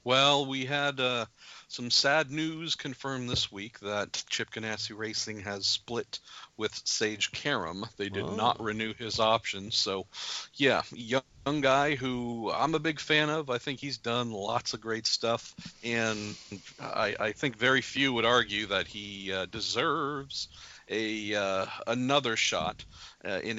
Well, we had uh, some sad news confirmed this week that Chip Ganassi Racing has split with Sage Karam. They did Oh. not renew his option. So, yeah, young, young guy who I'm a big fan of. I think he's done lots of great stuff, and I, I think very few would argue that he uh, deserves a uh, another shot uh, in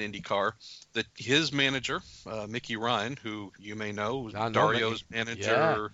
IndyCar. That his manager, uh, Mickey Ryan, who you may know, Dario's Mickey. manager.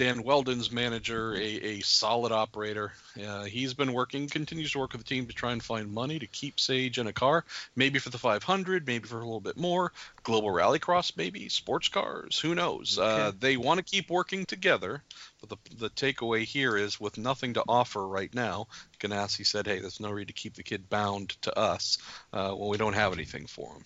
Dan Wheldon's manager, a, a solid operator. Uh, he's been working, continues to work with the team to try and find money to keep Sage in a car, maybe for the 500, maybe for a little bit more. Global Rallycross, maybe sports cars. Who knows? Uh, they want to keep working together, but the the takeaway here is with nothing to offer right now. Ganassi said, "Hey, there's no need to keep the kid bound to us uh, when we don't have anything for him."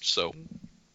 So.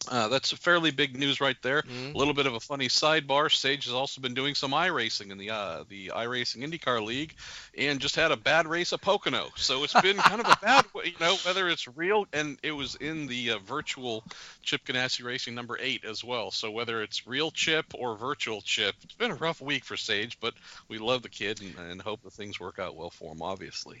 Uh, that's fairly big news right there. A little bit of a funny sidebar. Sage has also been doing some iRacing in the uh, the iRacing IndyCar League, and just had a bad race at Pocono. So it's been kind of a bad, way, you know, whether it's real and it was in the uh, virtual Chip Ganassi Racing number eight as well. So whether it's real Chip or virtual Chip, it's been a rough week for Sage, but we love the kid and, and hope that things work out well for him. Obviously.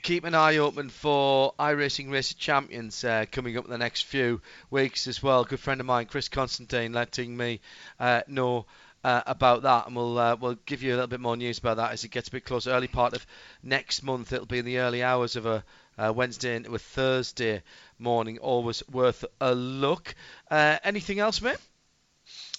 Keep an eye open for iRacing Race of Champions uh, coming up in the next few weeks as well. Good friend of mine, Chris Constantine, letting me uh, know uh, about that, and we'll uh, we'll give you a little bit more news about that as it gets a bit closer. Early part of next month, it'll be in the early hours of a uh, Wednesday into a Thursday morning. Always worth a look. Uh, anything else, mate?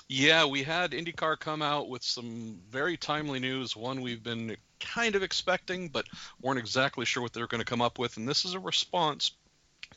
Yeah, we had IndyCar come out with some very timely news. One we've been kind of expecting, but weren't exactly sure what they're going to come up with. And this is a response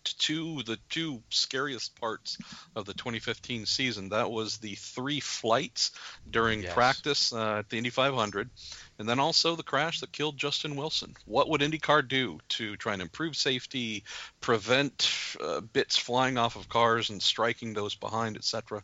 to the two scariest parts of the 2015 season. That was the three flights during Yes. practice uh, at the Indy 500, and then also the crash that killed Justin Wilson. What would IndyCar do to try and improve safety, prevent uh, bits flying off of cars and striking those behind, etc.?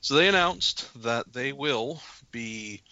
So they announced that they will be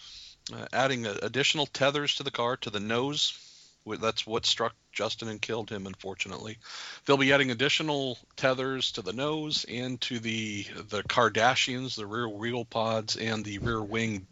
uh, adding uh, additional tethers to the car to the nose. That's what struck Justin and killed him, unfortunately. They'll be adding additional tethers to the nose and to the the Kardashians, the rear wheel pods, and the rear wing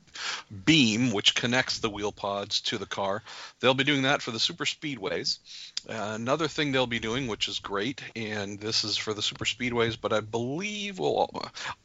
beam, which connects the wheel pods to the car. They'll be doing that for the super speedways. Uh, another thing they'll be doing, which is great, and this is for the super speedways, but I believe, will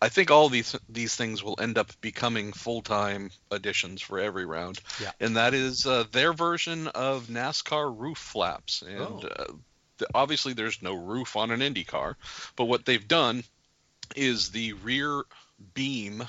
I think all these these things will end up becoming full time additions for every round, Yeah. and that is uh, their version of NASCAR roof flaps. And Oh. uh, obviously, there's no roof on an Indy car, but what they've done is the rear beam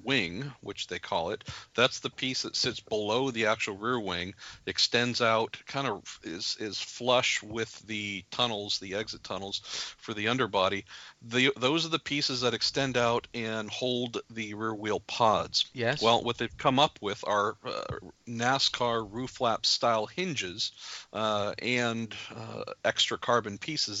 wing, which they call it. That's the piece that sits below the actual rear wing, extends out, kind of is is flush with the tunnels, the exit tunnels for the underbody. The those are the pieces that extend out and hold the rear wheel pods. Yes. Well, what they've come up with are uh, NASCAR roof flap style hinges uh, and uh, extra carbon pieces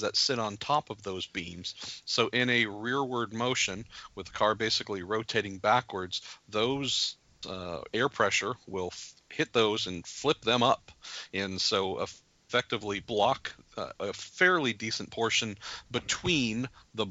that sit on top of those beams. So in a rearward motion, with the car basically rotating backwards, those uh, air pressure will f- hit those and flip them up, and so effectively block uh, a fairly decent portion between the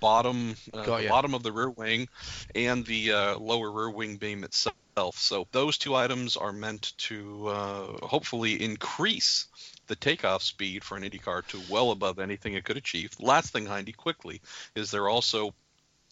bottom uh, the bottom of the rear wing and the uh, lower rear wing beam itself. So those two items are meant to uh, hopefully increase the takeoff speed for an Indy car to well above anything it could achieve. Last thing, Hindy, quickly, is they're also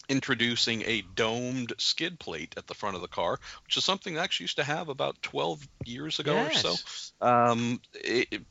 introducing a domed skid plate at the front of the car, which is something they actually used to have about 12 years ago or so. Yes. Um, it, it-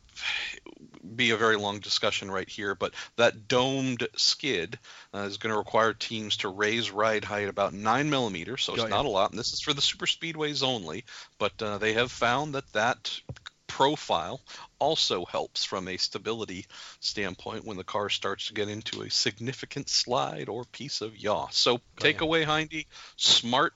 be a very long discussion right here, but that domed skid uh, is going to require teams to raise ride height about nine millimeters, so it's ya. not a lot. And this is for the super speedways only, but uh, they have found that that profile also helps from a stability standpoint when the car starts to get into a significant slide or piece of yaw. So take away Hindy, smart,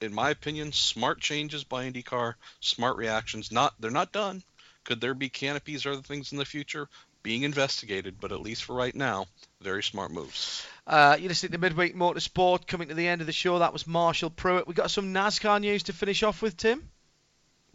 in my opinion, smart changes by IndyCar, smart reactions. Not they're not done. Could there be canopies or other things in the future? Being investigated, but at least for right now, very smart moves. Uh, you're listening to Midweek Motorsport. Coming to the end of the show, that was Marshall Pruett. We got some NASCAR news to finish off with, Tim.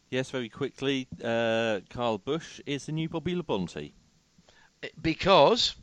Yes, very quickly. Uh, Kyle Busch is the new Bobby Labonte. Because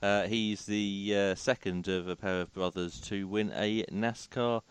Uh, he's the uh, second of a pair of brothers to win a NASCAR.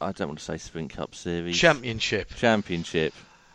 I don't want to say Sprint Cup Series championship. championship,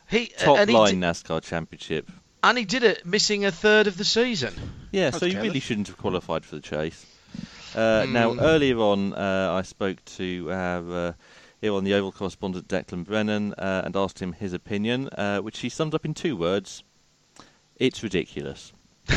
He top and he, line di- NASCAR championship. and he did it, missing a third of the season. Yeah, That's so you careless. really shouldn't have qualified for the chase. Uh, Hmm. Now, earlier on, uh, I spoke to our uh, here on the Oval correspondent Declan Brennan uh, and asked him his opinion, uh, which he summed up in two words: "It's ridiculous."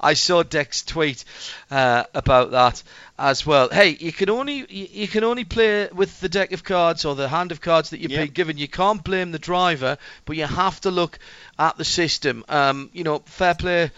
I saw Deck's tweet uh, about that as well. Hey, you can only you, you can only play with the deck of cards or the hand of cards that you've Yep. been given. You can't blame the driver, but you have to look at the system. Um, you know, fair play.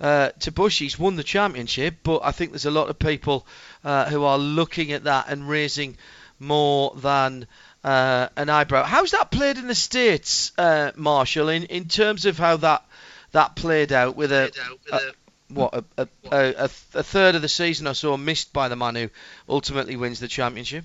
Uh, to Busch, he's won the championship, but I think there's a lot of people uh, who are looking at that and raising more than uh, an eyebrow. How's that played in the states, uh, Marshall? In in terms of how that that played out with a, a what a, a, a, a a third of the season or so missed by the man who ultimately wins the championship.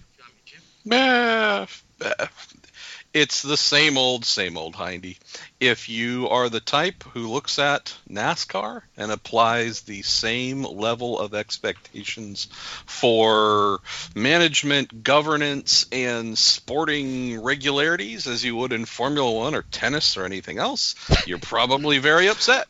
It's the same old, same old, Hindy. If you are the type who looks at NASCAR and applies the same level of expectations for management, governance, and sporting regularities as you would in Formula One or tennis or anything else, you're probably very upset.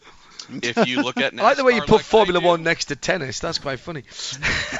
If you look at NASCAR I like the way you put like Formula One next to tennis. That's quite funny.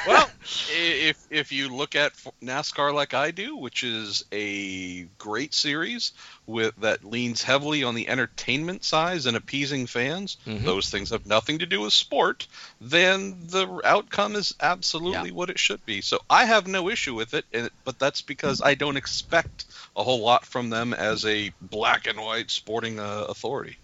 well, i- if if you look at NASCAR like I do, which is a great series with that leans heavily on the entertainment side and appeasing fans, Mhm. those things have nothing to do with sport. Then the outcome is absolutely what it should be. So I have no issue with it, and- but that's because I don't expect a whole lot from them as a black and white sporting uh, authority.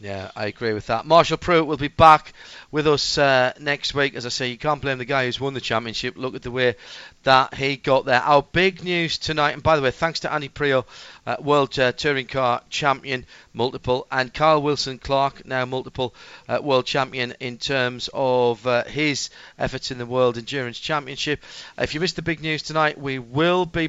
Yeah, I agree with that. Marshall Pruett will be back with us uh, next week. As I say, you can't blame the guy who's won the championship. Look at the way that he got there. Our big news tonight, and by the way, thanks to Andy Priaulx uh, world uh, touring car champion, multiple, and Kyle Wilson Clark, now multiple uh, world champion in terms of uh, his efforts in the World Endurance Championship. if you missed the big news tonight, we will be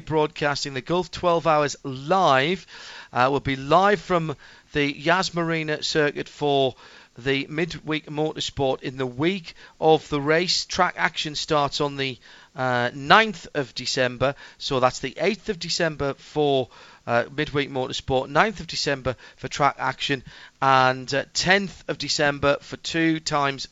broadcasting the Gulf 12 Hours live. Uh, we'll be live from the Yas Marina circuit for the midweek motorsport in the week of the race. Track action starts on the uh, 9th of December, so that's the 8th of December for uh, midweek motorsport, 9th of December for track action, and uh, 10th of December for two times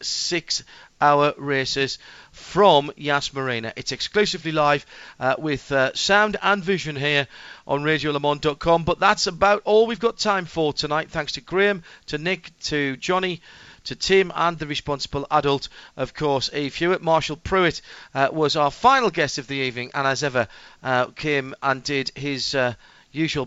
six hour races from Yas Marina. It's exclusively live uh, with uh, sound and vision here on RadioLeMans.com. But that's about all we've got time for tonight. Thanks to Graham, to Nick, to Jonny to Tim and the responsible adult, of course, Eve Hewitt. Marshall Pruett uh, was our final guest of the evening, and as ever, uh, came and did his uh, usual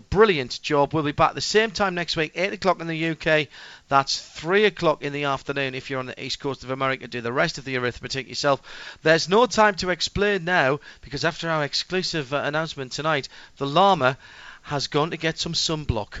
brilliant job. We'll be back the same time next week, 8 o'clock in the UK. That's 3 o'clock in the afternoon if you're on the east coast of America. Do the rest of the arithmetic yourself. There's no time to explain now because after our exclusive uh, announcement tonight, the llama has gone to get some sunblock.